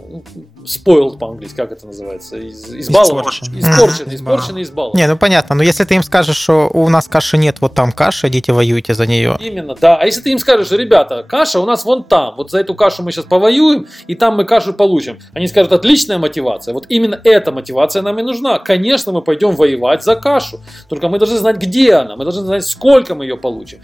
ну, spoiled по-английски, как это называется? Из, избалован. Испорченный, испорченный, избалован. Не, ну понятно, но если ты им скажешь, что у нас каши нет, вот там каша, идите воюйте за нее. Именно, да. А если ты им скажешь, ребята, каша у нас вон там, вот за эту кашу мы сейчас повоюем, и там мы кашу получим. Они скажут, отличная мотивация. Вот именно эта мотивация нам и нужна. Конечно, мы пойдем воевать за кашу. Только мы должны знать, где она, мы должны знать, сколько мы ее получим.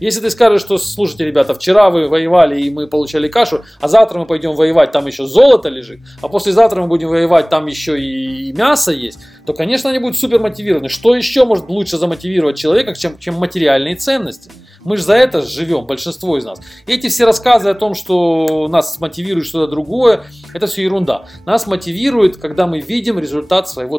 Если ты скажешь, что, слушайте, ребята, вчера вы воевали, и мы получали кашу, а завтра мы пойдем воевать, там еще золото лежит, а послезавтра мы будем воевать, там еще и мясо есть, то, конечно, они будут супер мотивированы. Что еще может лучше замотивировать человека, чем, чем материальные ценности? Мы же за это живем, большинство из нас. Эти все рассказы о том, что нас мотивирует что-то другое, это все ерунда. Нас мотивирует, когда мы видим результат своего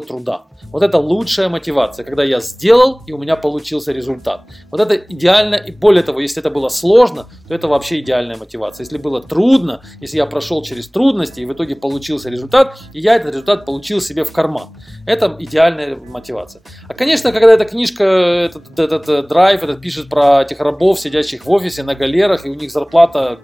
труда. Вот это лучшая мотивация, когда я сделал и у меня получился результат. Вот это идеально, и более того, если это было сложно, то это вообще идеальная мотивация. Если было трудно, если я прошел через трудности и в итоге получился результат, и я этот результат получил себе в карман. Это идеальная мотивация. А конечно, когда эта книжка, этот, этот, этот драйв, этот пишет про этих рабов, сидящих в офисе на галерах, и у них зарплата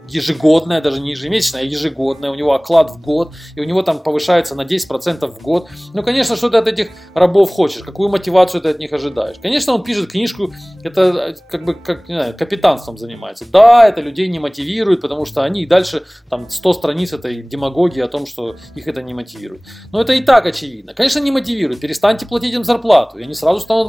ежегодная, даже не ежемесячная, а ежегодная, у него оклад в год, и у него там повышается на 10% в год. Ну, конечно, что ты от этих рабов хочешь, какую мотивацию ты от них ожидаешь. Конечно, он пишет книжку, это как бы как, не знаю, капитанством занимается. Да, это людей не мотивирует, потому что они дальше там 100 страниц этой демагогии о том, что их это не мотивирует. Но это и так очевидно. Конечно, не мотивирует. Перестаньте платить им зарплату, и они сразу станут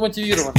мотивированы.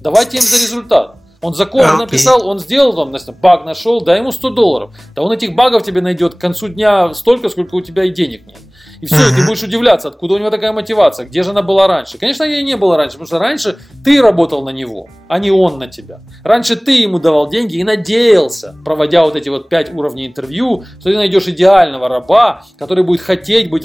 Давайте им за результат. Он закон okay. написал, он сделал там, значит, баг нашел, дай ему 100 долларов. Да он этих багов тебе найдет к концу дня столько, сколько у тебя и денег нет. И все, uh-huh. ты будешь удивляться, откуда у него такая мотивация, где же она была раньше. Конечно, ее не было раньше, потому что раньше ты работал на него, а не он на тебя. Раньше ты ему давал деньги и надеялся, проводя вот эти вот пять уровней интервью, что ты найдешь идеального раба, который будет хотеть быть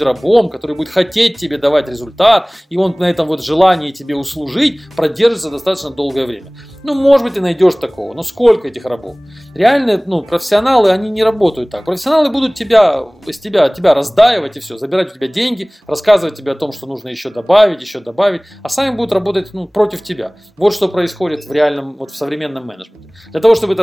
рабом, который будет хотеть тебе давать результат, и он на этом вот желании тебе услужить продержится достаточно долгое время. Ну, может быть, ты найдешь такого, но сколько этих рабов? Реальные, ну, профессионалы, они не работают так. Профессионалы будут тебя, из тебя, тебя раздаивать и все, забирать у тебя деньги, рассказывать тебе о том, что нужно еще добавить, еще добавить, а сами будут работать ну, против тебя. Вот что происходит в реальном, вот в современном менеджменте. Для того, чтобы это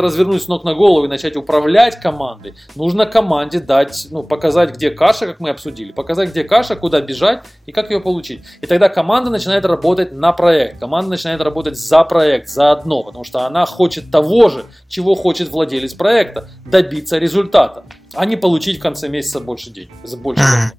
развернуть с ног на голову и начать управлять командой, нужно команде дать, ну, показать, где каша, как мы обсудили, показать, где каша, куда бежать и как ее получить. И тогда команда начинает работать на проект, команда начинает работать за проект, за одно, потому что она хочет того же, чего хочет владелец проекта, добиться результата, а не получить в конце месяца больше денег, за больше денег.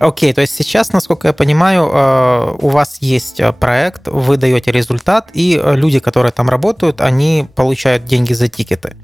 Окей, okay, то есть сейчас, насколько я понимаю, э, у вас есть э, проект, вы даете результат, и э, люди, которые там работают, они получают деньги за тикеты.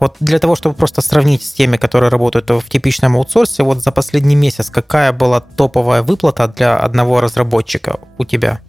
Вот для того, чтобы просто сравнить с теми, которые работают в типичном аутсорсе, вот за последний месяц какая была топовая выплата для одного разработчика у тебя?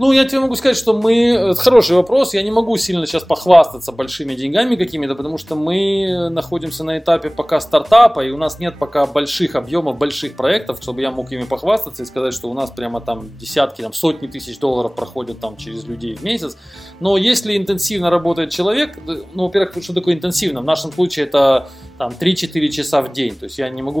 Ну, я тебе могу сказать, что мы... Это хороший вопрос. Я не могу сильно сейчас похвастаться большими деньгами какими-то, потому что мы находимся на этапе пока стартапа, и у нас нет пока больших объемов, больших проектов, чтобы я мог ими похвастаться и сказать, что у нас прямо там десятки, там сотни тысяч долларов проходят там через людей в месяц. Но если интенсивно работает человек, ну, во-первых, что такое интенсивно? В нашем случае это там 3-4 часа в день. То есть я не могу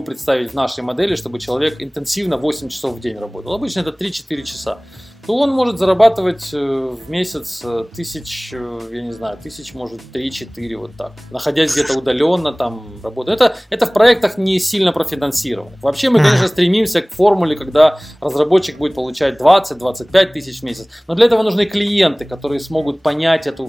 представить в нашей модели, чтобы человек интенсивно 8 часов в день работал. Обычно это 3-4 часа то он может зарабатывать э, в месяц э, тысяч, э, я не знаю, тысяч, может, 3-4 вот так, находясь где-то удаленно, там, работая. Это, это в проектах не сильно профинансировано. Вообще мы, конечно, стремимся к формуле, когда разработчик будет получать 20-25 тысяч в месяц, но для этого нужны клиенты, которые смогут понять эту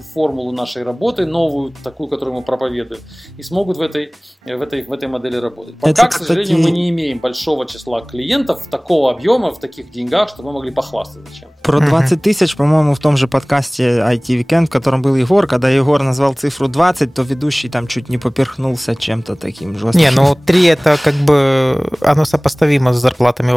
формулу нашей работы, новую, такую, которую мы проповедуем, и смогут в этой, в этой, в этой модели работать. Пока, это, к сожалению, кстати... мы не имеем большого числа клиентов такого объема, в таких деньгах, чтобы мы могли похвастаться чем. Про 20 тысяч, по-моему, в том же подкасте IT Weekend, в котором был Егор, когда Егор назвал цифру 20, то ведущий там чуть не поперхнулся чем-то таким жестким. Не, ну 3 это как бы оно сопоставимо с зарплатами в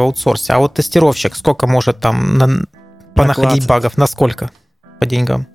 аутсорсе. А вот тестировщик сколько может там на, понаходить багов? Насколько по деньгам?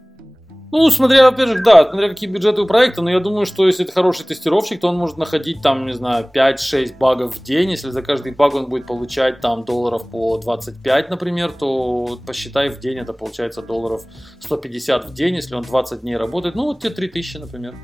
Ну, смотря, во-первых, да, смотря какие бюджеты у проекта, но я думаю, что если это хороший тестировщик, то он может находить там, не знаю, 5-6 багов в день. Если за каждый баг он будет получать там долларов по 25, например, то посчитай в день, это получается долларов 150 в день, если он 20 дней работает. Ну, вот тебе 3000, например.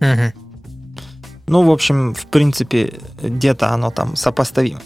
Угу. Ну, в общем, в принципе, где-то оно там сопоставимо.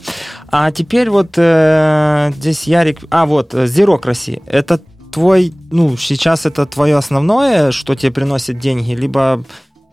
А теперь вот э, здесь Ярик... А, вот, Zerocracy. Это твой, ну, сейчас это твое основное, что тебе приносит деньги, либо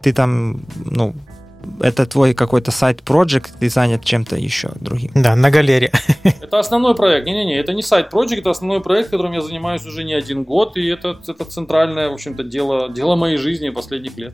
ты там, ну, это твой какой-то сайт-проект, ты занят чем-то еще другим. Да, на галерее. Это основной проект. Не-не-не, это не сайт-проект, это основной проект, которым я занимаюсь уже не один год, и это, это центральное, в общем-то, дело, дело моей жизни последних лет.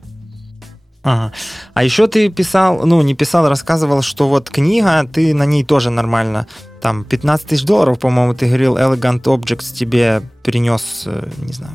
Ага. А еще ты писал, ну, не писал, рассказывал, что вот книга, ты на ней тоже нормально там 15 тысяч долларов, по-моему, ты говорил, Elegant Objects тебе принес, э, не знаю,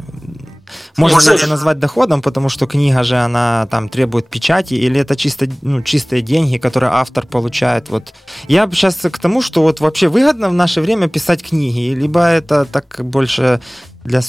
можно ли это назвать доходом, потому что книга же, она там требует печати, или это чисто, ну, чистые деньги, которые автор получает? Вот. Я сейчас к тому, что вот вообще выгодно в наше время писать книги, либо это так больше для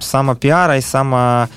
самопиара и само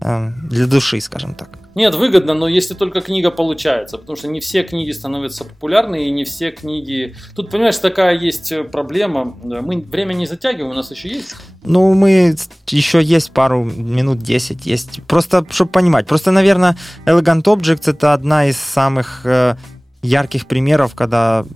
э, для души, скажем так. Нет, выгодно, но если только книга получается, потому что не все книги становятся популярны, и не все книги... Тут, понимаешь, такая есть э, проблема. Мы время не затягиваем, у нас еще есть? Ну, мы еще есть пару минут, 10 есть. Просто, чтобы понимать. Просто, наверное, Elegant Objects это одна из самых э, ярких примеров, когда,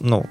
ну,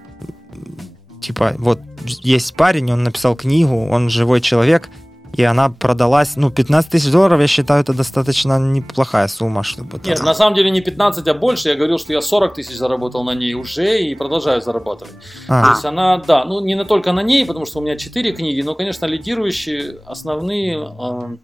типа, вот есть парень, он написал книгу, он живой человек, и она продалась, ну, 15 тысяч долларов, я считаю, это достаточно неплохая сумма, чтобы... Нет, там... на самом деле не 15, а больше. Я говорил, что я 40 тысяч заработал на ней уже и продолжаю зарабатывать. А. То есть она, да, ну, не только на ней, потому что у меня 4 книги, но, конечно, лидирующие, основные... Э,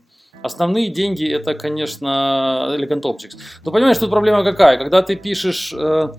Основные деньги это, конечно, Elegant Objects. Но понимаешь, тут проблема какая? Когда ты пишешь э,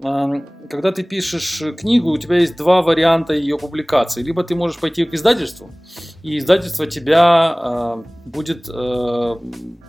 когда ты пишешь книгу, у тебя есть два варианта ее публикации. Либо ты можешь пойти к издательству, и издательство тебя э, будет э,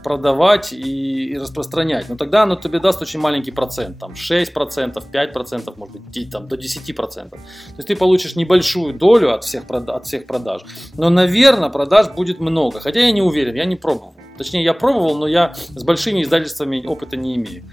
продавать и, и распространять. Но тогда оно тебе даст очень маленький процент, там 6%, 5%, может быть, там, до 10%. То есть ты получишь небольшую долю от всех, от всех продаж. Но, наверное, продаж будет много. Хотя я не уверен, я не пробовал. Точнее, я пробовал, но я с большими издательствами опыта не имею.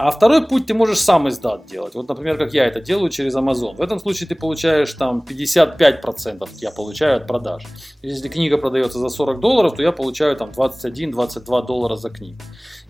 А второй путь ты можешь сам издат делать. Вот, например, как я это делаю через Amazon. В этом случае ты получаешь там 55% я получаю от продаж. Если книга продается за 40 долларов, то я получаю там 21-22 доллара за книгу.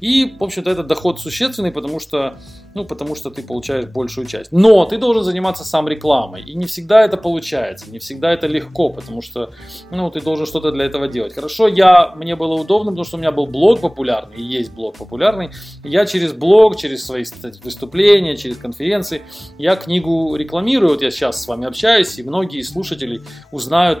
И, в общем-то, этот доход существенный, потому что, ну, потому что ты получаешь большую часть. Но ты должен заниматься сам рекламой. И не всегда это получается, не всегда это легко, потому что, ну, ты должен что-то для этого делать. Хорошо, я, мне было удобно, потому что у меня был блог популярный, и есть блог популярный. Я через блог, через свои выступления, через конференции, я книгу рекламирую. Вот я сейчас с вами общаюсь, и многие слушатели узнают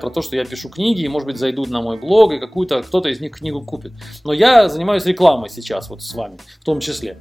про то, что я пишу книги, и, может быть, зайдут на мой блог, и какую-то, кто-то из них книгу купит. Но я занимаюсь рекламой сейчас вот с вами в том числе.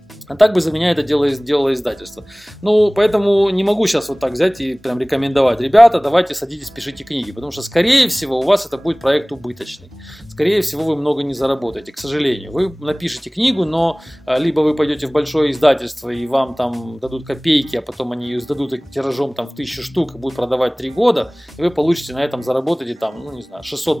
А так бы за меня это дело, делало издательство. Ну, поэтому не могу сейчас вот так взять и прям рекомендовать. Ребята, давайте садитесь, пишите книги. Потому что, скорее всего, у вас это будет проект убыточный. Скорее всего, вы много не заработаете, к сожалению. Вы напишите книгу, но а, либо вы пойдете в большое издательство, и вам там дадут копейки, а потом они ее сдадут тиражом там в тысячу штук и будут продавать три года, и вы получите на этом, заработаете там, ну, не знаю, 600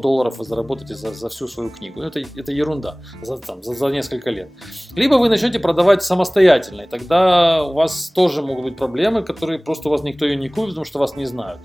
долларов вы заработаете за, за всю свою книгу. Это, это ерунда за, там, за, за несколько лет. Либо вы начнете продавать сам самостоятельной, тогда у вас тоже могут быть проблемы, которые просто у вас никто ее не купит, потому что вас не знают.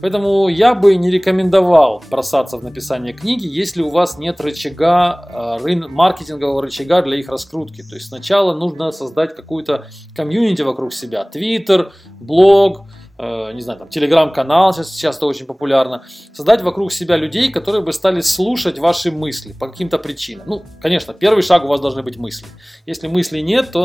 Поэтому я бы не рекомендовал бросаться в написание книги, если у вас нет рычага, э, маркетингового рычага для их раскрутки. То есть сначала нужно создать какую-то комьюнити вокруг себя. Твиттер, блог, не знаю, там, телеграм-канал сейчас часто очень популярно, создать вокруг себя людей, которые бы стали слушать ваши мысли по каким-то причинам. Ну, конечно, первый шаг у вас должны быть мысли. Если мыслей нет, то,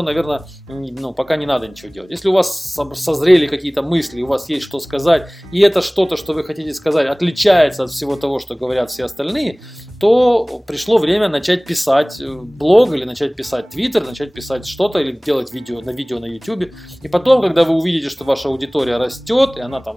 наверное, ну, пока не надо ничего делать. Если у вас созрели какие-то мысли, у вас есть что сказать, и это что-то, что вы хотите сказать, отличается от всего того, что говорят все остальные, то пришло время начать писать э, блог или начать писать твиттер, начать писать что-то или делать видео на видео на ютубе. И потом, когда вы увидите, что ваша аудитория растет, растет, и она там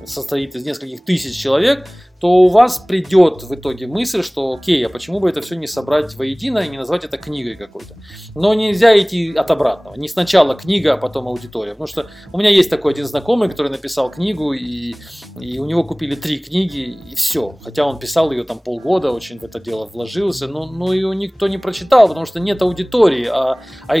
состоит из нескольких тысяч человек, то у вас придет в итоге мысль, что окей, а почему бы это все не собрать воедино и не назвать это книгой какой-то. Но нельзя идти от обратного. Не сначала книга, а потом аудитория. Потому что у меня есть такой один знакомый, который написал книгу, и, и у него купили три книги, и все. Хотя он писал ее там полгода, очень в это дело вложился, но, но ее никто не прочитал, потому что нет аудитории, а, а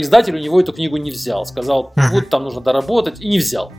издатель у него эту книгу не взял. Сказал, вот там нужно доработать, и не взял.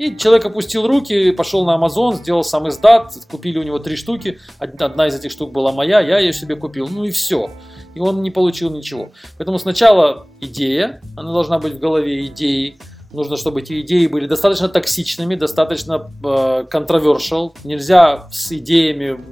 И человек опустил руки, пошел на Amazon, сделал сам издат, купили у него три штуки, одна из этих штук была моя, я ее себе купил, ну и все. И он не получил ничего. Поэтому сначала идея, она должна быть в голове идеи, нужно, чтобы эти идеи были достаточно токсичными, достаточно э, controversial. Нельзя с идеями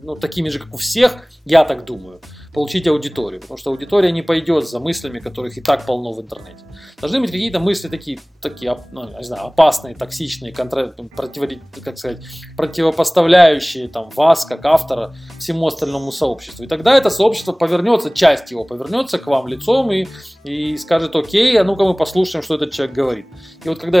ну, такими же, как у всех, я так думаю получить аудиторию, потому что аудитория не пойдет за мыслями, которых и так полно в интернете. Должны быть какие-то мысли такие, такие ну, не знаю, опасные, токсичные, контр... против... как сказать, противопоставляющие там, вас, как автора, всему остальному сообществу. И тогда это сообщество повернется, часть его повернется к вам лицом и, и скажет, окей, а ну-ка мы послушаем, что этот человек говорит. И вот когда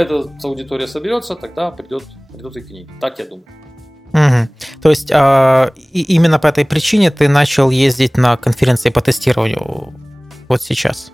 эта аудитория соберется, тогда придет, придут и книги. Так я думаю. Угу. То есть э, и именно по этой причине ты начал ездить на конференции по тестированию вот сейчас?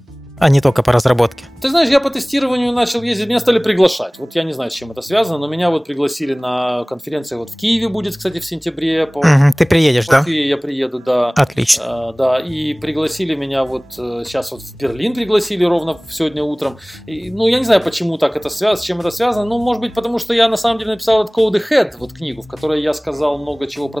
А не только по разработке. Ты знаешь, я по тестированию начал ездить, меня стали приглашать. Вот я не знаю, с чем это связано, но меня вот пригласили на конференцию вот в Киеве будет, кстати, в сентябре. По, угу, ты приедешь, по да? Киеве я приеду, да. Отлично. А, да, и пригласили меня вот сейчас э, вот в Берлин пригласили ровно сегодня утром. И, ну, я не знаю, почему так это связано, с чем это связано. Ну, может быть, потому что я на самом деле написал этот Code Head, вот книгу, в которой я сказал много чего про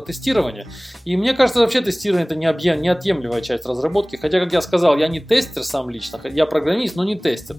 тестирование. И мне кажется, вообще тестирование это неотъемлемая часть разработки. Хотя, как я сказал, я не тестер сам лично, я программист, но не тестер.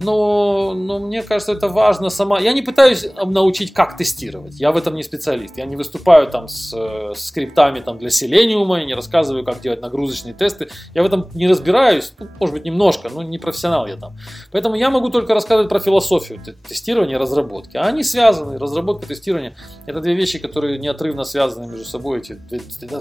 Но, но мне кажется, это важно сама. Я не пытаюсь научить, как тестировать. Я в этом не специалист. Я не выступаю там с, с скриптами там, для Selenium, я не рассказываю, как делать нагрузочные тесты. Я в этом не разбираюсь, ну, может быть, немножко, но не профессионал я там. Поэтому я могу только рассказывать про философию тестирования и разработки. А они связаны. Разработка, тестирование – это две вещи, которые неотрывно связаны между собой. Эти,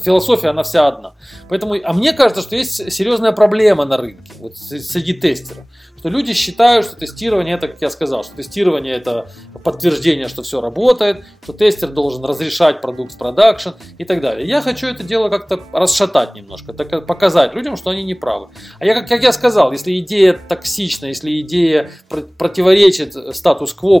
философия, она вся одна. Поэтому, а мне кажется, что есть серьезная проблема на рынке вот, среди тестеров. Что люди считают, что тестирование это, как я сказал, что тестирование это подтверждение, что все работает, что тестер должен разрешать продукт в продакшн и так далее. Я хочу это дело как-то расшатать немножко, так, показать людям, что они не правы. А я, как, я сказал, если идея токсична, если идея противоречит статус-кво,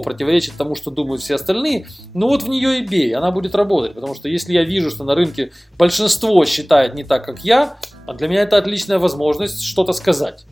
противоречит тому, что думают все остальные, ну вот в нее и бей, она будет работать. Потому что если я вижу, что на рынке большинство считает не так, как я, а для меня это отличная возможность что-то сказать.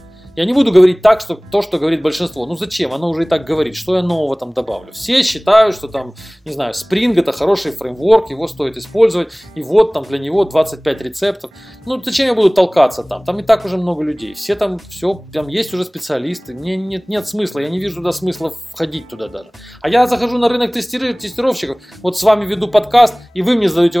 Я не буду говорить так, что то, что говорит большинство. Ну зачем? Оно уже и так говорит. Что я нового там добавлю? Все считают, что там, не знаю, Spring это хороший фреймворк, его стоит использовать. И вот там для него 25 рецептов. Ну зачем я буду толкаться там? Там и так уже много людей. Все там, все, там есть уже специалисты. Мне нет, нет смысла. Я не вижу туда смысла входить туда даже. А я захожу на рынок тестировщиков. Вот с вами веду подкаст, и вы мне задаете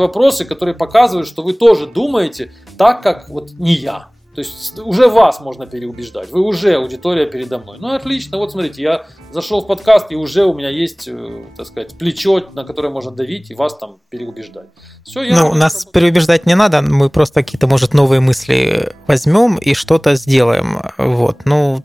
вопросы, которые показывают, что вы тоже думаете так, как вот не я. То есть уже вас можно переубеждать, вы уже аудитория передо мной. Ну отлично, вот смотрите, я зашел в подкаст и уже у меня есть, э, так сказать, плечо, на которое можно давить и вас там переубеждать. Все, я ну, нас переубеждать не надо, мы просто какие-то, может, новые мысли возьмем и что-то сделаем. Вот, ну,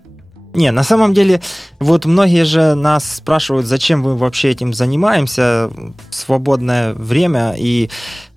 Не, на самом деле, вот многие же нас спрашивают, зачем мы вообще этим занимаемся свободное время, и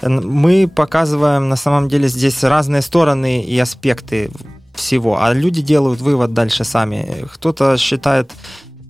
мы показываем на самом деле здесь разные стороны и аспекты всего, а люди делают вывод дальше сами. Кто-то считает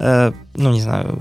Э, ну, не знаю,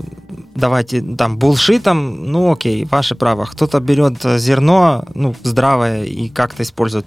давайте там булшитом, ну, окей, ваше право. Кто-то берет зерно, ну, здравое и как-то использует.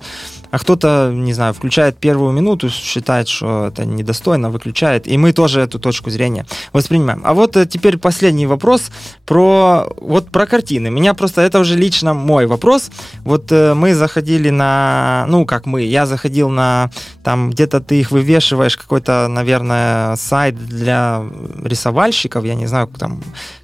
А кто-то, не знаю, включает первую минуту, считает, что это недостойно, выключает. И мы тоже эту точку зрения воспринимаем. А вот э, теперь последний вопрос про, вот про картины. Меня просто, это уже лично мой вопрос. Вот э, мы заходили на, ну, как мы, я заходил на, там, где-то ты их вывешиваешь, какой-то, наверное, сайт для рисовальщиков, я не знаю, там,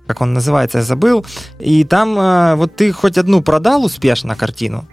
как он называется, я забыл. И там э, вот ты хоть одну продал успешно картину?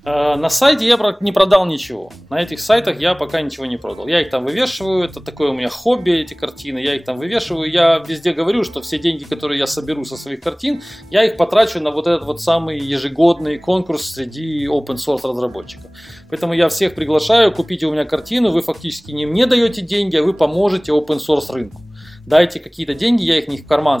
Э, на сайте я не продал ничего. На этих сайтах я пока ничего не продал. Я их там вывешиваю, это такое у меня хобби, эти картины, я их там вывешиваю. Я везде говорю, что все деньги, которые я соберу со своих картин, я их потрачу на вот этот вот самый ежегодный конкурс среди open source разработчиков. Поэтому я всех приглашаю, купите у меня картину, вы фактически не мне даете деньги, а вы поможете open source рынку дайте какие-то деньги, я их не в карман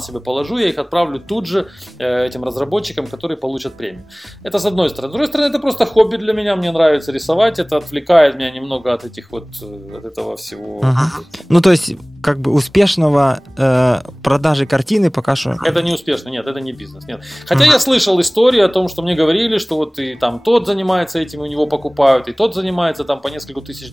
себе положу, я их отправлю тут же э, этим разработчикам, которые получат премию. Это с одной стороны. С другой стороны, это просто хобби для меня, мне нравится рисовать, это отвлекает меня немного от этих вот, э, от этого всего. Ага. Ну, то есть, как бы успешного э, продажи картины пока что... Это не успешно, нет, это не бизнес, нет. Хотя ага. я слышал истории о том, что мне говорили, что вот и там тот занимается этим, у него покупают, и тот занимается, там по несколько тысяч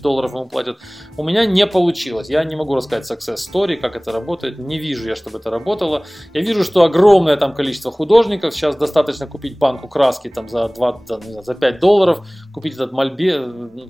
долларов ему платят. У меня не получилось, я не могу рассказать success story, как это работает, не вижу я, чтобы это работало. Я вижу, что огромное там количество художников, сейчас достаточно купить банку краски там за 2, там, знаю, за 5 долларов, купить этот мольбе,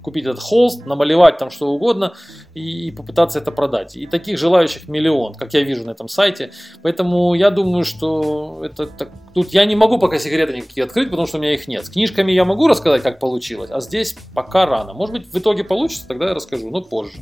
купить этот холст, намалевать там что угодно и, и попытаться это продать. И таких желающих миллион, как я вижу на этом сайте. Поэтому я думаю, что это так, тут я не могу пока секреты никакие открыть, потому что у меня их нет. С книжками я могу рассказать, как получилось, а здесь пока рано. Может быть, в итоге получится, тогда я расскажу, но позже.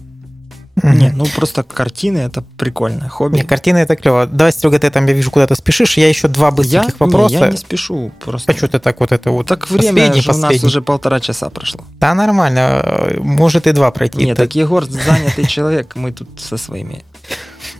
Не, ну просто картины это прикольное хобби. Не, картины это клево. Давай, Серега, ты там, я вижу, куда ты спешишь. Я еще два быстрых я, вопроса. Не, я не спешу. Просто. А что ты так вот это вот? Так время же у нас уже полтора часа прошло. Да, нормально. Может и два пройти. Нет, так Егор занятый человек, мы тут со своими.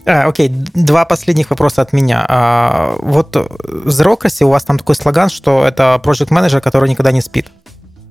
А, окей, два последних вопроса от меня. А, вот в Zerocracy у вас там такой слоган, что это project менеджер который никогда не спит.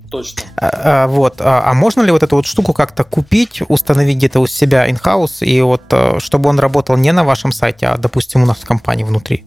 Точно. А, а, вот. А, а можно ли вот эту вот штуку как-то купить, установить где-то у себя in-house, и вот э, чтобы он работал не на вашем сайте, а, допустим, у нас в компании внутри?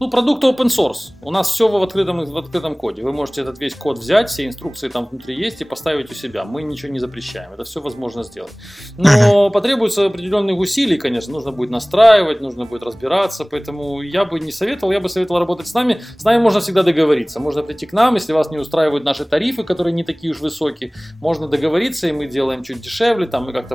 Ну, продукт open source. У нас все в открытом, в открытом коде. Вы можете этот весь код взять, все инструкции там внутри есть и поставить у себя. Мы ничего не запрещаем. Это все возможно сделать. Но потребуется определенных усилий, конечно. Нужно будет настраивать, нужно будет разбираться. Поэтому я бы не советовал. Я бы советовал работать с нами. С нами можно всегда договориться. Можно прийти к нам, если вас не устраивают наши тарифы, которые не такие уж высокие. Можно договориться, и мы делаем чуть дешевле, там мы как-то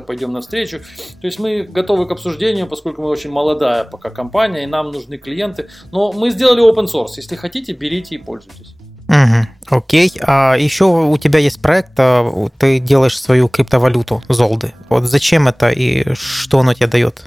пойдем навстречу. То есть мы готовы к обсуждению, поскольку мы очень молодая пока компания, и нам нужны клиенты. Но мы сделали open source. Если хотите, берите и пользуйтесь. Угу, окей. А еще у тебя есть проект, а, ты делаешь свою криптовалюту Золды. Вот зачем это и что оно тебе дает?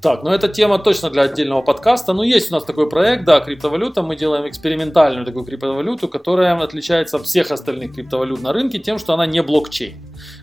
Так, ну эта тема точно для отдельного подкаста. Ну, есть у нас такой проект, да, криптовалюта. Мы делаем экспериментальную такую криптовалюту, которая отличается от всех остальных криптовалют на рынке тем, что она не блокчейн.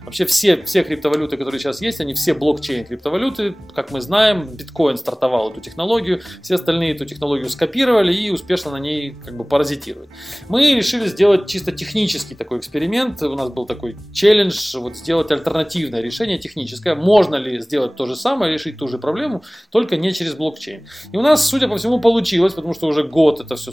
Вообще все, все криптовалюты, которые сейчас есть, они все блокчейн криптовалюты. Как мы знаем, биткоин стартовал эту технологию, все остальные эту технологию скопировали и успешно на ней как бы паразитируют. Мы решили сделать чисто технический такой эксперимент. У нас был такой челлендж, вот сделать альтернативное решение техническое. Можно ли сделать то же самое, решить ту же проблему, только не через блокчейн. И у нас, судя по всему, получилось, потому что уже год это все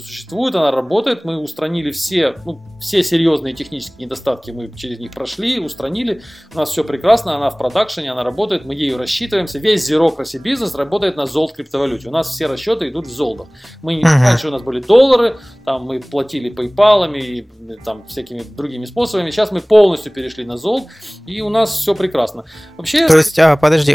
существует, она работает, мы устранили все, ну, все серьезные технические недостатки, мы через них прошли, устранили, у нас все прекрасно, она в продакшене, она работает, мы ею рассчитываемся, весь Zerocracy бизнес работает на золд криптовалюте, у нас все расчеты идут в золдах. Мы uh-huh. раньше у нас были доллары, там мы платили PayPal и там всякими другими способами, сейчас мы полностью перешли на золд, и у нас все прекрасно. Вообще... То есть, а, подожди,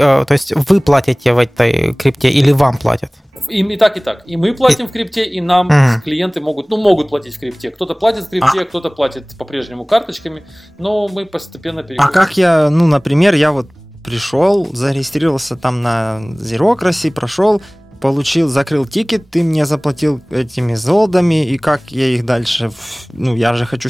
а, то есть вы платите в этой крипте или вам платят? И, и так, и так. И мы платим и... в крипте, и нам mm. клиенты могут, ну, могут платить в крипте. Кто-то платит в крипте, а... кто-то платит по-прежнему карточками, но мы постепенно переходим. А как я, ну, например, я вот пришел, зарегистрировался там на Zerocracy, прошел, получил, закрыл тикет, ты мне заплатил этими золотами, и как я их дальше... Ну, я же хочу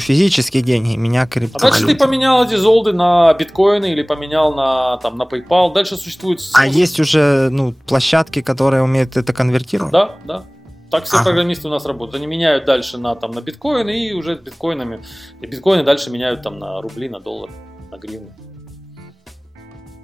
физические деньги, меня криптовалюта. А дальше ты поменял эти золоты на биткоины или поменял на, там, на PayPal, дальше существует... А есть уже, ну, площадки, которые умеют это конвертировать? Да, да. Так все ага. программисты у нас работают. Они меняют дальше на, там, на биткоины и уже с биткоинами. И биткоины дальше меняют там на рубли, на доллар, на гривны.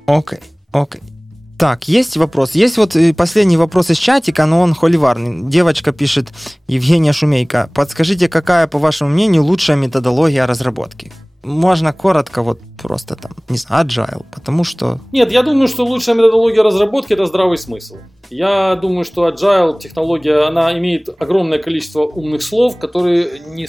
Окей, okay, окей. Okay. Так, есть вопрос. Есть вот э, последний вопрос из чатика, но он холиварный. Девочка пишет, Евгения Шумейка, подскажите, какая, по вашему мнению, лучшая методология разработки? Можно коротко, вот просто там, не знаю, agile, потому что... Нет, я думаю, что лучшая методология разработки – это здравый смысл. Я думаю, что agile технология, она имеет огромное количество умных слов, которые не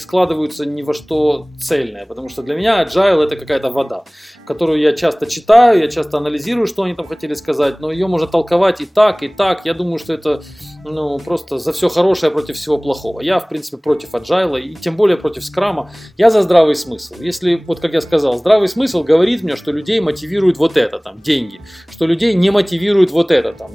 складываются ни во что цельное, потому что для меня agile это какая-то вода, которую я часто читаю, я часто анализирую, что они там хотели сказать, но ее можно толковать и так, и так. Я думаю, что это ну, просто за все хорошее против всего плохого. Я, в принципе, против agile и тем более против скрама. Я за здравый смысл. Если, вот как я сказал, здравый смысл говорит мне, что людей мотивирует вот это, там, деньги, что людей не мотивирует вот это, там,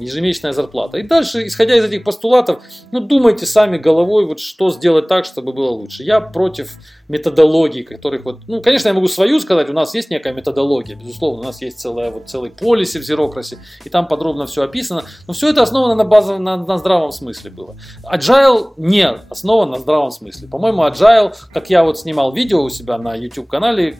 ежемесячная зарплата. И дальше, исходя из этих постулатов, ну, думайте сами головой, вот что сделать так, чтобы было лучше. Я против методологий, которых вот, ну, конечно, я могу свою сказать, у нас есть некая методология, безусловно, у нас есть целая, вот, целый полиси в Zerocracy, и там подробно все описано, но все это основано на, базовом, на, на здравом смысле было. Agile не основан на здравом смысле. По-моему, Agile, как я вот снимал видео у себя на YouTube-канале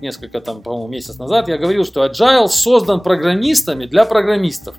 несколько там, по-моему, месяц назад, я говорил, что Agile создан программистами для программистов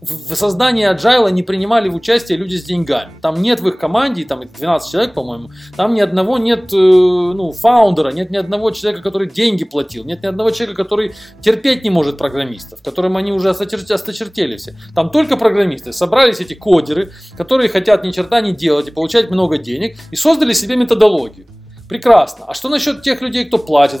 в создании Agile не принимали в участие люди с деньгами. Там нет в их команде, там 12 человек, по-моему, там ни одного нет э, ну, фаундера, нет ни одного человека, который деньги платил, нет ни одного человека, который терпеть не может программистов, которым они уже осточертели все. Там только программисты. Собрались эти кодеры, которые хотят ни черта не делать и получать много денег, и создали себе методологию. Прекрасно. А что насчет тех людей, кто платит?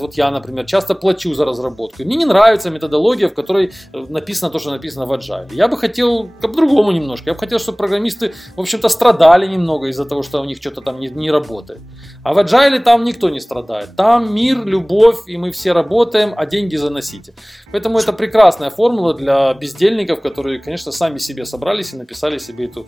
Вот я, например, часто плачу за разработку. Мне не нравится методология, в которой э, написано то, что написано в Agile. Я бы хотел по-другому немножко. Я бы хотел, чтобы программисты, в общем-то, страдали немного из-за того, что у них что-то там не, не работает. А в Agile там никто не страдает. Там мир, любовь, и мы все работаем, а деньги заносите. Поэтому это прекрасная формула для бездельников, которые, конечно, сами себе собрались и написали себе эту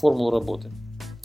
формулу работы.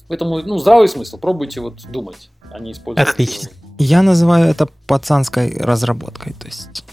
Поэтому, ну, здравый смысл. Пробуйте вот думать, а не использовать. Отлично. Я называю это пацанской разработкой. То есть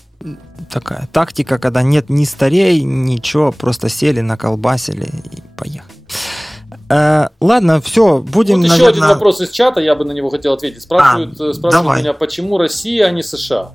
такая тактика, когда нет ни старей, ничего, просто сели, наколбасили и поехали. Э, ладно, все, будем. Вот наверное... еще один вопрос из чата, я бы на него хотел ответить. Спрашивают, а, спрашивают давай. меня, почему Россия, а не США?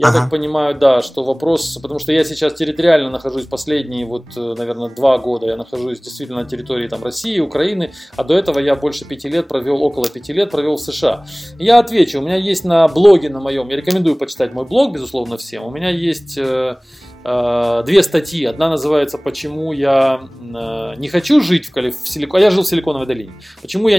Я ага. так понимаю, да, что вопрос, потому что я сейчас территориально нахожусь последние, вот, э, наверное, два года я нахожусь действительно на территории там России, Украины, а до этого я больше пяти лет провел, около пяти лет провел в США. Я отвечу, у меня есть на блоге на моем, я рекомендую почитать мой блог, безусловно, всем, у меня есть э, две статьи. Одна называется «Почему я э, не хочу жить в, Калиф... в Силикон... Я жил в Силиконовой долине. Почему я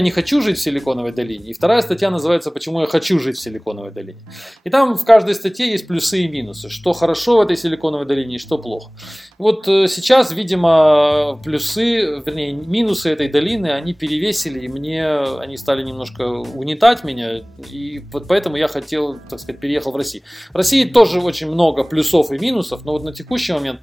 не хочу жить в Силиконовой долине?» И вторая статья называется «Почему я хочу жить в Силиконовой долине». И там в каждой статье есть плюсы и минусы. Что хорошо в этой Силиконовой долине и что плохо. Вот э, сейчас, видимо, плюсы, вернее, минусы этой долины, они перевесили, и мне они стали немножко угнетать меня. И вот поэтому я хотел, так сказать, переехал в Россию. В России тоже очень много плюсов и минусов, но вот на текущий момент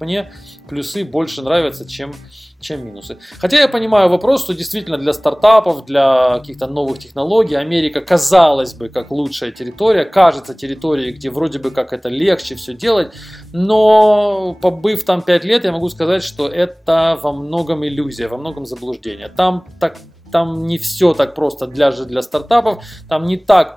мне плюсы больше нравятся, чем, чем минусы. Хотя я понимаю вопрос, что действительно для стартапов, для каких-то новых технологий Америка, казалось бы, как лучшая территория, кажется территорией, где вроде бы как это легче все делать, но побыв там 5 лет, я могу сказать, что это во многом иллюзия, во многом заблуждение. Там так там не все так просто для же для стартапов, там не так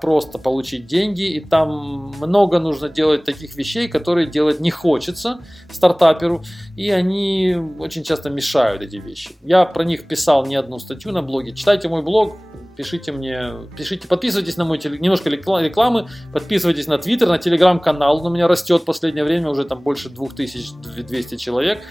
просто получить деньги, и там много нужно делать таких вещей, которые делать не хочется стартаперу, и они очень часто мешают эти вещи. Я про них писал не одну статью на блоге. Читайте мой блог, пишите мне, пишите, подписывайтесь на мой теле, немножко рекламы, подписывайтесь на Твиттер, на Телеграм-канал, он у меня растет в последнее время, уже там больше 2200 человек.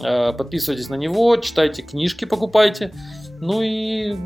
Э, подписывайтесь на него, читайте книжки, покупайте. Ну и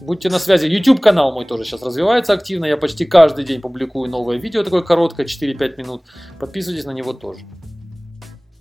будьте на связи. YouTube канал мой тоже сейчас развивается активно. Я почти каждый день публикую новое видео, такое короткое, 4-5 минут. Подписывайтесь на него тоже.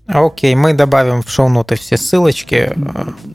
Окей, мы добавим в шоу-ноты все ссылочки.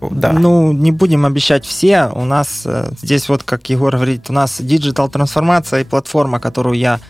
Да. Ну, не будем обещать все. У нас э, здесь вот, как Егор говорит, у нас digital трансформация и платформа, которую я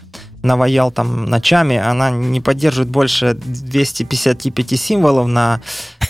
наваял там ночами, она не поддерживает больше 255 символов на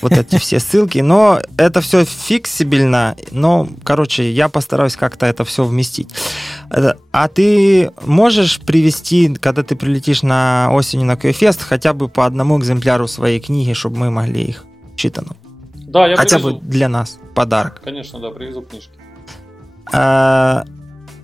вот эти все ссылки, но это все фиксибельно, но, короче, я постараюсь как-то это все вместить. Э, а ты можешь привести, когда ты прилетишь на осенью на QFest, хотя бы по одному экземпляру своей книги, чтобы мы могли их читануть? Да, я Хотя привезу. бы для нас подарок. Конечно, да, привезу книжки. А,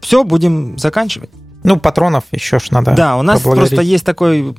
все, будем заканчивать. Ну, патронов еще ж надо. Да, у нас просто есть такой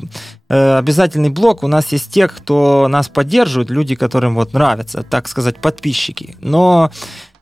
э, обязательный блок. У нас есть те, кто нас поддерживает, люди, которым вот нравятся, так сказать, подписчики. Но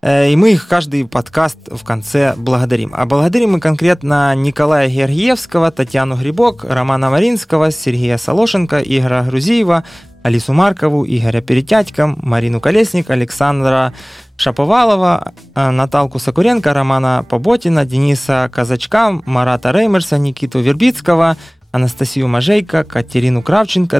э, и мы их каждый подкаст в конце благодарим. А благодарим мы конкретно Николая Георгиевского, Татьяну Грибок, Романа Маринского, Сергея Солошенко, Игоря Грузиева, Алису Маркову, Игоря Перетятько, Марину Колесник, Александра Шаповалова, э, Наталку Сокуренко, Романа Поботина, Дениса Казачка, Марата Реймерса, Никиту Вербицкого, Анастасию Мажейко, Катерину Кравченко,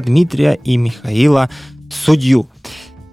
Дмитрия и Михаила Судью.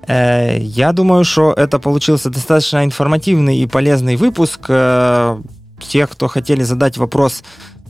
Э, Я думаю, что это получился достаточно информативный и полезный выпуск. Э, Те, кто хотели задать вопрос,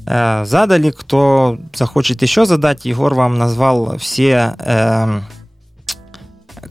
э, задали. Кто захочет еще задать, Егор вам назвал все...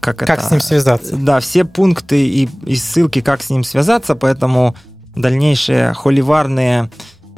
э, Как, Как это? с ним связаться? Да, все пункты и, и ссылки, как с ним связаться, поэтому дальнейшие холиварные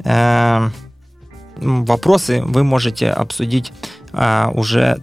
э, вопросы вы можете обсудить а, уже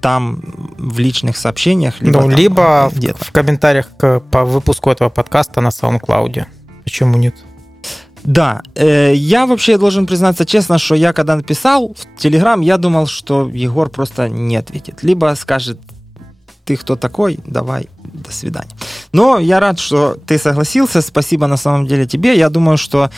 там в личных сообщениях, либо, ну, там, либо э, в, в комментариях к, по выпуску этого подкаста на SoundCloud. Почему нет? Да, э, я вообще должен признаться честно, что я когда написал в Телеграм, я думал, что Егор просто не ответит. Либо скажет, ты кто такой, давай, до свидания. Но я рад, что ты согласился, спасибо на самом деле тебе. Я думаю, что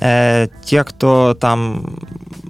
э, те, кто там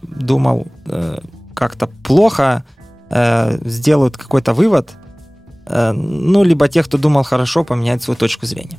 думал э, как-то плохо, э, сделают какой-то вывод, э, ну, либо те, кто думал хорошо, поменяют свою точку зрения.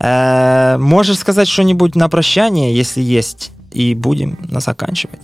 Э, можешь сказать что-нибудь на прощание, если есть, и будем нас заканчивать.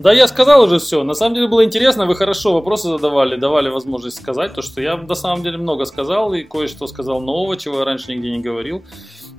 Да, я сказал уже все. На самом деле было интересно, вы хорошо вопросы задавали, давали возможность сказать то, что я на самом деле много сказал и кое-что сказал нового, чего я раньше нигде не говорил.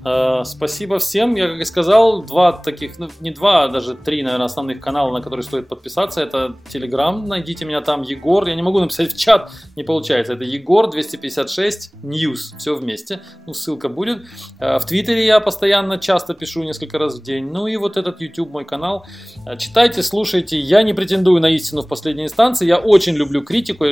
Э, Спасибо всем. Я, как и сказал, два таких, ну, не два, а даже три, наверное, основных канала, на которые стоит подписаться. Это Telegram, найдите меня там, Егор. Я не могу написать в чат, не получается. Это Егор 256 News, все вместе. Ну, ссылка будет. Э, В Твиттере я постоянно часто пишу, несколько раз в день. Ну и вот этот YouTube мой канал. Э, Читайте, слушайте. Я не претендую на истину в последней инстанции. Я очень люблю критику. Я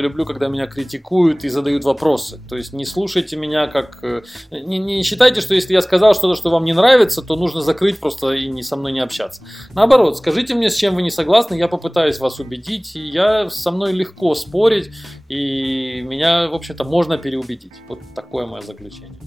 люблю, когда меня критикуют и задают вопросы. То есть не слушайте меня как... э, Не, не считайте, что если я сказал что-то, что вам не нравится, то нужно закрыть просто и не со мной не общаться. Наоборот, скажите мне, с чем вы не согласны, я попытаюсь вас убедить. И я со мной легко спорить, и меня, в общем-то, можно переубедить. Вот такое мое заключение.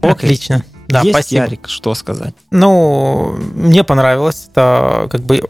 Отлично. Да, есть, спасибо. Ярик, что сказать? Ну, мне понравилось. Это как бы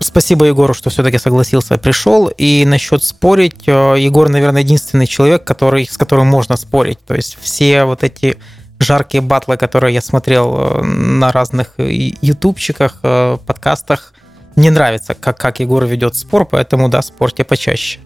Спасибо Егору, что все-таки согласился, пришел. И насчет спорить, э, Егор, наверное, единственный человек, который, с которым можно спорить. То есть все вот эти жаркие батлы, которые я смотрел э, на разных и- ютубчиках, э, подкастах, не нравится, как, как Егор ведет спор, поэтому, да, спорьте почаще.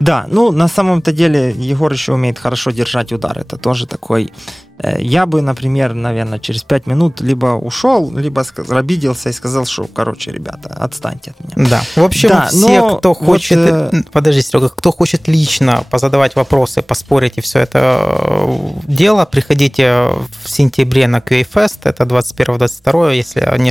Да, ну, на самом-то деле Егор еще умеет хорошо держать удар. Это тоже такой... э, Я бы, например, наверное, через 5 минут либо ушел, либо сказ- обиделся и сказал, что, короче, ребята, отстаньте от меня. Да. В общем, Да, все, но кто вот, хочет... э, Подожди, Серега, кто хочет лично позадавать вопросы, поспорить и все это э, дело, приходите в сентябре на QA-фест, это 21-22, если я не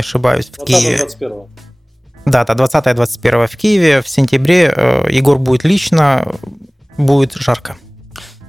ошибаюсь, в Киеве. 21 Да, да, 20-21 в Киеве. В сентябре э, Егор будет лично, будет жарко.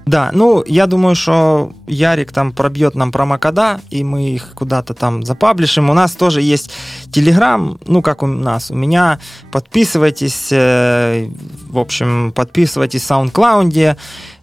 Да, ну, я думаю, что Ярик там пробьет нам промокода, и мы их куда-то там запаблишим. У нас тоже есть Телеграм, ну, как у нас. У меня подписывайтесь, э, в общем, подписывайтесь в SoundCloud.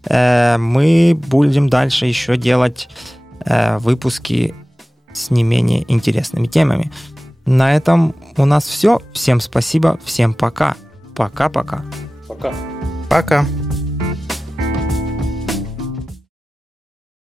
Э, мы будем дальше еще делать э, выпуски с не менее интересными темами. На этом у нас все. Всем спасибо, всем пока. Пока-пока. Пока. Пока.